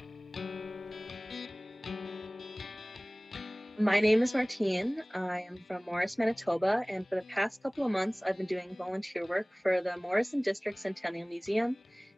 My name is Martine. I am from Morris, Manitoba, and for the past couple of months, I've been doing volunteer work for the Morris and District Centennial Museum.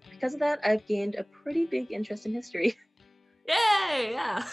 Because of that, I've gained a pretty big interest in history. Yay! Yeah.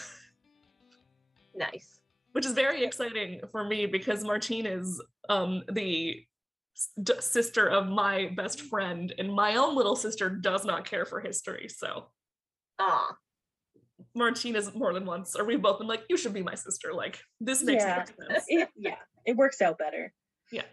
Nice. Which is very exciting for me because Martine is um, the d- sister of my best friend, and my own little sister does not care for history. So Ah, Martine is more than once, or we've both been like, "You should be my sister." Like this makes Yeah. sense. it, yeah, it works out better. Yeah.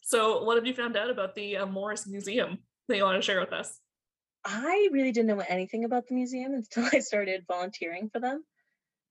So, what have you found out about the uh, Morris Museum that you want to share with us? I really didn't know anything about the museum until I started volunteering for them.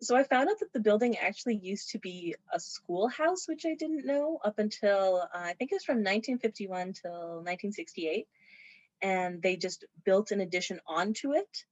So I found out that the building actually used to be a schoolhouse, which I didn't know up until uh, I think it was from 1951 till 1968. And they just built an addition onto it.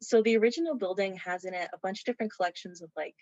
So the original building has in it a bunch of different collections of like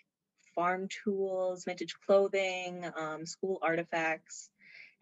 farm tools, vintage clothing, um, school artifacts,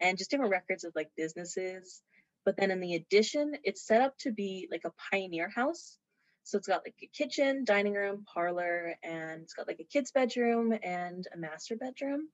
and just different records of like businesses. But then in the addition, it's set up to be like a pioneer house. So it's got like a kitchen, dining room, parlor, and it's got like a kid's bedroom and a master bedroom.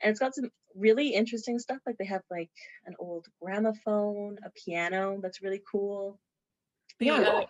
And it's got some really interesting stuff. Like they have like an old gramophone, a piano that's really cool. The Yeah. uh,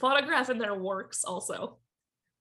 photograph in their works also.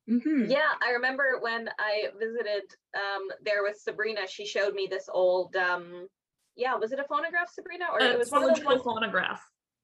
hmm Yeah, I remember when I visited um, there with Sabrina, she showed me this old, um, yeah, was it a phonograph, Sabrina? Or Uh, it was one of those cylindrical ones, phonograph.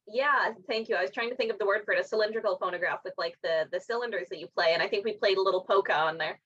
yeah, thank you. I was trying to think of the word for it, a cylindrical phonograph with like the, the cylinders that you play. And I think we played a little polka on there.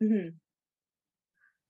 hmm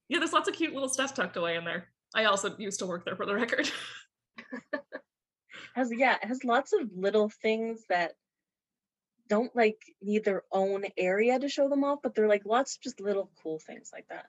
Yeah, there's lots of cute little stuff tucked away in there. I also used to work there for the record. Has yeah, it has lots of little things that don't like need their own area to show them off, but they're like lots of just little cool things like that.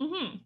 hmm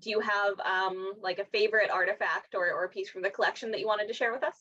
Do you have um, like a favorite artifact or, or piece from the collection that you wanted to share with us?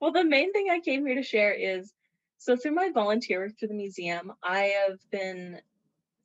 Well, the main thing I came here to share is so through my volunteer work through the museum, I have been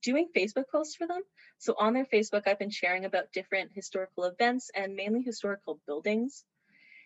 doing Facebook posts for them. So on their Facebook, I've been sharing about different historical events and mainly historical buildings.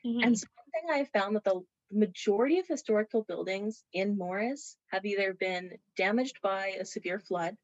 Mm-hmm. And so one thing I found that the majority of historical buildings in Morris have either been damaged by a severe flood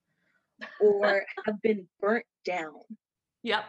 or have been burnt down. Yep.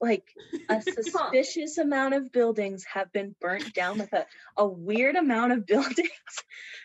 Like a suspicious amount of buildings have been burnt down, like a, a weird amount of buildings.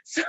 So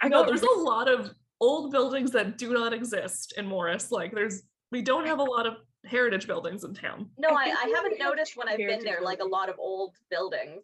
I know there's a lot of old buildings that do not exist in Morris. Like there's we don't have a lot of heritage buildings in town. No, I I, I haven't have noticed when I've been heritage there, like a lot of old buildings.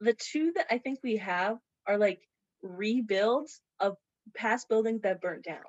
the two that I think we have are like rebuilds of past buildings that burnt down.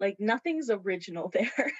Like nothing's original there.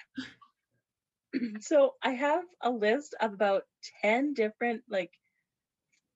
so I have a list of about 10 different like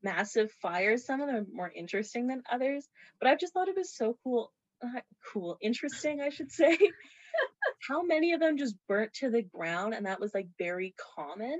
massive fires. Some of them are more interesting than others, but I've just thought it was so cool. Uh, cool, interesting, I should say. How many of them just burnt to the ground and that was like very common?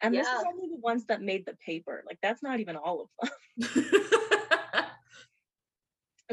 And this is only the ones that made the paper. Like that's not even all of them.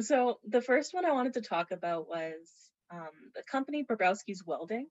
So the first one I wanted to talk about was um, the company Bobrowski's Welding.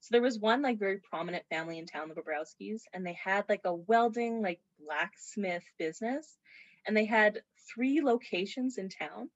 So there was one like very prominent family in town, the Bobrowskis, and they had like a welding like blacksmith business, and they had three locations in town.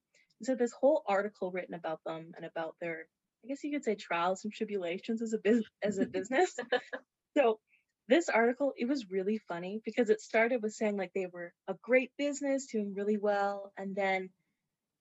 So this whole article written about them and about their, I guess you could say trials and tribulations as a as a business. so this article it was really funny because it started with saying like they were a great business doing really well and then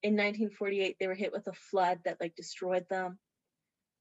in 1948 they were hit with a flood that like destroyed them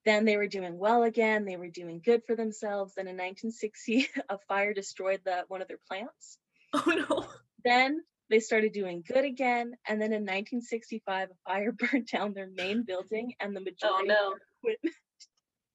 then they were doing well again they were doing good for themselves then in 1960 a fire destroyed the one of their plants Oh no. then they started doing good again and then in 1965 a fire burned down their main building and the Oh majority of their equipment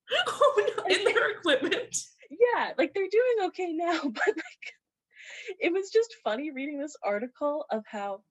Oh no. In their equipment. yeah, like they're doing okay now, but like it was just funny reading this article of how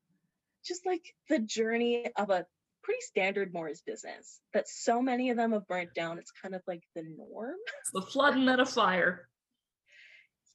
just like the journey of a pretty standard Morris business that so many of them have burnt down. It's kind of like the norm. It's the flood and then a fire.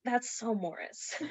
That's so Morris.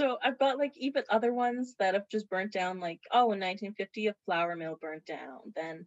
So I've got like even other ones that have just burnt down, like, oh, in 1950, a flour mill burnt down. Then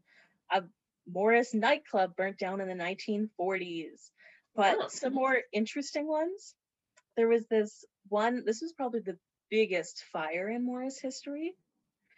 a Morris nightclub burnt down in the 1940s. But Oh. some more interesting ones. There was this one, this was probably the biggest fire in Morris history.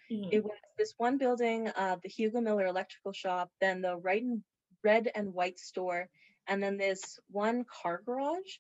Mhm. It was this one building, uh, the Hugo Miller Electrical Shop, then the Red and, Red and White Store, and then this one car garage.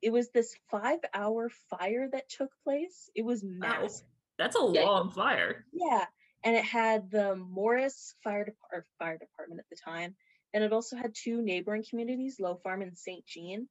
It was this five-hour fire that took place. It was Wow. massive. That's a Yeah. long fire. Yeah, and it had the Morris Fire Fire Department at the time, and it also had two neighboring communities, Lowe Farm and St. Jean.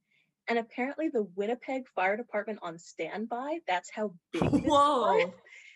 And apparently, the Winnipeg Fire Department on standby. That's how big this was.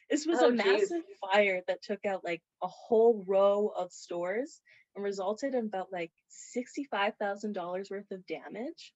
This was Oh, a geez. massive fire that took out like a whole row of stores and resulted in about like $65,000 worth of damage.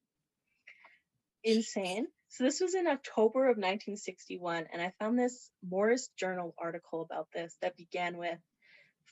Insane. So this was in October of 1961 and I found this Morris Journal article about this that began with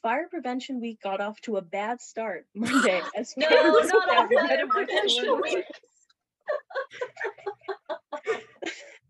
Fire Prevention Week got off to a bad start Monday as No, not a fire prevention week.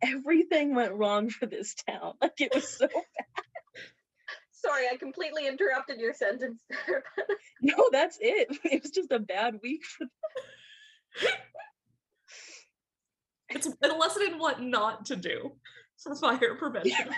Everything went wrong for this town. Like it was so bad. Sorry, I completely interrupted your sentence there. No, that's it. It was just a bad week for It's a lesson in what not to do for fire prevention.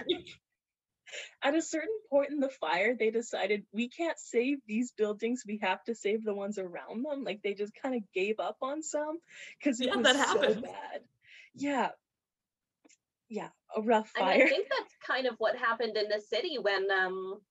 At a certain point in the fire, they decided we can't save these buildings. We have to save the ones around them. Like they just kind of gave up on some because it Yeah, was that so bad. Yeah. Yeah, a rough I, mean, I think that's kind of what happened in the city when um,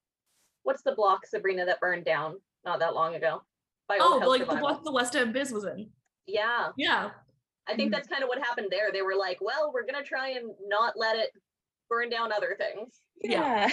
what's the block Sabrina that burned down not that long ago? By oh, Old like the block the West End Biz was in. Yeah, Yeah. I think Mhm. that's kind of what happened there. They were like, well, we're gonna try and not let it burn down other things. Yeah. Yeah.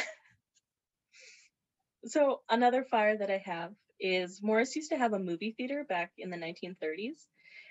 So another fire that I have is Morris used to have a movie theater back in the 1930s.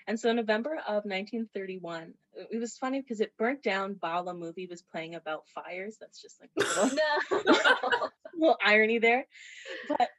And so November of 1931, it- uh, it was funny because it burnt down while the movie was playing about fires. That's just like a little, No. little irony there. But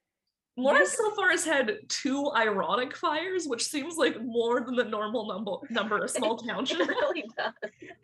Morris so far has had two ironic fires, which seems like more than the normal number number a small town should. really does.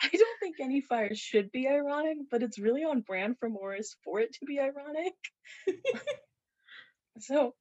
I don't think any fire should be ironic, but it's really on brand for Morris for it to be ironic. so,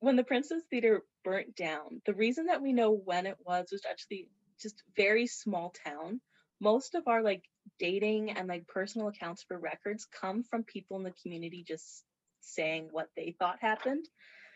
when the Princess Theater burnt down, the reason that we know when it was was actually just very small town. Most of our like dating and like personal accounts for records come from people in the community just saying what they thought happened.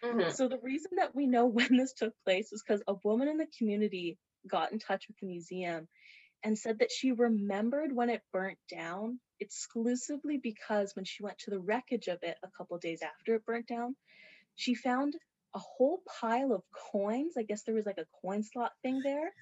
Mhm. So the reason that we know when this took place is because a woman in the community got in touch with the museum and said that she remembered when it burnt down exclusively because when she went to the wreckage of it a couple days after it burnt down, she found a whole pile of coins. I guess there was like a coin slot thing there.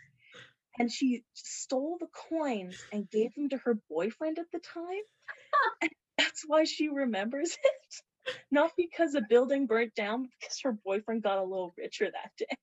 And she stole the coins and gave them to her boyfriend at the time. And that's why she remembers it. Not because a building burnt down, because her boyfriend got a little richer that day.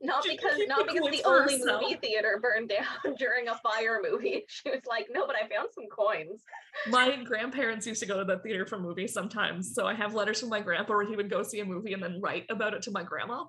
Not She because not because the only herself. movie theater burned down during a fire movie. She was like, no, but I found some coins. My grandparents used to go to the theater for movies sometimes, so I have letters from my grandpa where he would go see a movie and then write about it to my grandma.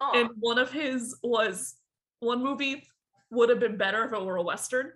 Aw. And one of his was one movie would have been better if it were a western.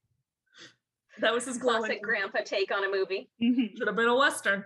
That was his glowing. Classic grandpa take on a movie. Mhm. Should have been a western.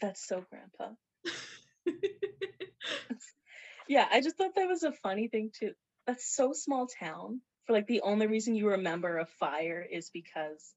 That's so grandpa. Yeah, I just thought that was a funny thing too. That's so small town. For like the only reason you remember a fire is because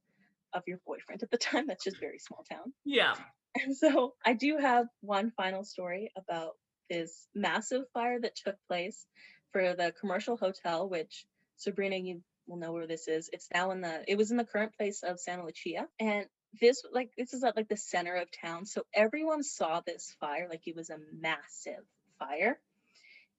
of your boyfriend at the time. That's just very small town. yeah. And so I do have one final story about this massive fire that took place for the commercial hotel, which Sabrina, you will know where this is. It's now in the it was in the current place of Santa Lucia. And this like this is at like the center of town. So everyone saw this fire like it was a massive fire.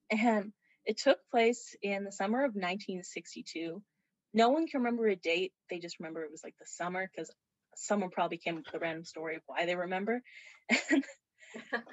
And it took place in the summer of 1962. No one can remember a date. They just remember it was like the summer because someone probably came up with a random story of why they remember.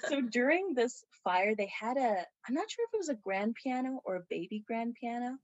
So during this fire, they had a, I'm not sure if it was a grand piano or a baby grand piano,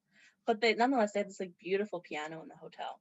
but they nonetheless they had this like beautiful piano in the hotel.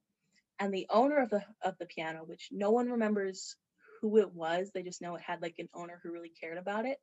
And the owner of the of the piano, which no one remembers who it was, they just know it had like an owner who really cared about it,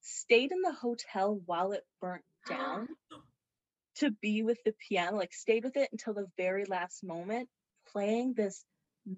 stayed in the hotel while it burnt down to be with the piano, like stayed with it until the very last moment, playing this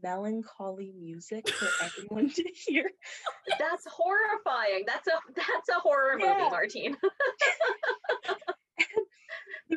melancholy music for everyone to hear. That's horrifying. That's a that's a horror Yeah. movie, Martine.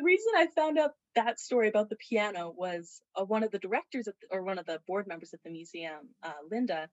the reason I found out that story about the piano was uh, one of the directors the, or one of the board members at the museum, uh, Linda.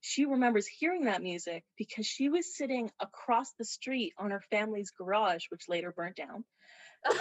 She remembers hearing that music because she was sitting across the street on her family's garage, which later burnt down.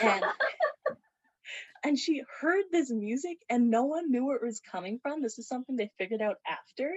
And and she heard this music and no one knew where it was coming from. This is something they figured out after,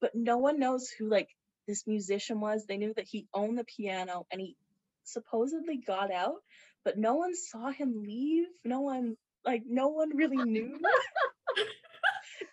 but no one knows who like this musician was. They knew that he owned the piano and he supposedly got out, but no one saw him leave. No one like no one really knew.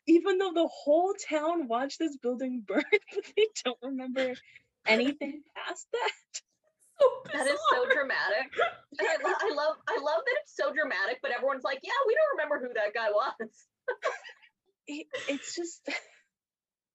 Even though the whole town watched this building burn, but they don't remember anything past that. So That is so dramatic. I, I love I love that it's so dramatic, but everyone's like, yeah, we don't remember who that guy was. it, it's just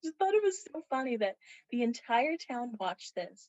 just thought it was so funny that the entire town watched this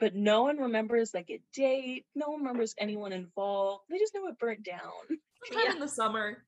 but no one remembers like a date no one remembers anyone involved they just know it burnt down Sometime Yeah. in the summer.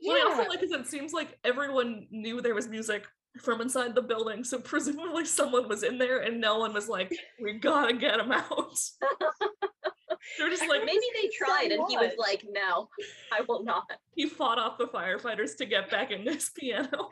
yeah What I also like is it seems like everyone knew there was music from inside the building, so presumably someone was in there and no one was like, "We gotta get him out." They're just like, Maybe they tried and he was like, no, I will not. he fought off the firefighters to get back in this piano.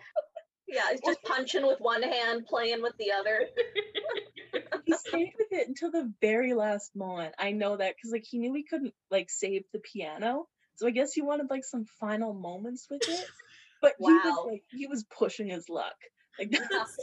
Yeah, it's just punching with one hand, playing with the other. he stayed with it until the very last moment i know that because like he knew he couldn't like save the piano so i guess he wanted like some final moments with it but he was Wow. like he was pushing his luck like That's-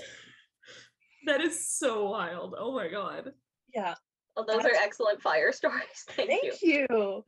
that is so wild. Oh my god. yeah Well, those are excellent fire stories. Thank, you. Thank you.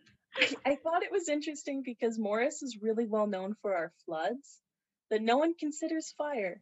I, I thought it was interesting because Morris is really well known for our floods, but no one considers fire.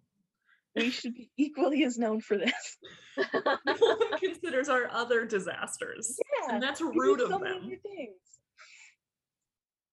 We should be equally as known for this. No one considers our other disasters. Yeah, And that's we do rude of so many them. things.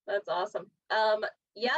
That's awesome. Um, yeah,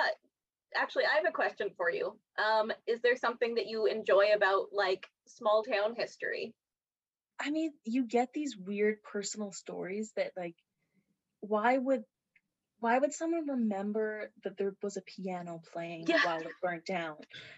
actually, I have a question for you. Um, is there something that you enjoy about like small town history? I mean, you get these weird personal stories that like, why would why would someone remember that there was a piano playing Yeah. while it burnt down?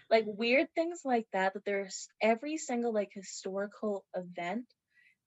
Like weird things like that. That there's every single like historical event,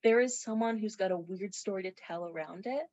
there is someone who's got a weird story to tell around it.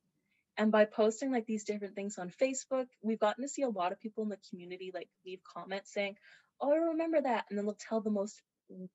And by posting like these different things on Facebook, we've gotten to see a lot of people in the community like leave comments saying, "Oh, I remember that," and then they'll tell the most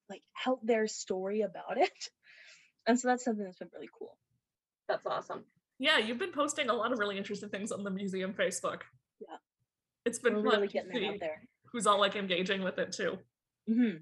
like out there story about it. And so that's something that's been really cool. That's awesome. Yeah, you've been posting a lot of really interesting things on the museum Facebook. Yeah. It's been really getting it out there. who's all like engaging with it too. hmm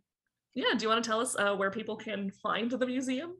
Yeah, do you want to tell us uh, where people can find the museum?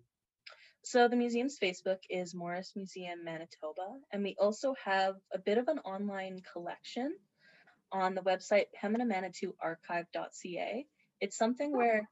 So the museum's Facebook is Morris Museum Manitoba, and we also have a bit of an online collection on the website PembinaManitouArchive.ca. It's something where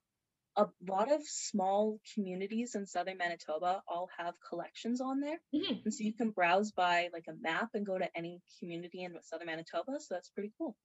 a lot of small communities in southern Manitoba all have collections on there, Mhm. and so you can browse by like a map and go to any community in southern Manitoba. So that's pretty cool.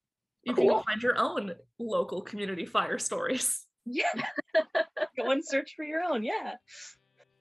You can go find your own local community fire stories. Yeah, go and search for your own. Yeah.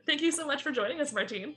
Thank you so much for joining us, Martine.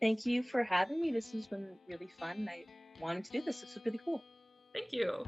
Thank you for having me. This has been really fun. I wanted to do this. This was really cool. Thank you.